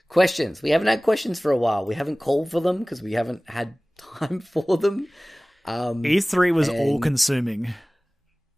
questions. We haven't had questions for a while. We haven't called for them because we haven't had time for them. Um, E3 was all And- consuming.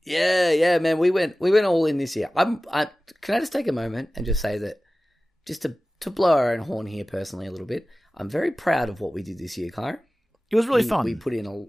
Yeah, yeah, man. We went we went all in this year. I'm I can I just take a moment and just say that just to to blow our own horn here personally a little bit. I'm very proud of what we did this year, Kyra. It was really we, fun. We put in a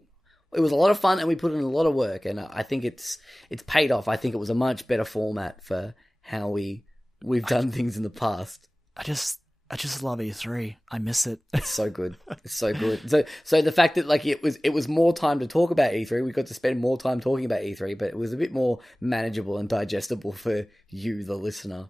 it was a lot of fun and we put in a lot of work and I think it's it's paid off. I think it was a much better format for how we we've done things in the past. I just I just love E3. I miss it. It's so good. It's so good. So so the fact that like it was it was more time to talk about E3. We got to spend more time talking about E3, but it was a bit more manageable and digestible for you, the listener.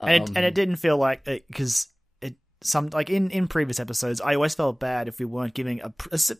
and, Um, it, and it didn't feel like because it, some like in in previous episodes, I always felt bad if we weren't giving a, pr- a s-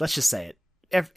let's just say it.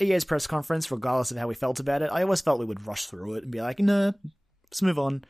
EA's press conference, regardless of how we felt about it, I always felt we would rush through it and be like, "No, let's move on."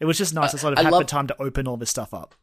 It was just nice to sort of I have love- the time to open all this stuff up.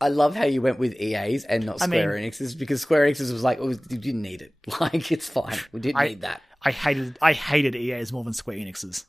I love how you went with EA's and not I Square mean- Enix's because Square Enix's was like, oh, you didn't need it. Like it's fine. We didn't I- need that. I hated I hated EA's more than Square Enix's.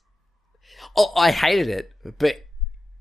Oh, I hated it, but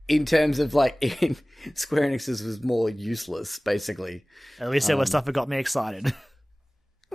in terms of like, in, Square Enix's was more useless, basically. At least there Um, was stuff that got me excited.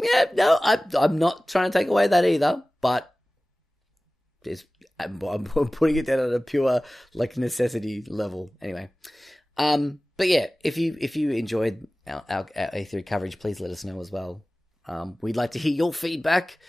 Yeah, no, I, I'm not trying to take away that either, but just I'm, I'm putting it down at a pure like necessity level. Anyway, um, but yeah, if you if you enjoyed our, our, our E3 coverage, please let us know as well. Um, we'd like to hear your feedback.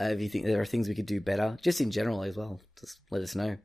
Uh, if you think there are things we could do better, just in general as well, just let us know.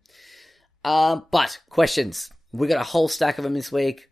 Um, but questions, we got a whole stack of them this week.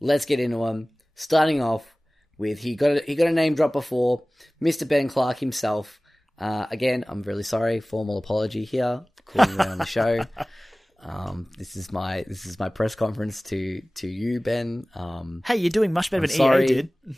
Let's get into them. Starting off with he got a, he got a name drop before, Mr. Ben Clark himself. Uh, again, I'm really sorry. Formal apology here calling on the show. Um, this is my this is my press conference to to you, Ben. Um, hey, you're doing much better I'm than sorry. EA did.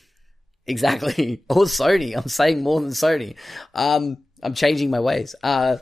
Exactly. Or Sony. I'm saying more than Sony. Um, I'm changing my ways. Uh,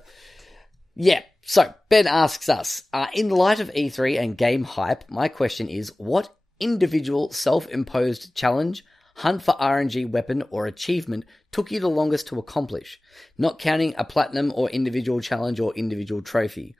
yeah. So Ben asks us, uh, in light of E3 and game hype, my question is, what individual self-imposed challenge, hunt for RNG weapon, or achievement took you the longest to accomplish? Not counting a platinum or individual challenge or individual trophy.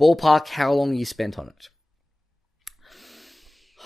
Ballpark, how long you spent on it?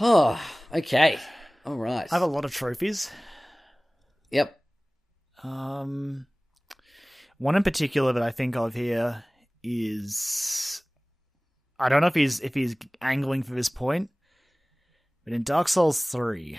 Oh, okay. All right. I have a lot of trophies. Yep. Um, one in particular that I think of here is I don't know if he's if he's angling for this point, but in Dark Souls three,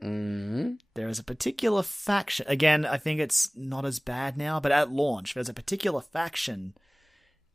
Mm-hmm. there is a particular faction. Again, I think it's not as bad now, but at launch, there's a particular faction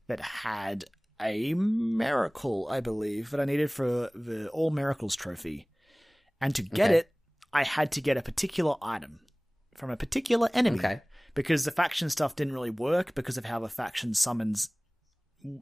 that had a miracle, I believe, that I needed for the All Miracles trophy. And to get Okay. it, I had to get a particular item from a particular enemy. Okay. Because the faction stuff didn't really work because of how the faction summons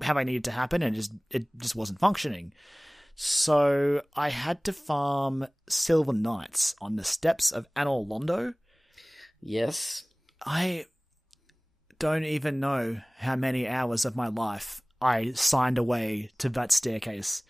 how I needed to happen and it just it just wasn't functioning. So I had to farm Silver Knights on the steps of Anor Londo. Yes. I don't even know how many hours of my life I signed away to that staircase.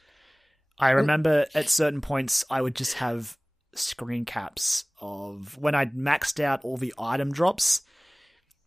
I remember at certain points I would just have screen caps of when I'd maxed out all the item drops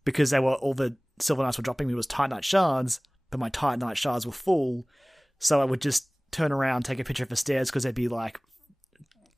because they were all the silver knights were dropping me was titanite shards, but my titanite shards were full, so I would just turn around, take a picture of the stairs because there'd be like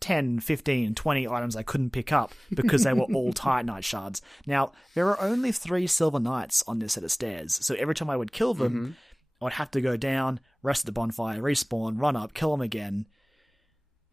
10, 15, 20 items I couldn't pick up because they were all titanite shards. Now, there are only three silver knights on this set of stairs, so every time I would kill them, Mm-hmm. I would have to go down, rest at the bonfire, respawn, run up, kill them again.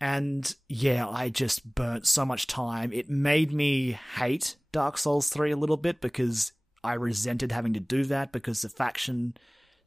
And yeah, I just burnt so much time. It made me hate Dark Souls 3 a little bit because I resented having to do that because the faction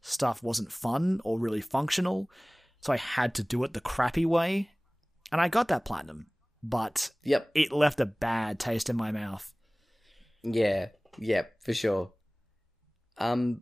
stuff wasn't fun or really functional. So I had to do it the crappy way. And I got that platinum, but Yep. it left a bad taste in my mouth. Yeah, yeah, for sure. Um,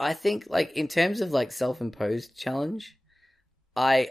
I think like in terms of like self-imposed challenge, I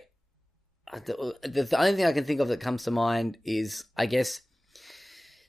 the, the only thing I can think of that comes to mind is I guess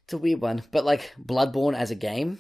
it's a weird one, but like Bloodborne as a game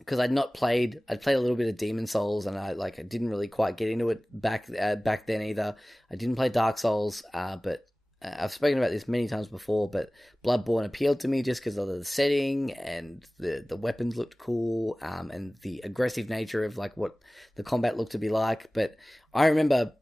because I'd not played. I'd played a little bit of Demon Souls, and I like I didn't really quite get into it back uh, back then either. I didn't play Dark Souls, uh, but uh, I've spoken about this many times before. But Bloodborne appealed to me just because of the setting and the the weapons looked cool, um, and the aggressive nature of like what the combat looked to be like. But I remember.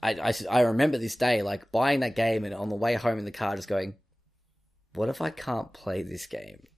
I, I, I remember this day, like buying that game and on the way home in the car, just going, "What if I can't play this game?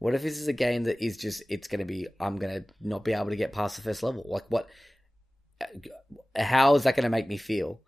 What if this is a game that is just it's going to be I'm going to not be able to get past the first level? Like what how is that going to make me feel?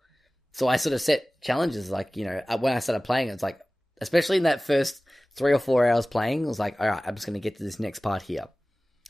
So I sort of set challenges like, you know, uh, when I started playing it's like especially in that first 3 or 4 hours playing, I was like, all right, I'm just going to get to this next part here.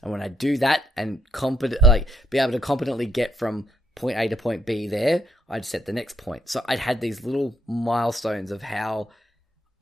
And when I do that and competent like be able to competently get from point A to point B there, I'd set the next point. So I'd had these little milestones of how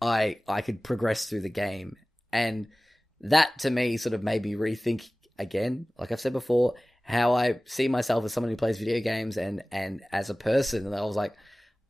I I could progress through the game. And that to me sort of made me rethink again, like I've said before, how I see myself as someone who plays video games and and as a person. And I was like,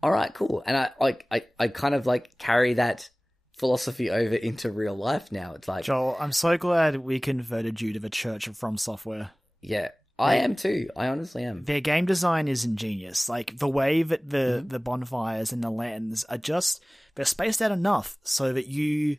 all right, cool. And I like I, I kind of like carry that philosophy over into real life now. It's like Joel, I'm so glad we converted you to the Church of From Software. yeah, I am too. I honestly am. Their game design is ingenious. Like the way that the mm-hmm. the bonfires and the lanterns are just they're spaced out enough so that you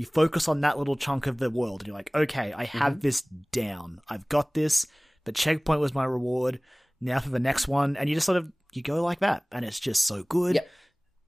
you focus on that little chunk of the world and you're like, okay, I have this down. I've got this. The checkpoint was my reward. Now for the next one, and you just sort of you go like that, and it's just so good. Yep.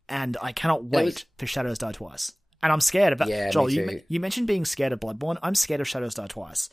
And I cannot wait was- for Shadows Die Twice. And I'm scared about Yeah, Joel. You, you mentioned being scared of Bloodborne. I'm scared of Shadows Die Twice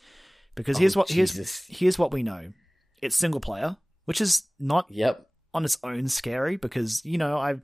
because Oh, here's what here's here's what we know. It's single player, which is not Yep. on its own scary because you know I've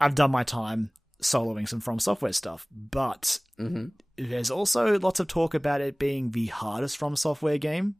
I've done my time soloing some From Software stuff, but hmm there's also lots of talk about it being the hardest From Software game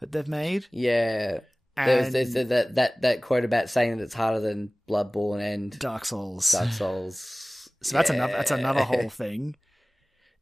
that they've made. Yeah. And There's, there's that, that that quote about saying that it's harder than Bloodborne and Dark Souls. Dark Souls. So that's another that's another whole thing.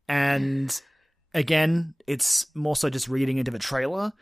And again, it's more so just reading into the trailer,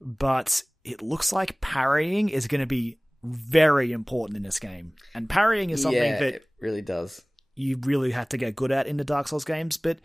but it looks like parrying is going to be very important in this game. And parrying is something yeah, that it really does. You really have to get good at in the Dark Souls games, but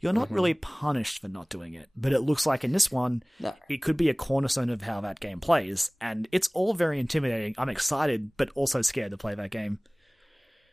you're not Mhm. really punished for not doing it. But it looks like in this one, No. it could be a cornerstone of how that game plays, and it's all very intimidating. I'm excited, but also scared to play that game.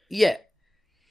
Yeah,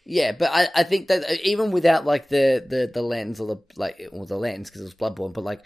yeah, but I, I think that uh, even without like the the the lens or the like or the lens because it was Bloodborne, but like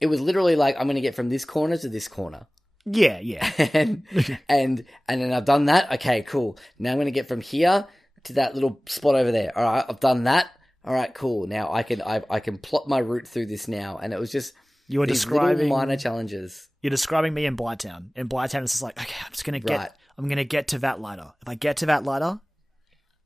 it was literally like I'm gonna get from this corner to this corner, Yeah, yeah. and and and then I've done that. Okay, cool. Now I'm gonna get from here to that little spot over there. All right, I've done that. All right, cool. Now I can I I can plot my route through this now, and it was just You were describing minor challenges. You're describing me in Blighttown. In Blighttown, it's just like, okay, I'm just gonna get, Right. I'm gonna get to that ladder. If I get to that ladder,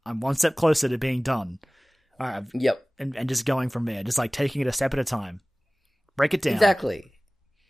I'm one step closer to being done. All right, Yep, and and just going from there, just like taking it a step at a time. Break it down. Exactly.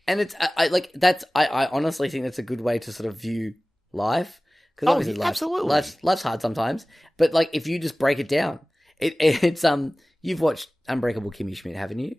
And it's I, I like that's I, I honestly think that's a good way to sort of view life because Oh, obviously yeah, life, absolutely. life's, life's hard sometimes. But like if you just break it down, it it's um you've watched Unbreakable Kimmy Schmidt, haven't you?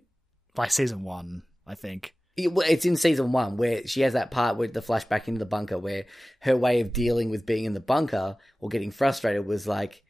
By season one, I think. It- It's in season one where she has that part with the flashback into the bunker where her way of dealing with being in the bunker or getting frustrated was like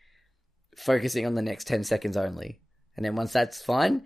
focusing on the next 10 seconds only. And then once that's fine,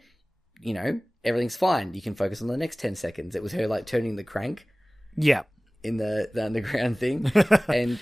you know, everything's fine. You can focus on the next 10 seconds. It was her like turning the crank. Yeah, in the, the underground thing, and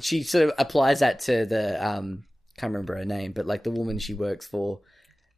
she sort of applies that to the um can't remember her name, but like the woman she works for,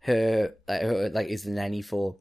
her, like, her like is the nanny for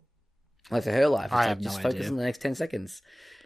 like for her life. It's I like have no just focus idea. on the next ten seconds.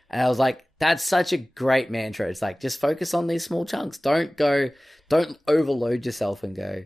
And I was like, that's such a great mantra. It's like just focus on these small chunks. Don't go, don't overload yourself and go,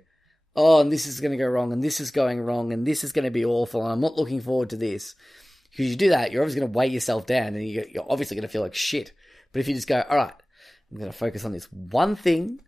oh, and this is going to go wrong, and this is going wrong, and this is going to be awful, and I'm not looking forward to this. Because you do that, you're obviously going to weigh yourself down, and you're obviously going to feel like shit. But if you just go, all right, I'm going to focus on this one thing.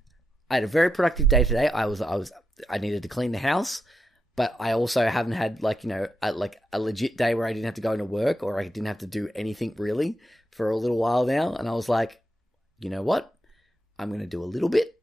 I had a very productive day today. I was, I was, I needed to clean the house, but I also haven't had like you know, a, like a legit day where I didn't have to go into work or I didn't have to do anything really for a little while now. And I was like, you know what? I'm going to do a little bit.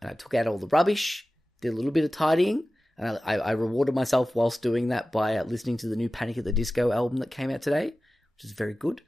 And I took out all the rubbish, did a little bit of tidying, and I, I, rewarded myself whilst doing that by uh, listening to the new Panic at the Disco album that came out today, which is very good.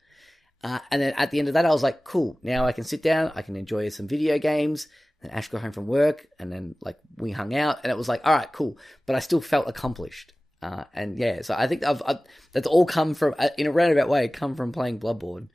Uh, and then at the end of that, I was like, cool, now I can sit down, I can enjoy some video games. Then Ash got home from work, and then like we hung out, and it was like, all right, cool. But I still felt accomplished. Uh, and yeah, so I think I've, I've that's all come from uh, in a roundabout way, come from playing Bloodborne.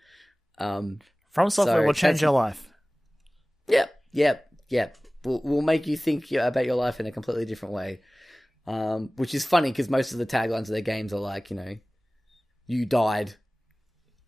Um, From software So will change your life. Yep, yep, yep. We'll, we'll make you think about your life in a completely different way. Um, which is funny because most of the taglines of their games are like, you know, you died.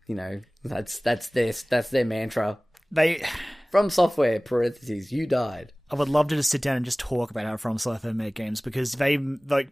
You know, that's that's their that's their mantra They, from software. Parentheses, you died. I would love to just sit down and just talk about how From Software make games because they like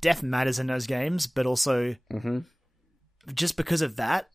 death matters in those games, but also hmm just because of that,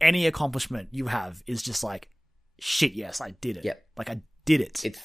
any accomplishment you have is just like, shit, yes, I did it. Yep. Like I did it. It's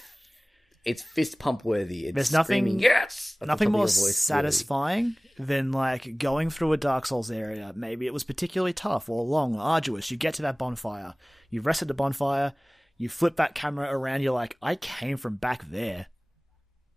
it's fist pump worthy. It's There's nothing- yes. Nothing more your voice worthy. satisfying than like going through a Dark Souls area. Maybe it was particularly tough or long or arduous. You get to that bonfire, you rest at the bonfire, you flip that camera around. You're like, I came from back there.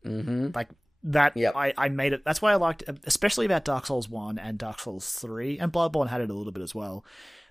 Mhm. Like that. Yep. I I made it. That's why I liked, especially about Dark Souls one and Dark Souls three, and Bloodborne had it a little bit as well.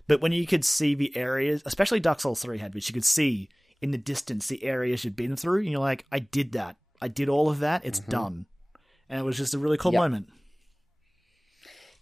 But when you could see the areas, especially Dark Souls three had, which you could see in the distance the areas you'd been through, and you're like, I did that. I did all of that. It's done. And it was just a really cool Mm-hmm. Yep. moment.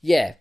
Yeah.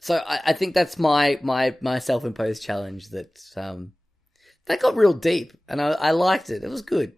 So I, I think that's my my my self imposed challenge that um that got real deep and I, I liked it. It was good.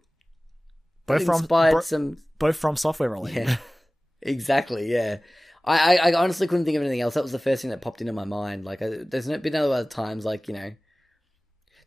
Both from bro- some both from software related. Yeah. exactly, yeah. I, I, I honestly couldn't think of anything else. That was the first thing that popped into my mind. Like, I, there's no, been other times, like, you know,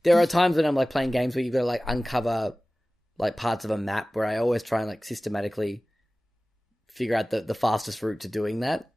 there are times when I'm like playing games where you've got to like uncover like parts of a map where I always try and like systematically figure out the, the fastest route to doing that.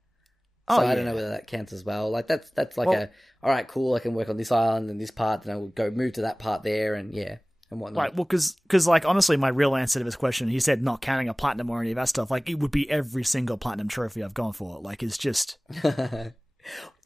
Oh, so I don't know whether that counts as well. Like that's that's like Well- a all right, cool. I can work on this island and this part, then I will go move to that part there, and yeah, and whatnot. Right, well, because, like, honestly, my real answer to this question, he said not counting a platinum or any of that stuff, like, it would be every single platinum trophy I've gone for. Like, it's just,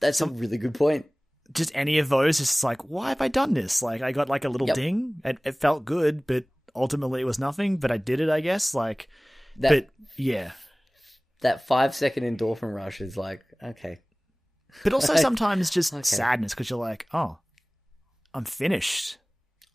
that's a really good point. Just any of those, it's like, why have I done this? Like, I got, like, a little Yep. ding. It, it felt good, but ultimately it was nothing, but I did it, I guess. Like, That but, yeah. that five second endorphin rush is like okay, But also sometimes just okay. sadness, because you're like, oh, I'm finished.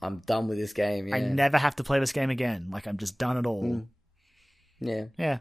I'm done with this game. Yeah, I never have to play this game again. Like, I'm just done it all. Mm. yeah. Yeah.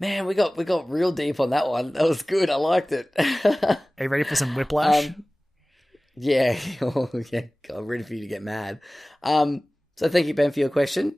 Man, we got we got real deep on that one. That was good. I liked it. Are you ready for some whiplash? Um, yeah, oh, yeah. I'm ready for you to get mad. Um, so thank you, Ben, for your question.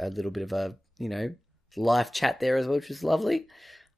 A little bit of a you know live chat there as well, which is lovely.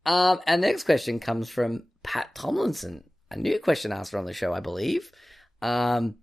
Um, our next question comes from Pat Tomlinson, a new question asked on the show, I believe. Um,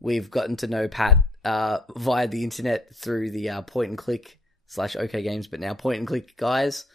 we've gotten to know Pat uh, via the internet through the uh, point and click slash OK Games, but now point and click guys.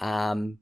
Um,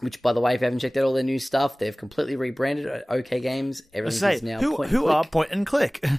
which, by the way, if you haven't checked out all their new stuff, they've completely rebranded OK Games. Everything say, is now who, point who and click. are point and click?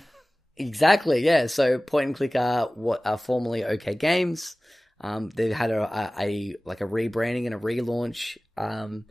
Exactly, yeah. So Point and Click are what are formerly OK Games. Um, they've had a, a, a like a rebranding and a relaunch. Um,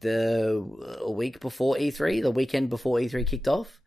the a week before E3, the weekend before E3 kicked off.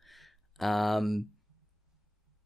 Um,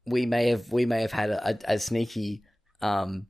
we may have we may have had a, a, a sneaky um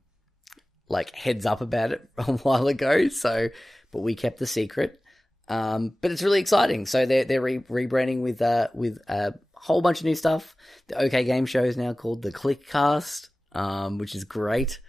like heads up about it a while ago. So, but we kept the secret. Um, but it's really exciting. So they're they're re- rebranding with uh with a whole bunch of new stuff. The OK Game Show is now called the Clickcast, um, which is great.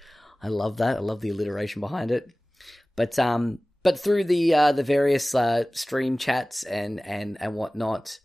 I love that. I love the alliteration behind it. But um, but through the uh, the various uh, stream chats and and and whatnot,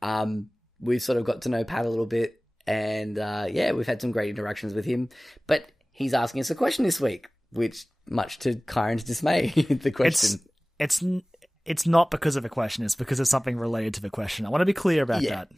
um, we've sort of got to know Pat a little bit. and uh, yeah, we've had some great interactions with him. But he's asking us a question this week, which, much to Kyron's dismay, the question. It's it's it's not because of a question. It's because of something related to the question. I want to be clear about Yeah. that.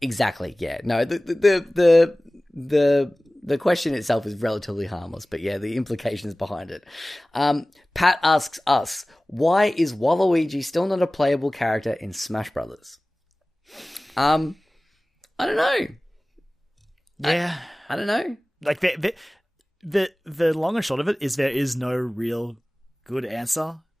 Exactly. Yeah. No. The the the the the, question itself is relatively harmless, but yeah, the implications behind it. Um, Pat asks us, why is Waluigi still not a playable character in Smash Brothers? Um, I don't know. Yeah, I don't know. like the, the the the long and short of it is there is no real good answer.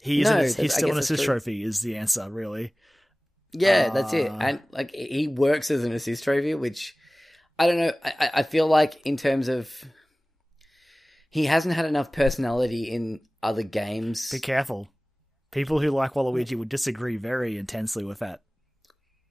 He is No, that's- he's still an assist trophy is the answer really. Yeah, that's it. Uh, And like he works as an assist trophy, which I don't know. I, I- I feel like in terms of he hasn't had enough personality in other games. Be careful. People who like Waluigi would disagree very intensely with that.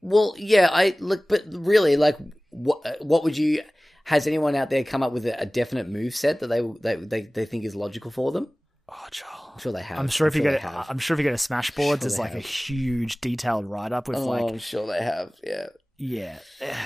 Well, yeah, I look, but really, like, what what would you? Has anyone out there come up with a, a definite move set that they, they they they think is logical for them? Oh, Joel. I'm sure they have. I'm sure if you they go to have. I'm sure if you go to Smashboards, Sure they like a huge detailed write up with oh, like I'm sure they have. Yeah. yeah.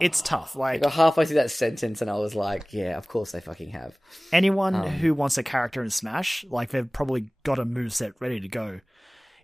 It's tough. I Like got halfway through that sentence and I was like, yeah, of course they fucking have. anyone Um, who wants a character in Smash, like they've probably got a move set ready to go.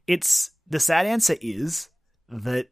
It's the sad answer is that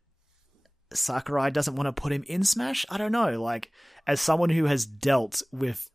Sakurai doesn't want to put him in Smash. I don't know. Like as someone who has dealt with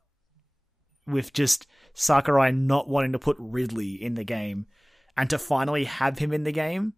with just Sakurai not wanting to put Ridley in the game and to finally have him in the game,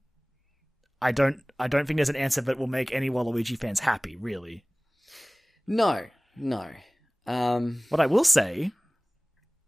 I don't I don't think there's an answer that will make any Waluigi fans happy, really. No, no. Um, What I will say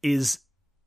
is,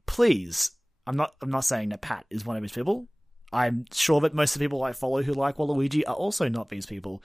please, I'm not. I'm not saying that Pat is one of his people. I'm sure that most of the people I follow who like Waluigi are also not these people.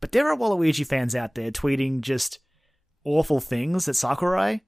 But there are Waluigi fans out there tweeting just awful things at Sakurai,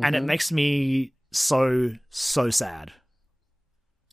and it mhm. makes me so so sad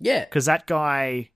yeah, because that guy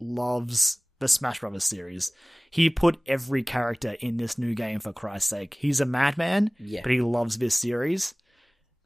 loves the Smash Brothers series. He put every character in this new game for Christ's sake. He's a madman, yeah, but he loves this series.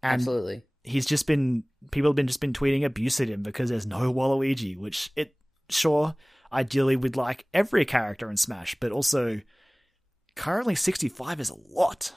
And absolutely. he's just been people have been just been tweeting abuse at him because there's no Waluigi, which it sure ideally we'd like every character in Smash, but also currently 65 is a lot.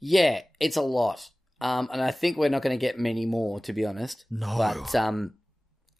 Yeah, it's a lot. Um, and I think we're not going to get many more, to be honest. No. But um,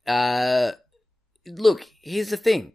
uh, look, here's the thing.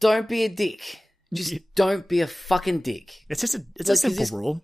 Don't be a dick. Just Yeah. don't be a fucking dick. It's just a it's Like, a simple this- rule.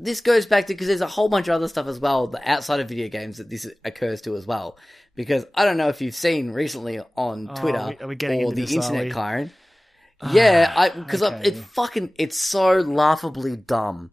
This goes back to because there's a whole bunch of other stuff as well that outside of video games that this occurs to as well. Because I don't know if you've seen recently on Oh, Twitter are we- are we or into the internet? Kyron. Yeah, I because okay. it fucking it's so laughably dumb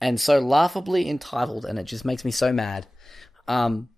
and so laughably entitled, and it just makes me so mad. Um,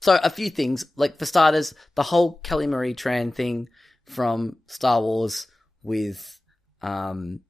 so a few things like for starters, the whole Kelly Marie Tran thing from Star Wars with um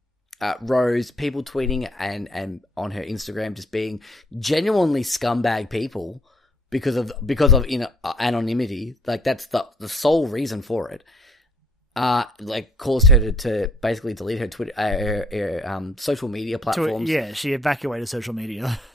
uh, Rose, people tweeting and and on her Instagram just being genuinely scumbag people because of because of in, uh, anonymity. Like that's the the sole reason for it. Uh, like caused her to, to basically delete her Twitter, uh, her, her um, social media platforms. yeah, she evacuated social media.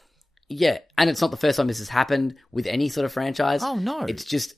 Yeah, and it's not the first time this has happened with any sort of franchise. Oh no. It's just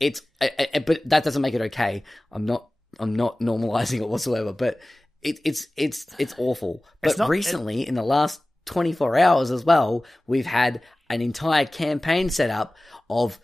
it's uh, uh, but that doesn't make it okay. I'm not I'm not normalizing it whatsoever, but it, it's it's it's awful. But It's not- recently, in the last 24 hours as well, we've had an entire campaign set up of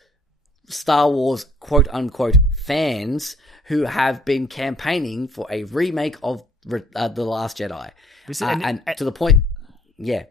Star Wars quote unquote fans who have been campaigning for a remake of uh, the Last Jedi, is- Uh, and- and, and- to the point, yeah,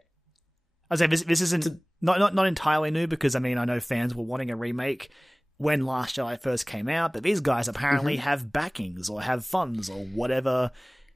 I say this, this isn't not, not not entirely new because I mean I know fans were wanting a remake when Last Jedi first came out, but these guys apparently Mm-hmm. have backings or have funds or whatever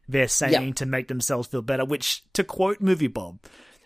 they're saying Yeah. to make themselves feel better. Which, to quote Movie Bob,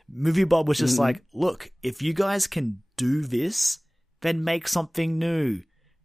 Movie Bob was just Mhm. like, "Look, if you guys can do this, then make something new.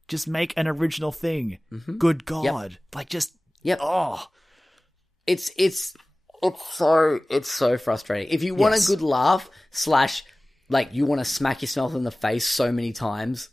Just make an original thing. Mhm. Good God, like just Yep. oh." it's it's it's so it's so frustrating. If you want Yes. a good laugh slash like you want to smack yourself in the face so many times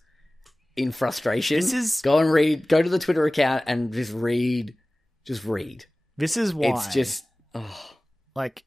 in frustration, This is- go and read. Go to the Twitter account and just read. Just read. This is why It's just oh, like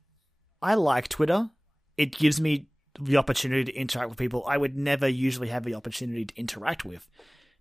I like Twitter. It gives me the opportunity to interact with people I would never usually have the opportunity to interact with.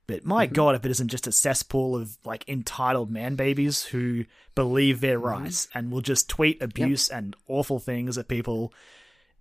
But my mm-hmm. god, if it isn't just a cesspool of like entitled man babies who believe they're mm-hmm. right and will just tweet abuse and awful things at people,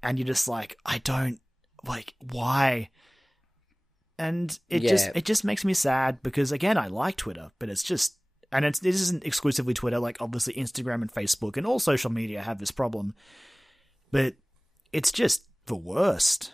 and you're just like, I don't like why. And it just it just makes me sad because again I like Twitter, but it's just and it's this isn't exclusively Twitter, like obviously Instagram and Facebook and all social media have this problem. But it's just the worst.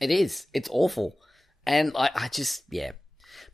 It is. It's awful. And I, I just, yeah.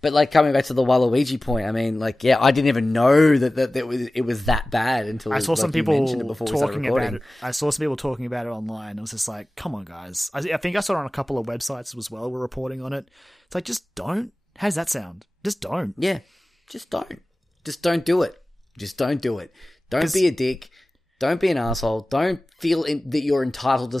But like coming back to the Waluigi point, I mean, like, yeah, I didn't even know that, that, that it, was, it was that bad until I saw like, some people mentioned it before we started talking about it. I saw some people talking about it online. It was just like, come on, guys. I, I think I saw it on a couple of websites as well. Were reporting on it. It's like, just don't. How's that sound? Just don't. Yeah, just don't. Just don't do it. Just don't do it. Don't be a dick. Don't be an asshole. Don't feel in, that you're entitled to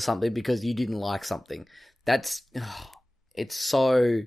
something because you didn't like something. That's it's so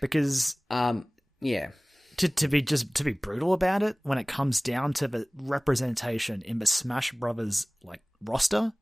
Because um yeah. to to be just to be brutal about it, when it comes down to the representation in the Smash Brothers like roster,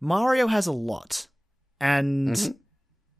Mario has a lot, and Mhm.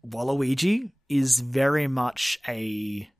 Waluigi is very much a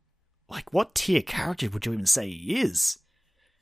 like what tier character would you even say he is?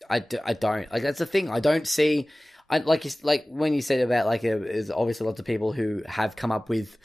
I, do, I don't like that's the thing. I don't see. I like like when you said about like uh, there's obviously lots of people who have come up with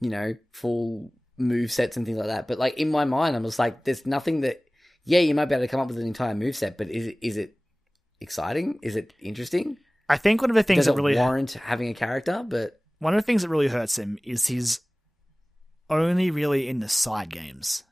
you know full move sets and things like that. But like in my mind, I'm just like there's nothing that yeah you might be able to come up with an entire move set, but is it is it exciting? Is it interesting? I think one of the things Does that really warrant having a character? But one of the things that really hurts him is he's only really in the side games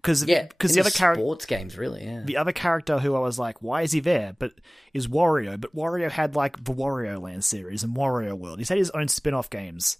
because yeah, because in the other character sports games really yeah. the other character who I was like, why is he there? But is Wario. But Wario had like the Wario Land series and Wario World. He's had his own spin off games.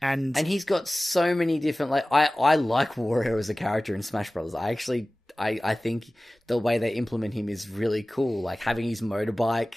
And, and he's got so many different like I I like Wario as a character in Smash Brothers. I actually I I think the way they implement him is really cool. Like having his motorbike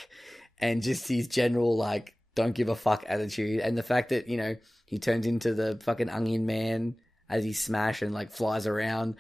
and just his general like don't give a fuck attitude and the fact that, you know, he turns into the fucking onion man as he smash and like flies around.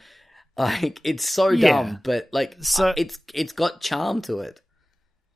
Like it's so Yeah. dumb, but like So- uh, it's it's got charm to it.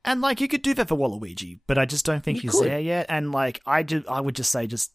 and like you could do that for Waluigi, but I just don't think You he's could. there yet. And like I just I would just say just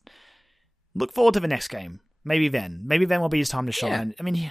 look forward to the next game. Maybe then. Maybe then will be his time to shine. I mean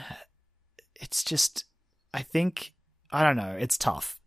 it's just I think I don't know, it's tough.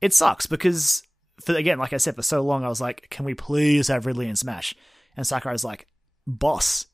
It sucks because for again, like I said, for so long I was like, can we please have Ridley in Smash? And Sakurai's like, boss,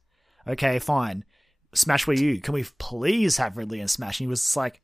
okay, fine. Smash Wii U, can we please have Ridley in Smash? And he was like,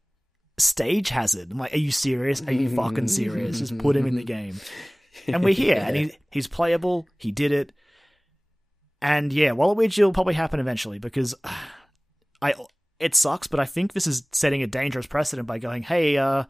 stage hazard. I'm like, are you serious? Are you fucking serious? Just put him in the game. And we're here, and he, he's playable. He did it. And yeah, Waluigi will probably happen eventually because I it sucks, but I think this is setting a dangerous precedent by going, hey, uh,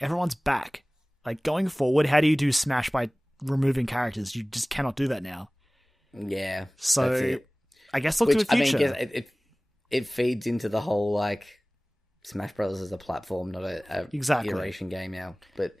everyone's back. Like going forward, how do you do Smash by removing characters? You just cannot do that now. Yeah. So. I guess look Which to the future. I mean, it, it it feeds into the whole like Smash Brothers as a platform, not a, a Exactly. iteration game now. But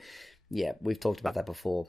yeah, we've talked about that before.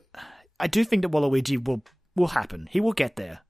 I do think that Waluigi will will happen. He will get there,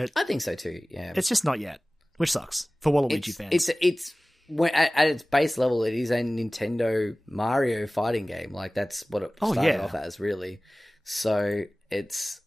but I think so too. Yeah, it's just not yet, which sucks for Waluigi it's fans. it's it's when, at, at its base level, it is a Nintendo Mario fighting game. Like that's what it Oh, started yeah. off as, really. So it's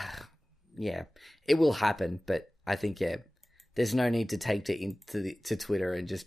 yeah, it will happen. But I think yeah, there's no need to take to into the, to Twitter and just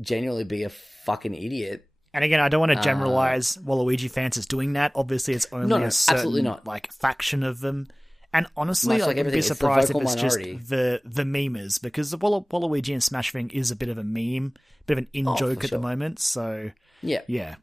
genuinely be a fucking idiot. And again, I don't want to Uh, generalize Waluigi fans as doing that. Obviously, it's only No, no, a certain absolutely not. like faction of them. And honestly, Much I like wouldn't be everything, it's surprised if it's minority. just the the memers because the Wall- Waluigi and Smash thing is a bit of a meme, a bit of an in Oh, joke for at the moment. So Yeah, yeah,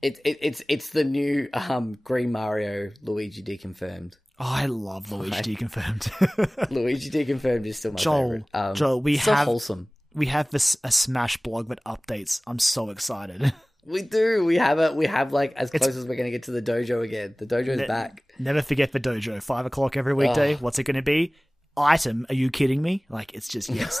it, it it's it's the new um Green Mario Luigi deconfirmed. oh, I love Luigi deconfirmed. Luigi deconfirmed is still my Joel, favorite. Um, Joel, we so have- wholesome. we have this a Smash blog that updates. I'm so excited. We do. We have it. We have like as It's- close as we're going to get to the dojo again. The dojo's Ne- back. Never forget the dojo. Five o'clock every weekday. Oh. What's it going to be? Item? Are you kidding me? Like it's just yes.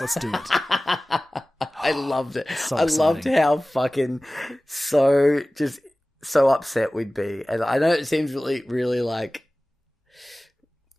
Let's do it. I loved it. So I loved how fucking so just so upset we'd be, and I know it seems really, really like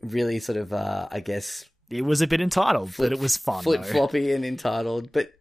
really sort of, uh I guess, It was a bit entitled, flip, but it was fun. flip floppy and entitled. But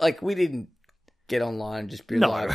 like, we didn't get online and just be No. like,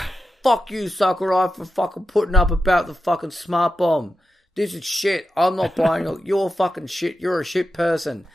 "Fuck you, Sakurai, for fucking putting up about the fucking smart bomb. This is shit. I'm not buying it. You're fucking shit. You're a shit person."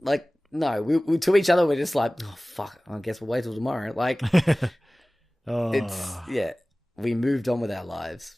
Like, no, we, we to each other we're just like, oh fuck, I guess we'll wait till tomorrow. Like oh. it's yeah, we moved on with our lives.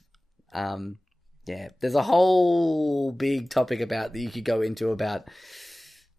Um, yeah, there's a whole big topic about that you could go into about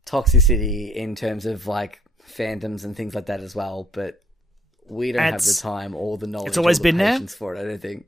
toxicity in terms of like fandoms and things like that as well, but we don't have the time or the knowledge. it's always been there. for it. I don't think.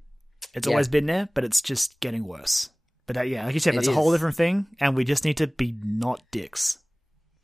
It's Yeah. always been there, but it's just getting worse. But uh, yeah, like you said, It that's a whole different thing, and we just need to be not dicks.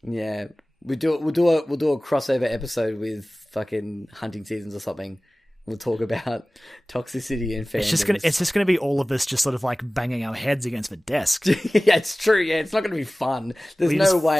Yeah, we do. We'll do a we'll do a crossover episode with fucking hunting seasons or something. We'll talk about toxicity and fandoms. It's just gonna it's just gonna be all of us just sort of like banging our heads against the desk. yeah, it's true. Yeah, it's not going to be fun. There's We no way.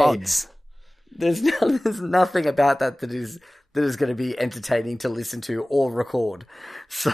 There's no, there's nothing about that that is that is going to be entertaining to listen to or record. So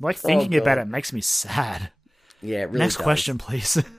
Like thinking about it makes me sad. yeah, really Next does. question, please.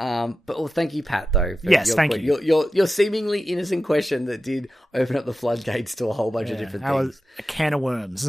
Um, but well, thank you, Pat. Though. Yes, your, thank you. Your, your your seemingly innocent question that did open up the floodgates to a whole bunch of different things. a can of worms.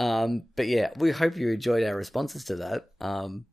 Um, but yeah, we hope you enjoyed our responses to that. Um,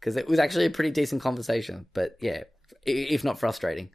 because it was actually a pretty decent conversation. But yeah, if not frustrating.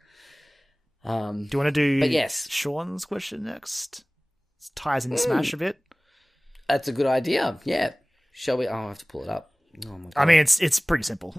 Um, Do you want to do But yes. Sean's question next? Ties in in Smash a bit. that's a good idea. Yeah. Shall we? Oh, I have to pull it up. Oh my God. I mean, it's it's pretty simple.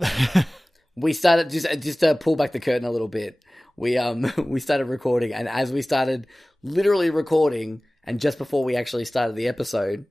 we started just just to pull back the curtain a little bit. We um we started recording, and as we started literally recording, and just before we actually started the episode,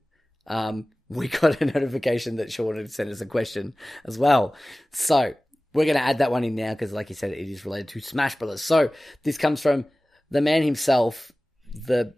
um, we got a notification that Sean had sent us a question as well. So we're gonna add that one in now because, like you said, it is related to Smash Brothers. So this comes from the man himself, the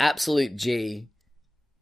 absolute G,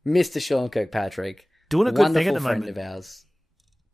Mister Sean Kirkpatrick Doing a good thing at the friend moment. of ours.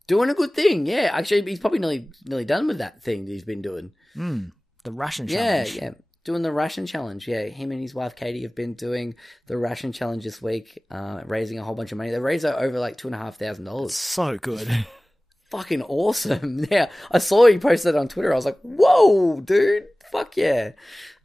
Doing a good thing, yeah. Actually, he's probably nearly nearly done with that thing that he's been doing. Hmm. The ration Yeah, challenge. yeah. Doing the ration challenge. Yeah, him and his wife Katie have been doing the ration challenge this week, uh, raising a whole bunch of money. They raised over like two and a half thousand dollars. So good. Fucking awesome. Yeah, I saw he posted it on Twitter. I was like, whoa, dude, fuck yeah.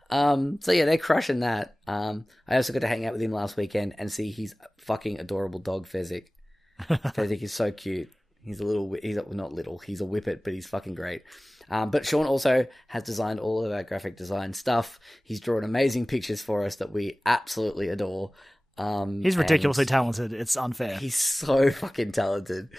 Um, so yeah, they're crushing that. Um, I also got to hang out with him last weekend and see his fucking adorable dog Fezzik. Fezzik is so cute. He's a little, he's not little, he's a whippet, but he's fucking great. Um, but Sean also has designed all of our graphic design stuff. He's drawn amazing pictures for us that we absolutely adore. Um, He's ridiculously talented. It's unfair. He's so fucking talented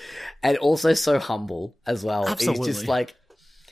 and also so humble as well. He's just like,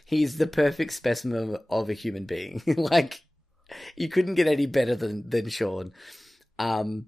he's the perfect specimen of a human being. like, you couldn't get any better than, than Sean. Um,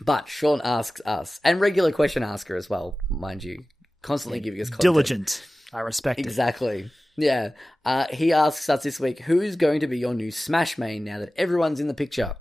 but Sean asks us, and regular question asker as well, mind you, constantly giving us content. Diligent. I respect it. Exactly. Yeah. Uh, he asks us this week, who's going to be your new Smash main now that everyone's in the picture?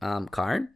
Um, Kyron?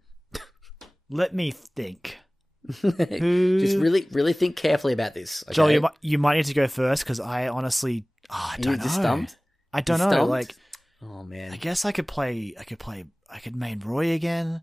Let me think. Who? Just really, really think carefully about this. Okay? Joel, you might you might need to go first because I honestly, oh, I don't know. just stumped? I don't You know. stumped? Like, Oh man. I guess I could play. I could play. I could main Roy again.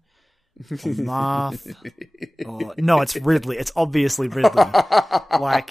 Or Marth. or, no, it's Ridley. It's obviously Ridley. like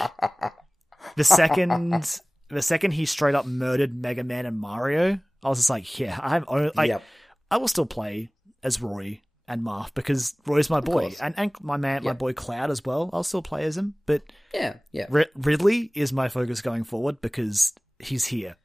the second, the second he straight up murdered Mega Man and Mario, I was just like, yeah, I'm o- like, Yep. I will still play as Roy and Marth because Roy's my boy, and and my man, my boy Cloud as well. I'll still play as him, but Yeah, yeah, Ri- Ridley is my focus going forward because he's here.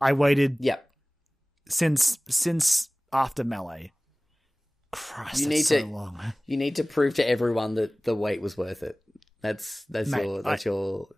I waited yeah. Since since after melee. Christ, You need so to- long. You need to prove to everyone that the wait was worth it. That's that's Mate, your that's your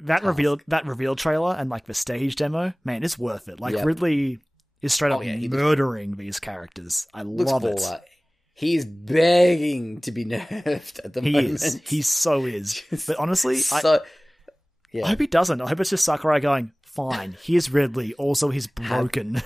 That task. reveal that reveal trailer and like the stage demo, man, it's worth it. Like Yep. Ridley is straight Oh, up yeah, he looks- murdering these characters. I love it. baller. He's begging to be nerfed at the He moment. is. He so is. Just But honestly, I, so I yeah. hope he doesn't. I hope it's just Sakurai going, fine, here's Ridley. Also, he's broken.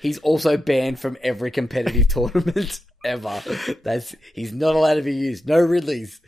He's also banned from every competitive tournament ever. That's he's not allowed to be used. No Ridleys.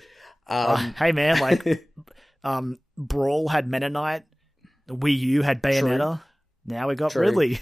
Uh, Um, hey, man, like, um, Brawl had Meta Knight, Wii U had Bayonetta. Now we got True. Ridley.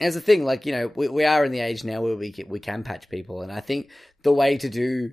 as the thing, like you know, we, we are in the age now where we can, we can patch people, and I think the way to do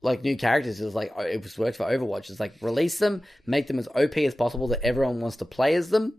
like new characters is like it was worked for Overwatch. Is like release them, make them as OP as possible that everyone wants to play as them,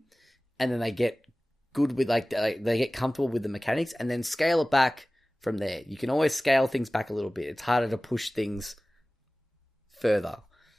and then they get good with like they, get comfortable with the mechanics, and then scale it back from there. You can always scale things back a little bit. It's harder to push things further.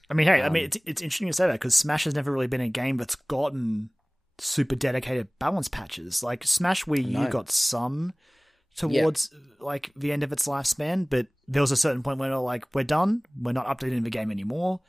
I mean, hey, I Um, mean, it's, it's interesting to say that because Smash has never really been a game that's gotten super dedicated balance patches. Like Smash Wii U No. got some towards like the end of its lifespan, but there was a certain point where like we're done, we're not updating the game anymore.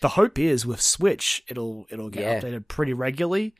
The hope is with Switch, it'll it'll get Yeah. updated pretty regularly.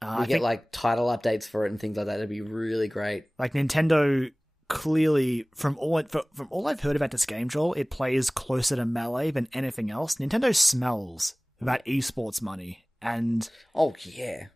Uh, We I get think like title updates for it and things like that. That'd be really great. like Nintendo clearly from all from, from all I've heard about this game, Joel, it plays closer to melee than anything else. Nintendo smells that esports money, and Oh yeah.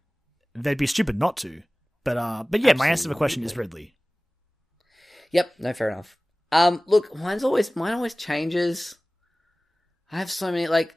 they'd be stupid not to. But uh, but yeah, my answer to the question is Ridley. Yep. No, fair enough. Um, look, mine's always mine always changes. I have so many like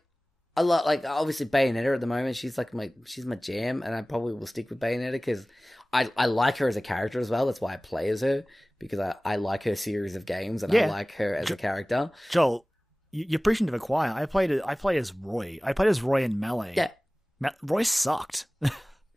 a lot like obviously Bayonetta at the moment. She's like my she's my jam, and I probably will stick with Bayonetta because I I like her as a character as well. That's why I play as her because I I like her series of games and I like her as a character. Joel, you, you're preaching to the choir. I played. I play as Roy. I played as Roy in melee. Yeah. Me- Roy sucked.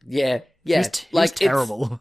Yeah, yeah, was t- like terrible.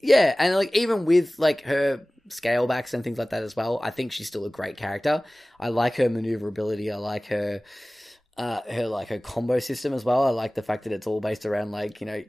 Yeah, and like even with like her scale backs and things like that as well, I think she's still a great character. I like her maneuverability. I like her uh her like her combo system as well. I like the fact that it's all based around like, you know,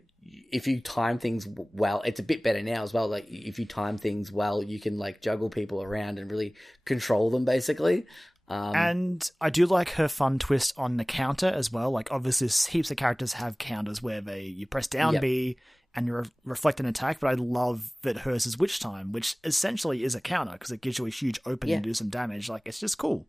if you time things well, it's a bit better now as well. Like if you time things well, you can like juggle people around and really control them basically. Um And I do like her fun twist on the counter as well. Like obviously, heaps of characters have counters where they you press down Yep. B and you re- reflect an attack. But I love that hers is Witch Time, which essentially is a counter because it gives you a huge opening Yeah. to do some damage. Like it's just cool.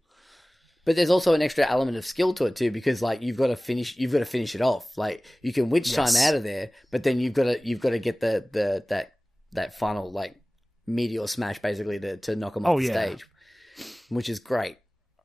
But there's also an extra element of skill to it too, because like you've got to finish, you've got to finish it off. Like you can witch Yes. time out of there, but then you've got to you've got to get the the that that final like meteor smash basically to to knock them off Oh, the yeah. stage, which is great.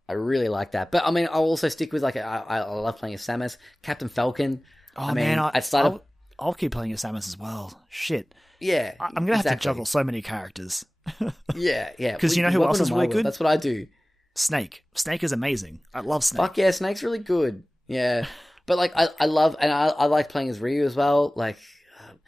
I really like that. But I mean, I'll also stick with like I, I I love playing as Samus, Captain Falcon. Oh I mean, man, I, at start of- I'll, I'll keep playing as Samus as well. Shit, Yeah, I, I'm gonna have to juggle so many characters. Yeah, yeah. Because you know who welcome else is really world. good? That's what I do. Snake, Snake is amazing. I love Snake. Fuck yeah, Snake's really good. Yeah, but like I, I love and I, I like playing as Ryu as well. Like,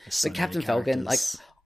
so but Captain Falcon, like.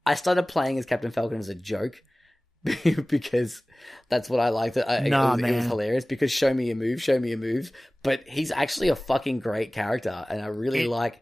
I started playing as Captain Falcon as a joke because that's what I liked. I, it, Nah, was, it was hilarious because show me your move, show me your moves. But he's actually a fucking great character, and I really It- like.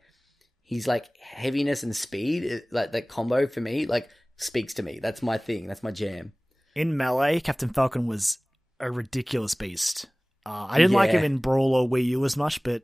He's like heaviness and speed, it- like that combo for me, like speaks to me. That's my thing. That's my jam. in melee, Captain Falcon was a ridiculous beast. Uh, I didn't like him in Brawl or Wii U as much, but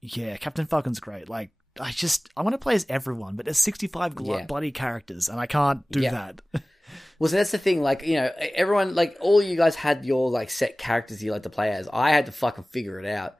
yeah, Captain Falcon's great. Like, I just I want to play as everyone, but there's 65 gl- Yeah. bloody characters, and I can't do Yeah. that. Well, so that's the thing. Like, you know, everyone, like, all you guys had your like set characters you like to play as. I had to fucking figure it out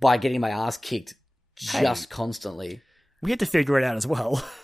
by getting my ass kicked just constantly. we had to figure it out as well.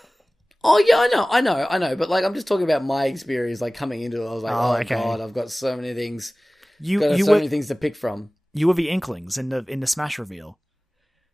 Oh yeah, I know, I know, I know. But like, I'm just talking about my experience. Like coming into it, I was like, Oh, oh, okay. god, I've got so many things, You you so were many things to pick from. you were the Inklings in the in the Smash reveal.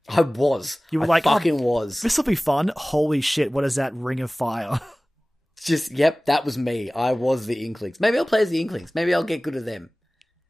I was. You were I like, oh, fucking was. This will be fun. Holy shit! What is that Ring of Fire? Just yep, that was me. I was the Inklings. Maybe I'll play as the Inklings. Maybe I'll get good at them.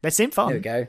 they seem fun. There we go.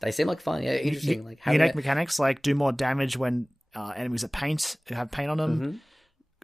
They seem like fun. Yeah, interesting. U- like unique mechanics like do more damage when uh, enemies are paint have paint on them. Mhm.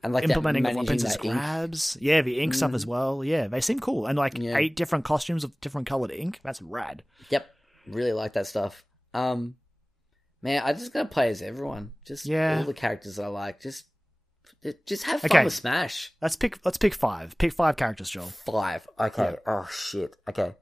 And like that implementing of managing weapons as that ink. Yeah, the ink stuff as well. Yeah, they seem cool. And like Yeah. eight different costumes of different colored ink. That's rad. Yep, really like that stuff. Um, man, I'm just gonna play as everyone. Just Yeah. all the characters I like. Just, just have fun Okay. with Smash. Let's pick. Let's pick five. Pick five characters, Joel. Five. Okay. Oh shit. Okay.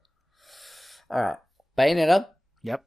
All right. Bayonetta. Yep.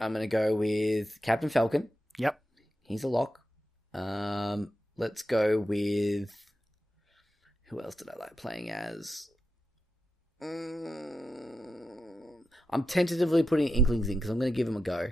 I'm gonna go with Captain Falcon. Yep. He's a lock. Um, let's go with who else did I like playing as? Mm, I'm tentatively putting Inklings in because I'm going to give him a go.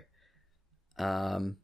Um,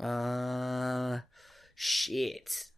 uh, shit.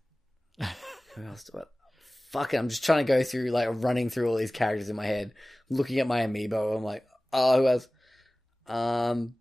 who else do I? Fuck it, I'm just trying to go through like running through all these characters in my head, looking at my amiibo. I'm like, oh, who else? Um,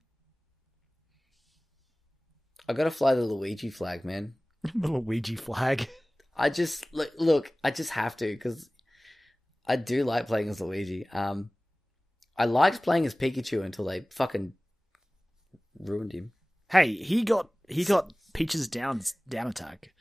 I gotta fly the Luigi flag, man. the Luigi flag. I just look, look I just have to because I do like playing as Luigi. Um, I liked playing as Pikachu until they fucking ruined him. Hey, he got he got Peach's down down attack.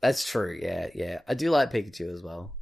That's true. Yeah, yeah. I do like Pikachu as well.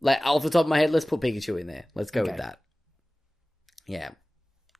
Like off the top of my head, let's put Pikachu in there. Let's go with that. Yeah,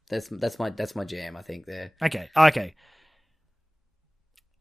that's that's my that's my jam. I think there. Okay, okay.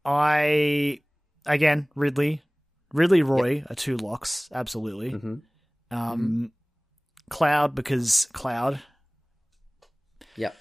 I again Ridley, Ridley Roy are two locks, absolutely. hmm Um, Cloud because Cloud. Yep.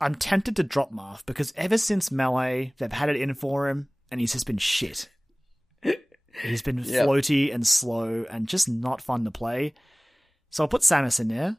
I'm tempted to drop Marth because ever since Melee, they've had it in for him, and he's just been shit. he's been Yep. floaty and slow and just not fun to play. So I'll put Samus in there.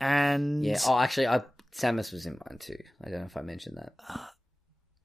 And Yeah. Oh, actually, I Samus was in mine too. I don't know if I mentioned that.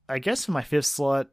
I guess for my fifth slot,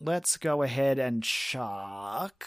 let's go ahead and chuck.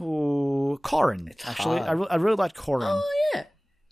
Ooh, Corrin. It's Actually, I, re- I really like Corrin, Oh yeah.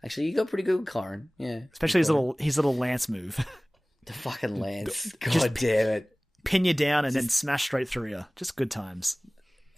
Actually, you got pretty good with Corrin. Yeah. especially his little his little lance move. The fucking lance. God Just- damn it. Pin you down and then smash straight through you. Just good times.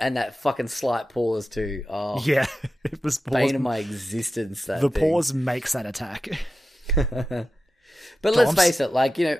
And that fucking slight pause too. Oh, Yeah, it was pause. bane of my existence. That the thing. pause makes that attack. but let's Toms? face it, like you know,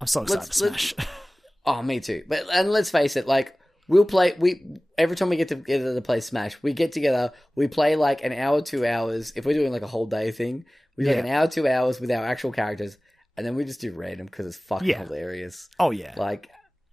I'm so excited Let's- to let's- smash. oh, me too. But and let's face it, like we'll play. We every time we get together to play Smash, we get together. We play like an hour, two hours. If we're doing like a whole day thing, we do like an hour, two hours with our actual characters, and then we just do random because it's fucking Yeah. hilarious. oh yeah, Like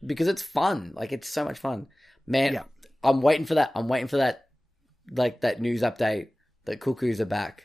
because it's fun. Like it's so much fun, man. Yeah. I'm waiting for that. I'm waiting for that. Like that news update that Cuccos are back.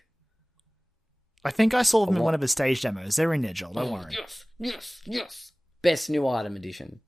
I think I saw them in one of his stage demos. They're in there, Joel. Don't Oh, worry. Yes, yes, yes. Best new item edition,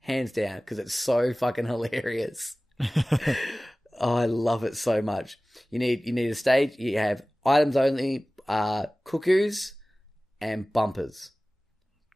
hands down, because it's so fucking hilarious. oh, I love it so much. You need you need a stage. You have items only, uh, Cuccos, and bumpers,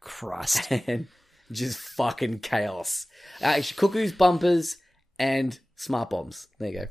Christ. and just fucking chaos. Uh, Actually, Cuccos, bumpers, and smart bombs. There you go.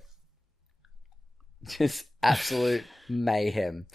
Just absolute mayhem.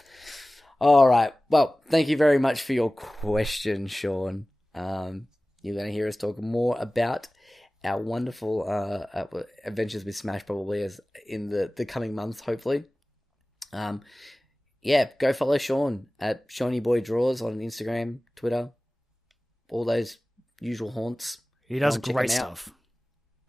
All right. Well, thank you very much for your question, Sean. Um, you're going to hear us talk more about our wonderful uh, adventures with Smash probably as in the, the coming months, hopefully. Um, yeah, go follow Sean at Shawnee Boy Draws on Instagram, Twitter, all those usual haunts. He does Go and check great stuff.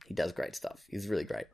He does great stuff. He's really great.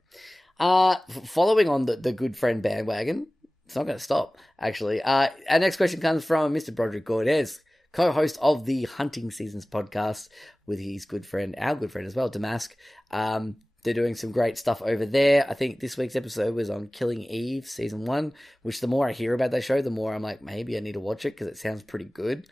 Uh, following on the, the good friend bandwagon, it's not going to stop, actually. Uh, our next question comes from Mr. Broderick Cordes, co host of the Hunting Seasons podcast with his good friend, our good friend as well, Damask. Um, they're doing some great stuff over there. I think this week's episode was on Killing Eve, season one, which the more I hear about that show, the more I'm like, maybe I need to watch it because it sounds pretty good.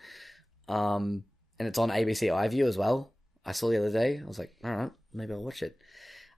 Um, and it's on ABC iView as well. I saw the other day. I was like, all right, maybe I'll watch it.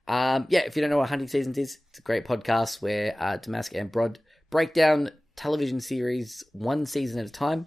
Um, yeah, if you don't know what Hunting Seasons is, it's a great podcast where uh, Damask and Brod break down television series one season at a time.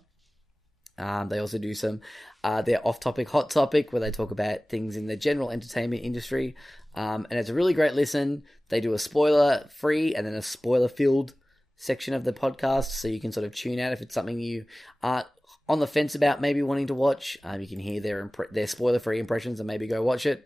Um, they also do some uh, their off-topic hot topic where they talk about things in the general entertainment industry, um, and it's a really great listen. They do a spoiler-free and then a spoiler-filled section of the podcast, so you can sort of tune out if it's something you aren't on the fence about, maybe wanting to watch. Um, you can hear their impre- their spoiler-free impressions and maybe go watch it.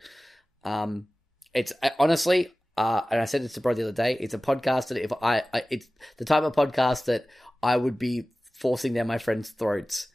Um, it's honestly, uh, and I said this to Bro the other day. It's a podcast that if I, I, it's the type of podcast that I would be forcing down my friends' throats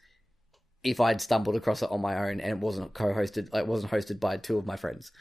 if I'd stumbled across it on my own and it wasn't co-hosted. Like, it wasn't hosted by two of my friends.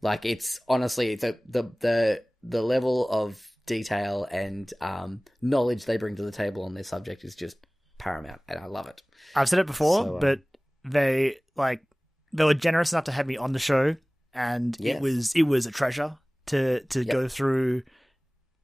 Like, it's honestly, it's a, the the the level of detail and um, knowledge they bring to the table on this subject is just paramount, and I love it. I've said it before, So, um, but they like they were generous enough to have me on the show, and Yes. it was it was a treasure to to Yep. go through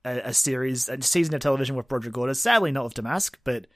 a, a series, a season of television with Broderick Gordon. Sadly, not with Damask, but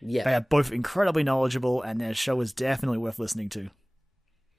Yeah, they are both incredibly knowledgeable, and their show is definitely worth listening to.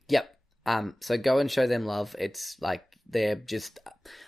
Yep. Um, so go and show them love. It's like they're just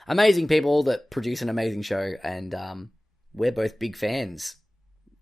amazing people that produce an amazing show, and um, we're both big fans,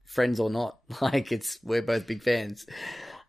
friends or not. Like it's we're both big fans.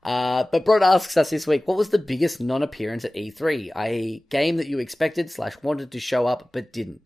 Uh, but Brod asks us this week, what was the biggest non-appearance at E3? A game that you expected slash wanted to show up but didn't.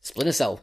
Splinter Cell.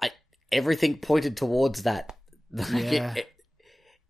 I everything pointed towards that. Yeah. it-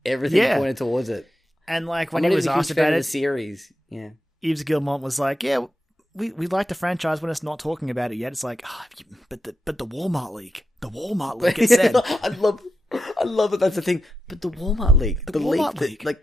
everything Yeah. pointed towards it. And like when he was asked about it, the series. Yeah, Yves Guillemot was like, "Yeah, we we like the franchise when it's not talking about it yet." It's like, "Ah, you- but the but the Walmart leak, the Walmart leak. It said I love, I love it. That's the thing. But the Walmart leak, the, leak, Walmart that- leak. like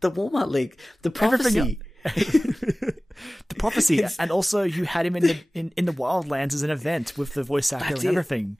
the Walmart leak, the prophecy. the prophecy, It's- and also you had him in the in, in the Wildlands as an event with the voice actor That's and everything.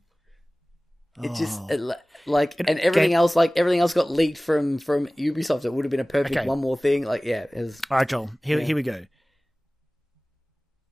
It just, Oh. it, Like, and everything else, like everything else, got leaked from from Ubisoft. It would have been a perfect Okay. one more thing. Like, yeah, it was, All right, Joel. Here, Yeah. here we go.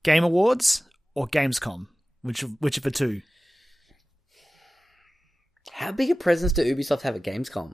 Game Awards or Gamescom? Which which of the two? How big a presence do Ubisoft have at Gamescom?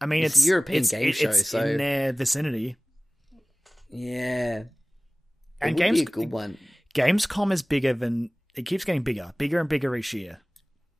I mean, It's it's, a European it's, game it- show, it's so- in their vicinity. Yeah, And games a good one. Gamescom is bigger than it keeps getting bigger, bigger and bigger each year.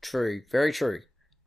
True, very true.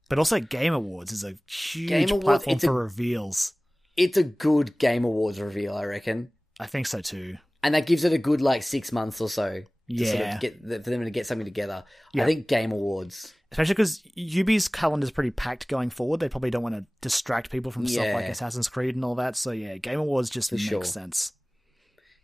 But also, Game Awards is a huge Game Awards, platform it's a- for reveals. It's a good Game Awards reveal, I reckon, I think so too. and that gives it a good like six months or so. Yeah, sort of get for them to get something together. Yeah. I think Game Awards. especially because Ubi's calendar is pretty packed going forward. They probably don't want to distract people from stuff like Assassin's Creed and all that. So yeah, Game Awards just For makes sure. sense.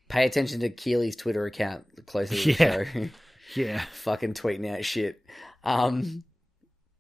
Pay attention to Keighley's Twitter account closer to the Yeah. show. Yeah, Fucking tweeting out shit. Um,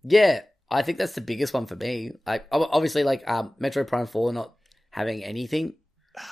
yeah, I think that's the biggest one for me. Like, obviously, like um, Metroid Prime Four not having anything.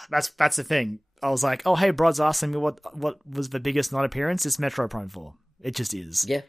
that's that's the thing. I was like, oh hey, Brod's asking me what what was the biggest non appearance. It's Metroid Prime Four. It just is. Yeah,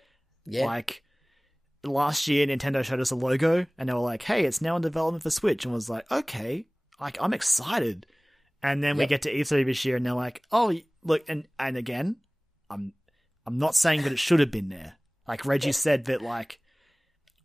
yeah, Like last year, Nintendo showed us a logo, and they were like, "Hey, it's now in development for Switch," and was like, "Okay, like I'm excited." And then we get to E3 this year, and they're like, "Oh, look," and and again, I'm I'm not saying that it should have been there. Like Reggie said that like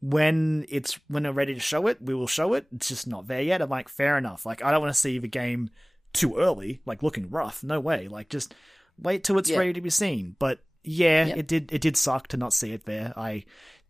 when it's when they're ready to show it, we will show it. It's just not there yet. I'm like, fair enough. Like I don't want to see the game too early, like looking rough. No way. Like just wait till it's Yeah. ready to be seen. But yeah, Yep. it did it did suck to not see it there. I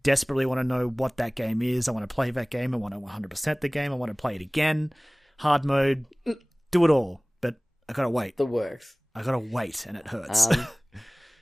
desperately want to know what that game is. I want to play that game. I want to 100% the game. I want to play it again. Hard mode, do it all. But I gotta wait. the works. I gotta wait, and it hurts. Um,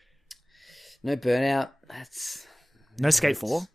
no burnout. That's no Skate 4.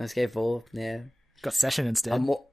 no skate four. Yeah, Got Session instead. I'm more.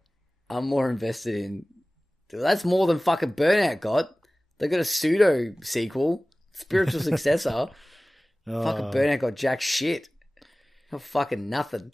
I'm more invested in. That's more than fucking burnout got. They got a pseudo sequel, spiritual successor. Oh. Fucking burnout got jack shit. Fucking nothing.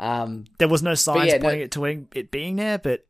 Um, there was no signs yeah, no- pointing it to it- it being there, but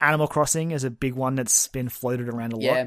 Animal Crossing is a big one that's been floated around a yeah, lot.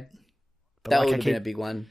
But that like would I have been a big one.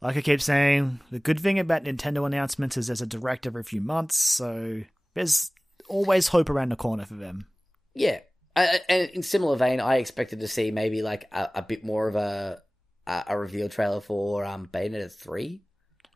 like I keep saying, the good thing about Nintendo announcements is there's a direct every few months, so there's always hope around the corner for them. Yeah, I, I- and in similar vein, I expected to see maybe like a, a bit more of a a, a reveal trailer for um Bayonetta three.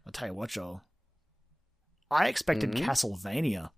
I'll tell you what, Joel. I expected Mhm. Castlevania.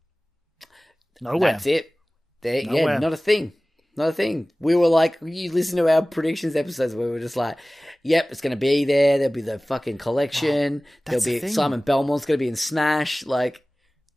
Nowhere. That's it. There, yeah, not a thing. Not a thing. We were like, you listen to our predictions episodes where we were just like, yep, it's going to be there. There'll be the fucking collection. There'll that's the be thing. Simon Belmont's going to be in Smash. Like,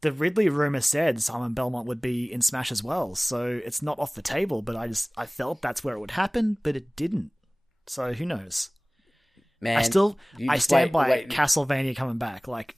The Ridley rumor said Simon Belmont would be in Smash as well, so it's not off the table. But I just I felt that's where it would happen, but it didn't. So who knows? man, I still I stand wait- by wait. Castlevania coming back. Like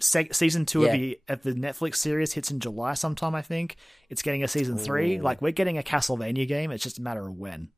se- season two Yeah. of the of the Netflix series hits in July sometime. I think it's getting a season three. Like we're getting a Castlevania game. It's just a matter of when.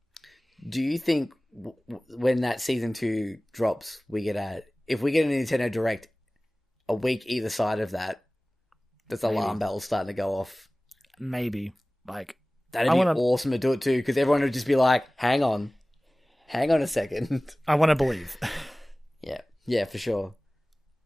Do you think w- when that season two drops, we get a if we get a Nintendo Direct a week either side of that, that's Maybe. alarm bells starting to go off. Maybe like That'd I be wanna- awesome to do it too, because everyone would just be like, "Hang on, hang on a second. I want to believe. yeah, yeah, for sure.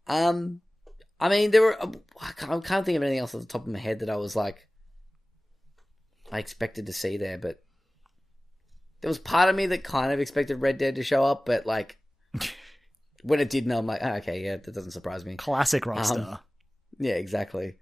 Um, I mean, there were uh, I can't, I can't think of anything else off the top of my head that I was like, I expected to see there, but there was part of me that kind of expected Red Dead to show up, but like when it didn't, I'm like, oh, okay, yeah, that doesn't surprise me. Classic Rockstar. Um, yeah, exactly.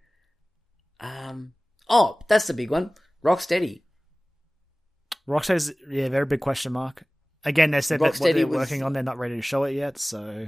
Um, oh, that's the big one, Rocksteady. Rockstar's yeah, very big question mark. Again, they said that what they're was- working on, they're not ready to show it yet. So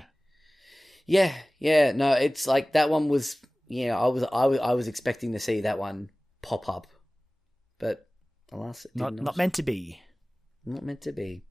Yeah, yeah, no, it's like that one was. Yeah, I was, I was, I was expecting to see that one pop up, but alas, not not. not meant to be. Not meant to be.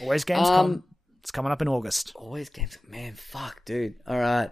Always games Um. It's coming up in August. Always games, man. Fuck, dude. All right,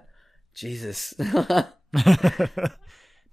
Jesus.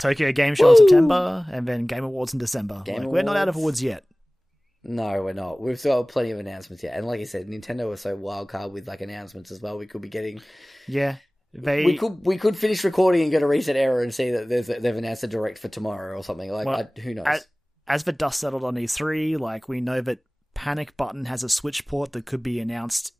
Tokyo Game Show in September, and then Game Awards in December. Game Like, We're not out of Awards. yet. no, we're not. We've got plenty of announcements yet, and like I said, Nintendo was so wild card with like announcements as well. We could be getting. Yeah, they. We could we could finish recording and get a reset error and see that there's they've announced a direct for tomorrow or something. Like, Well, I, who knows? as, as the dust settled on E3, like we know that Panic Button has a Switch port that could be announced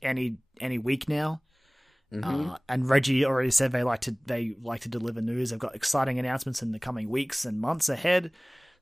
any any week now. Uh, and Reggie already said they like to they like to deliver news. They've got exciting announcements in the coming weeks and months ahead.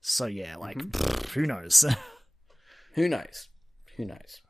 So yeah, like pfft, who knows? Who knows? Who knows?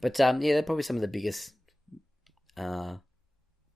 But um, yeah, they're probably some of the biggest uh,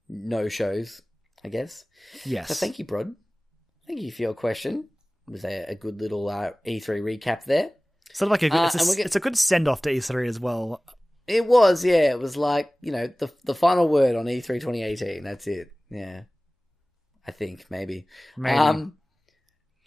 no shows, I guess. yes. So thank you, Brod. Thank you for your question. It was a, a good little uh, E3 recap there. Sort of like a good, Uh, it's, a, get- it's a good send off to E3 as well. It was, yeah. It was like you know the the final word on E3 2018. That's it. Yeah, I think maybe. Maybe. Um,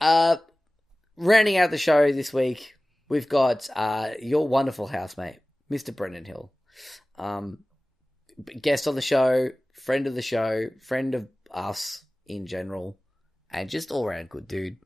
uh, rounding out the show this week, we've got uh, your wonderful housemate, Mr. Brendan Hill. Um, guest on the show, friend of the show, friend of us in general, and just all around good dude.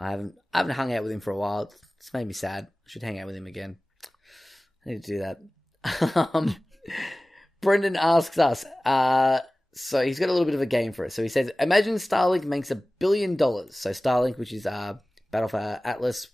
I haven't I haven't hung out with him for a while. It's made me sad. I should hang out with him again. I need to do that. um, Brendan asks us, uh, so he's got a little bit of a game for us. So he says, imagine Starlink makes a billion dollars. So Starlink, which is uh, Battle for Atlas,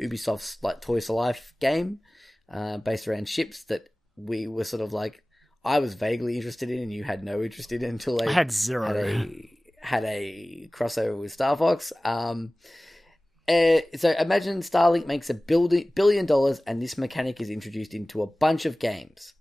Ubisoft's like Toys to Life game, uh, based around ships that we were sort of like, I was vaguely interested in, and you had no interest in until they I had zero. had a had a crossover with Star Fox. Um, uh, so imagine Starlink makes a billion billion dollars, and this mechanic is introduced into a bunch of games.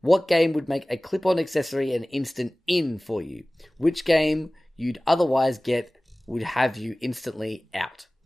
What game would make a clip-on accessory an instant in for you? Which game you'd otherwise get would have you instantly out?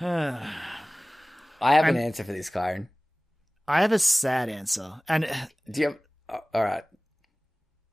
I have an I'm- answer for this, Kyron. I have a sad answer, and Do you have? uh, all right.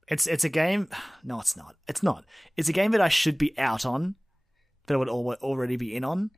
it's it's a game. No, it's not. It's not. It's a game that I should be out on, that I would al- already be in on.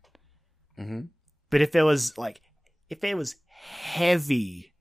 hmm But if there was like, if there was heavy,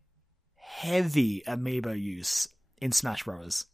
heavy amiibo use in Smash Bros,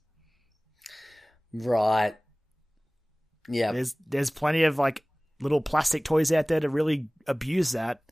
Right. Yeah. there's there's plenty of like little plastic toys out there to really abuse that.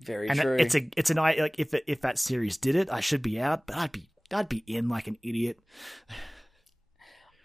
Very and true. it's a it's an i like if it, if that series did it, I should be out, but I'd be I'd be in like an idiot.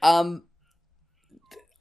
Um,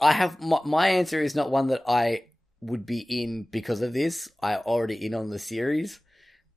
I have my, my answer is not one that I would be in because of this. I already in on the series,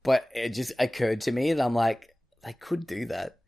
but it just occurred to me that I'm like, they could do that.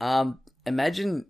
Um, imagine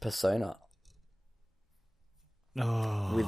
Persona Oh, with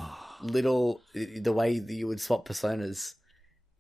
little the way that you would swap personas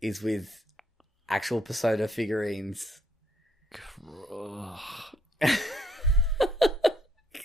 is with actual Persona figurines.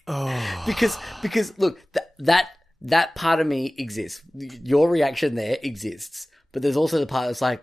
oh. because because look that that that part of me exists. Your reaction there exists, but there's also the part that's like,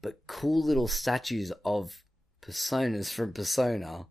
but cool little statues of personas from Persona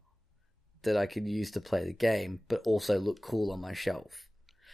that I could use to play the game, but also look cool on my shelf.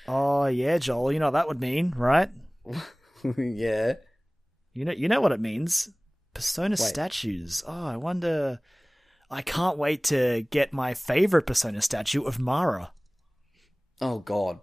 oh yeah, Joel. You know what that would mean, right? yeah, You know you know what it means. Persona Wait. statues. Oh, I wonder. I can't wait to get my favorite Persona statue of Mara, oh god,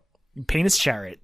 penis chariot.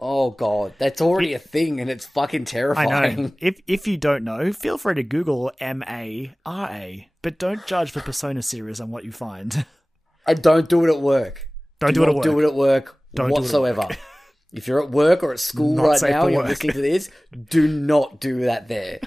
oh god, that's already a thing, and it's fucking I terrifying. know. If if you don't know, feel free to Google M A R A, but don't judge the Persona series on what you find. And don't do it at work. Don't do, it at work. do it at work Don't do it at work whatsoever. if you're at work or at school Not right now and you're work. listening to this, do not do that there.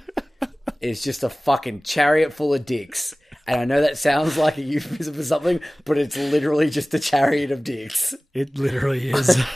it's just a fucking chariot full of dicks. And I know that sounds like a euphemism for something, but it's literally just a chariot of dicks. It literally is.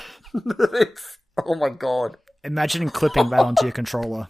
Oh my god. Imagine clipping that onto your controller.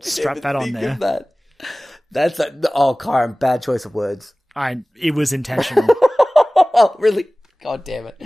Strap that on there. of That. That's a, oh, Kyron, bad choice of words. I it was intentional. oh, really? God damn it.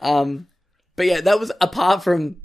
Um, but yeah, that was apart from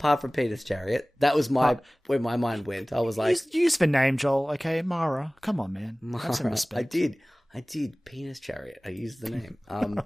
apart from Peter's chariot. That was my where my mind went. I was like, use, use the name, Joel. Okay, Mara. Come on, man. Have some Mara. respect. I did, I did. Penis chariot. I used the name. Um,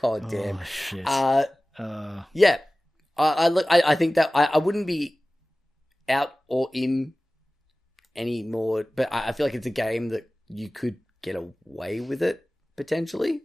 God damn. Oh shit. Uh, Uh, yeah. I, I look. I, I think that I, I wouldn't be out or in anymore. But I, I feel like it's a game that you could get away with it potentially.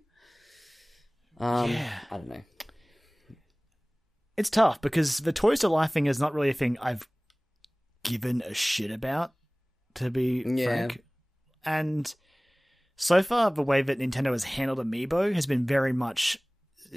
Um, Yeah. I don't know. It's tough because the Toys to Life thing is not really a thing I've given a shit about, to be Yeah. frank. And so far, the way that Nintendo has handled Amiibo has been very much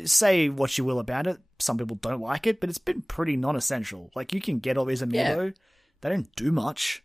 say what you will about it. Some people don't like it, but it's been pretty non essential. Like, you can get all these Amiibo, they don't do much.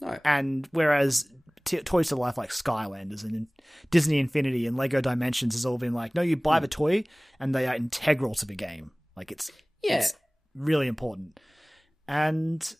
No. And whereas t- Toys to Life like Skylanders and Disney Infinity and Lego Dimensions has all been like, no, you buy hmm. the toy and they are integral to the game. Like it's Yeah. it's really important. And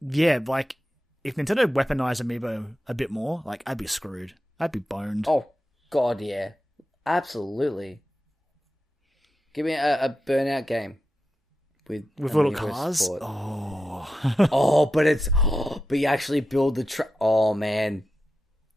yeah, like if Nintendo weaponized Amiibo a bit more, like I'd be screwed. I'd be boned. Oh God, yeah, absolutely. Give me a, a burnout game with With little cars. support. Oh. Oh, but it's oh, but you actually build the track. Oh man,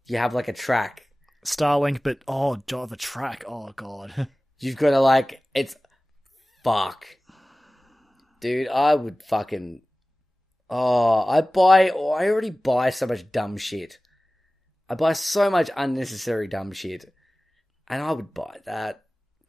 you have like a track. Starlink, but oh, God, the track. Oh god. You've got to like it's fuck, dude. I would fucking. Oh, I buy. Oh, I already buy so much dumb shit. I buy so much unnecessary dumb shit, and I would buy that.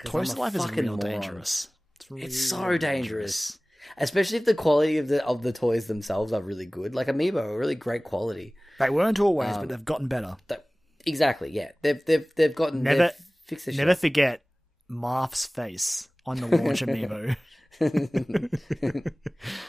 Toys I'm to a Life is fucking real moron. dangerous. It's so real dangerous. especially if the quality of the of the toys themselves are really good. Like Amiibo, are really great quality. They weren't always, Um, but they've gotten better. That, exactly, yeah. They've they've they've gotten Never- they've fixed Never forget Marth's face on the launch amiibo.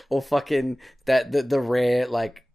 or fucking that the the rare like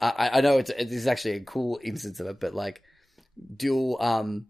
I I know it's it is actually a cool instance of it, but like dual um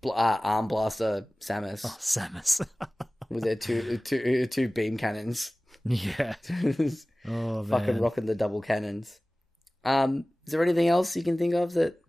bl- uh, arm blaster Samus Oh, Samus. with their two two two beam cannons. yeah. Oh, fucking rocking the double cannons. Um, is there anything else you can think of that?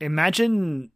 Imagine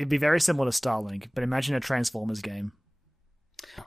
it'd be very similar to Starlink, but imagine a Transformers game.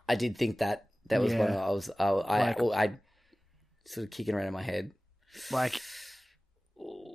I did think that that was Yeah. one I was I I, Like- I sort of kicking around in my head. Like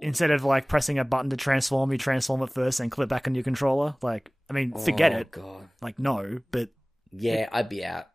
instead of like pressing a button to transform, you transform it first and clip back on your controller. Like, I mean, forget Oh, it. God, Like, no, but yeah, I'd be out.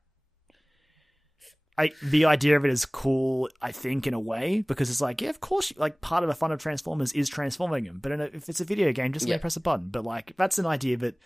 I the idea of it is cool. I think in a way because it's like, yeah, of course, you- like part of the fun of Transformers is transforming them. But in a, if it's a video game, just Yeah. press a button. But like, that's an idea that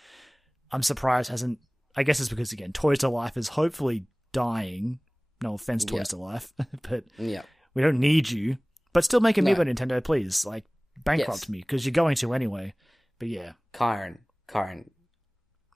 I'm surprised hasn't. I guess it's because again, Toys to Life is hopefully dying. No offense, Toys Yeah. to Life, but Yeah, we don't need you. But still make a No. Amiibo Nintendo, please. Like bankrupt Yes. me because you're going to anyway. But yeah, Kyron, Kyron,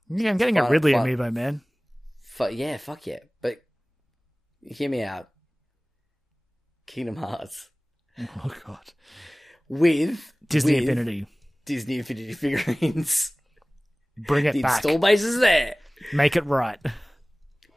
yeah, I'm getting a Ridley fine. Amiibo, man. Fu yeah, fuck yeah. But hear me out. Kingdom Hearts Oh god, with Disney with Infinity, Disney Infinity figurines. bring it the back, install base is there. make it right.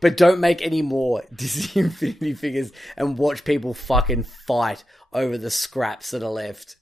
But don't make any more Disney Infinity figures and watch people fucking fight over the scraps that are left.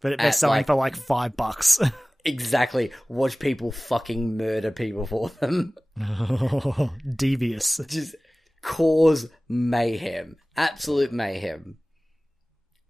But they're At, selling like- for like five bucks. Exactly. Watch people fucking murder people for them. Devious. Just cause mayhem. Absolute mayhem.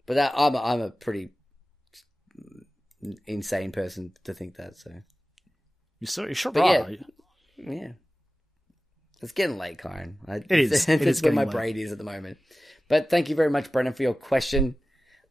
But that, I'm, a, I'm a pretty insane person to think that, so. You sure, you sure But yeah. Yeah. It's getting late, Karen. I, it's it is where my late. brain is at the moment. But thank you very much, Brendan, for your question.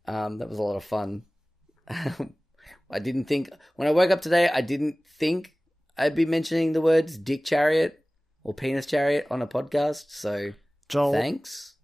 Um, that was a lot of fun. I didn't think when I woke up today. I didn't think I'd be mentioning the words "dick chariot" or "penis chariot" on a podcast. So Joel, thanks.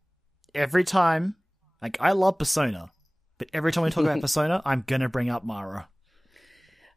every time, like, I love Persona, but every time we talk about Persona, I'm gonna bring up Mara.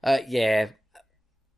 Uh, yeah,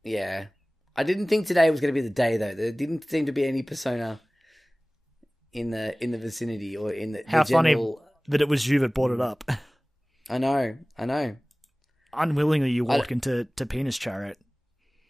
yeah. I didn't think today was going to be the day though. There didn't seem to be any persona in the in the vicinity or in the, the How funny. general. That it was you that brought it up. I know, I know. Unwillingly, you I- walk into to Penis Chariot.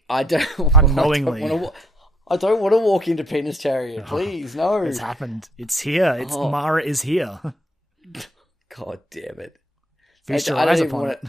I don't Unknowingly. I don't, wanna, I don't want to walk into penis chariot. Please, no. It's happened. It's here. It's Oh. Mara is here. God damn it! Feast I- I don't even upon wanna- it.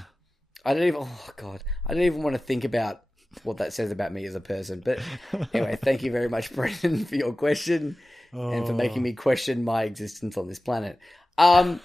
I don't even. Oh God, I don't even want to think about what that says about me as a person. But anyway, thank you very much, Brendan, for your question and for making me question my existence on this planet. Um,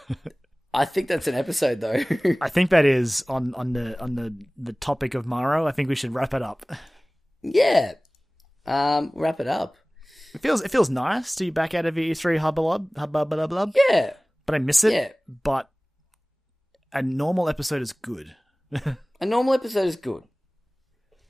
I think that's an episode, though. I think that is on on the on the the topic of Mara. I think we should wrap it up. yeah. Um, wrap it up. It feels it feels nice to be back out of E3 hubbub hubbub Yeah, but I miss it. yeah. But a normal episode is good. A normal episode is good,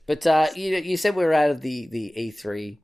but uh, you you said we were out of the the E three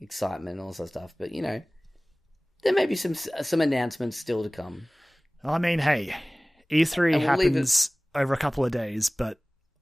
excitement and all that stuff. But you know, there may be some some announcements still to come. I mean, hey, E3 And we'll happens over a couple of days, but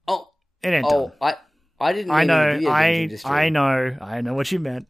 Oh, it ain't oh, done. I I didn't. I know, I. I know, I know what you meant.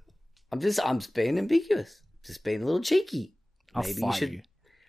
I'm just I'm just being ambiguous, just being a little cheeky. I'll Maybe you should- you.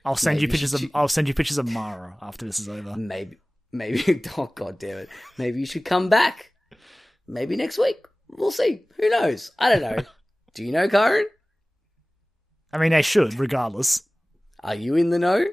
I'll send you pictures of I'll send you pictures of Mara after this is over. maybe, maybe. Oh god damn it! Maybe you should come back. Maybe next week. We'll see. Who knows? I don't know. Do you know, Karen? I mean, they should, regardless. Are you in the know?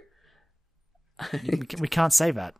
We can't say that.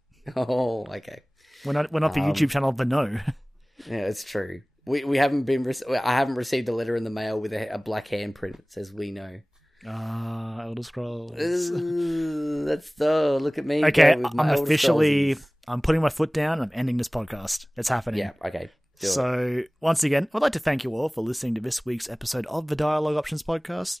oh, okay. We're not we're not the Um, YouTube channel of the no. Yeah, it's true. We we haven't been. Re- I haven't received a letter in the mail with a, a black handprint that says "We know." Ah, Elder Scrolls. Ooh, that's the look at me. Okay, go with my I'm Elder officially Scrolls. I'm putting my foot down. I'm ending this podcast. It's happening. Yeah. Okay. Do it. So, once again, I'd like to thank you all for listening to this week's episode of the Dialogue Options podcast.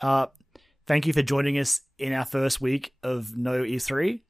Uh, thank you for joining us in our first week of no E3.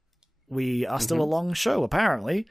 We are still a long show, apparently,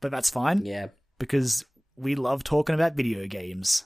but that's fine Yeah, because we love talking about video games.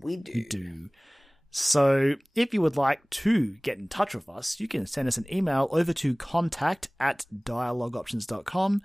we do. We do. So, if you would like to get in touch with us, you can send us an email over to contact at dialogueoptions.com.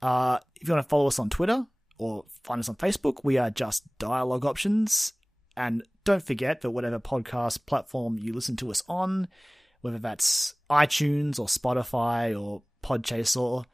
Uh, if you want to follow us on Twitter or find us on Facebook, we are just Dialogue Options. And don't forget that whatever podcast platform you listen to us on, whether that's iTunes or Spotify or Podchaser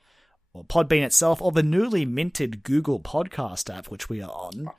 or Podbean itself or the newly minted Google Podcast app, which we are on,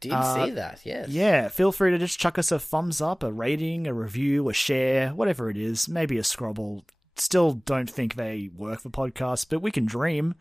Did Uh, see that? Yes. yeah, feel free to just chuck us a thumbs up, a rating, a review, a share, whatever it is, maybe a scrobble. Still don't think they work for podcasts, but we can dream.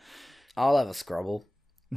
I'll have a scrubble.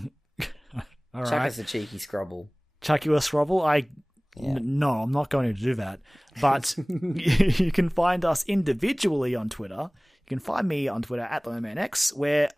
All Chuck right, us a cheeky scrubble. chuck you a scrobble. I Yeah. no, I'm not going to do that. But you can find us individually on Twitter. You can find me on Twitter at LemonX, where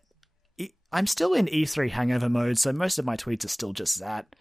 I'm still in E3 hangover mode, so most of my tweets are still just that.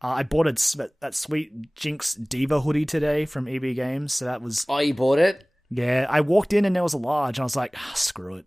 Uh, I bought a, that sweet Jinx Diva hoodie today from EB Games, so that was Oh, you bought it? Yeah, I walked in and there was a large, and I was like, ah, screw it.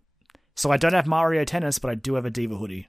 So I don't have Mario Tennis, but I do have a Diva hoodie.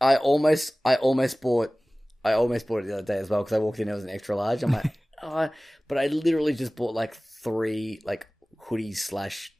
I almost, I almost bought, I almost bought it the other day as well because I walked in it was an extra large. I'm like, oh, but I literally just bought like three like hoodies slash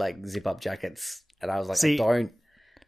like zip up jackets, and I was like, See- I don't,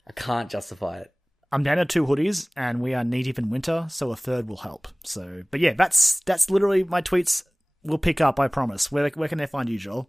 I can't justify it. I'm down to two hoodies, and we are knee deep in winter, so a third will help. So, but yeah, that's that's literally my tweets. will pick up, I promise. Where where can they find you, Joel?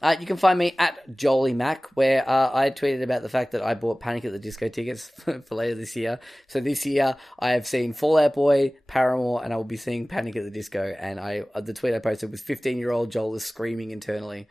Uh, you can find me at Jolie Mac, where uh, I tweeted about the fact that I bought Panic at the Disco tickets for later this year. So this year, I have seen Fall Out Boy, Paramore, and I will be seeing Panic at the Disco. And I uh, the tweet I posted was 15 year old Joel is screaming internally.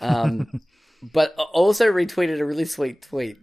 Um, but also retweeted a really sweet tweet.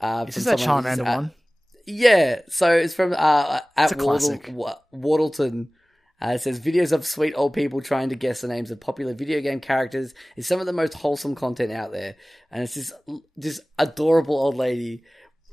Uh, Is this that who's Charmander one? Yeah, so it's from uh, at. Wardle, Wardleton. Uh, it says videos of sweet old people trying to guess the names of popular video game characters is some of the most wholesome content out there, and it's this this adorable old lady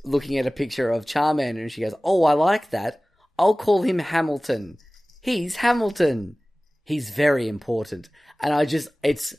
looking at a picture of Charmander, and she goes, "Oh, I like that. I'll call him Hamilton. He's Hamilton. He's very important." And I just it's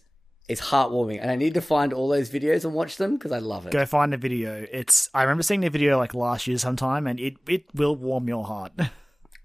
it's heartwarming, and I need to find all those videos and watch them because I love it. Go find the video. It's I remember seeing the video like last year sometime, and it it will warm your heart.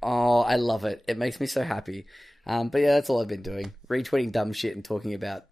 Oh, I love it. It makes me so happy. Um, but yeah, that's all I've been doing. Retweeting dumb shit and talking about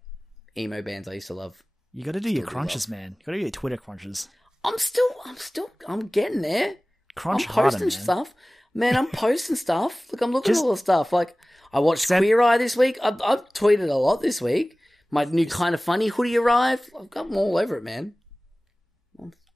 emo bands I used to love. You got to do your Still do crunches, man. You got to do your Twitter crunches. I'm still, I'm still, I'm getting there. Crunch I'm harder, posting man. stuff. Man, I'm posting stuff. Look, I'm looking Just- at all the stuff. Like, I watched Send- Queer Eye this week. I've, I've tweeted a lot this week. My new kind of funny hoodie arrived. I've got them all over it, man.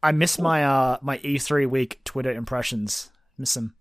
I miss my uh my E3 week Twitter impressions. Miss them.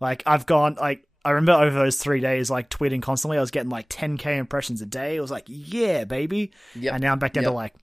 Like I've gone like I remember over those three days like tweeting constantly. I was getting like 10k impressions a day. It was like yeah, baby. Yep. And now I'm back down Yep. to like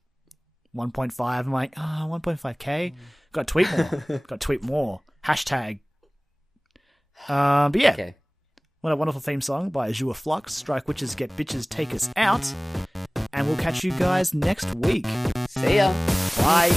1.5. I'm like ah 1.5k. Got to tweet more. Got to tweet more. Hashtag. Um, but yeah, Okay. What a wonderful theme song by Azure Flux. Strike Witches Get Bitches Take Us Out. And we'll catch you guys next week. See ya. Bye.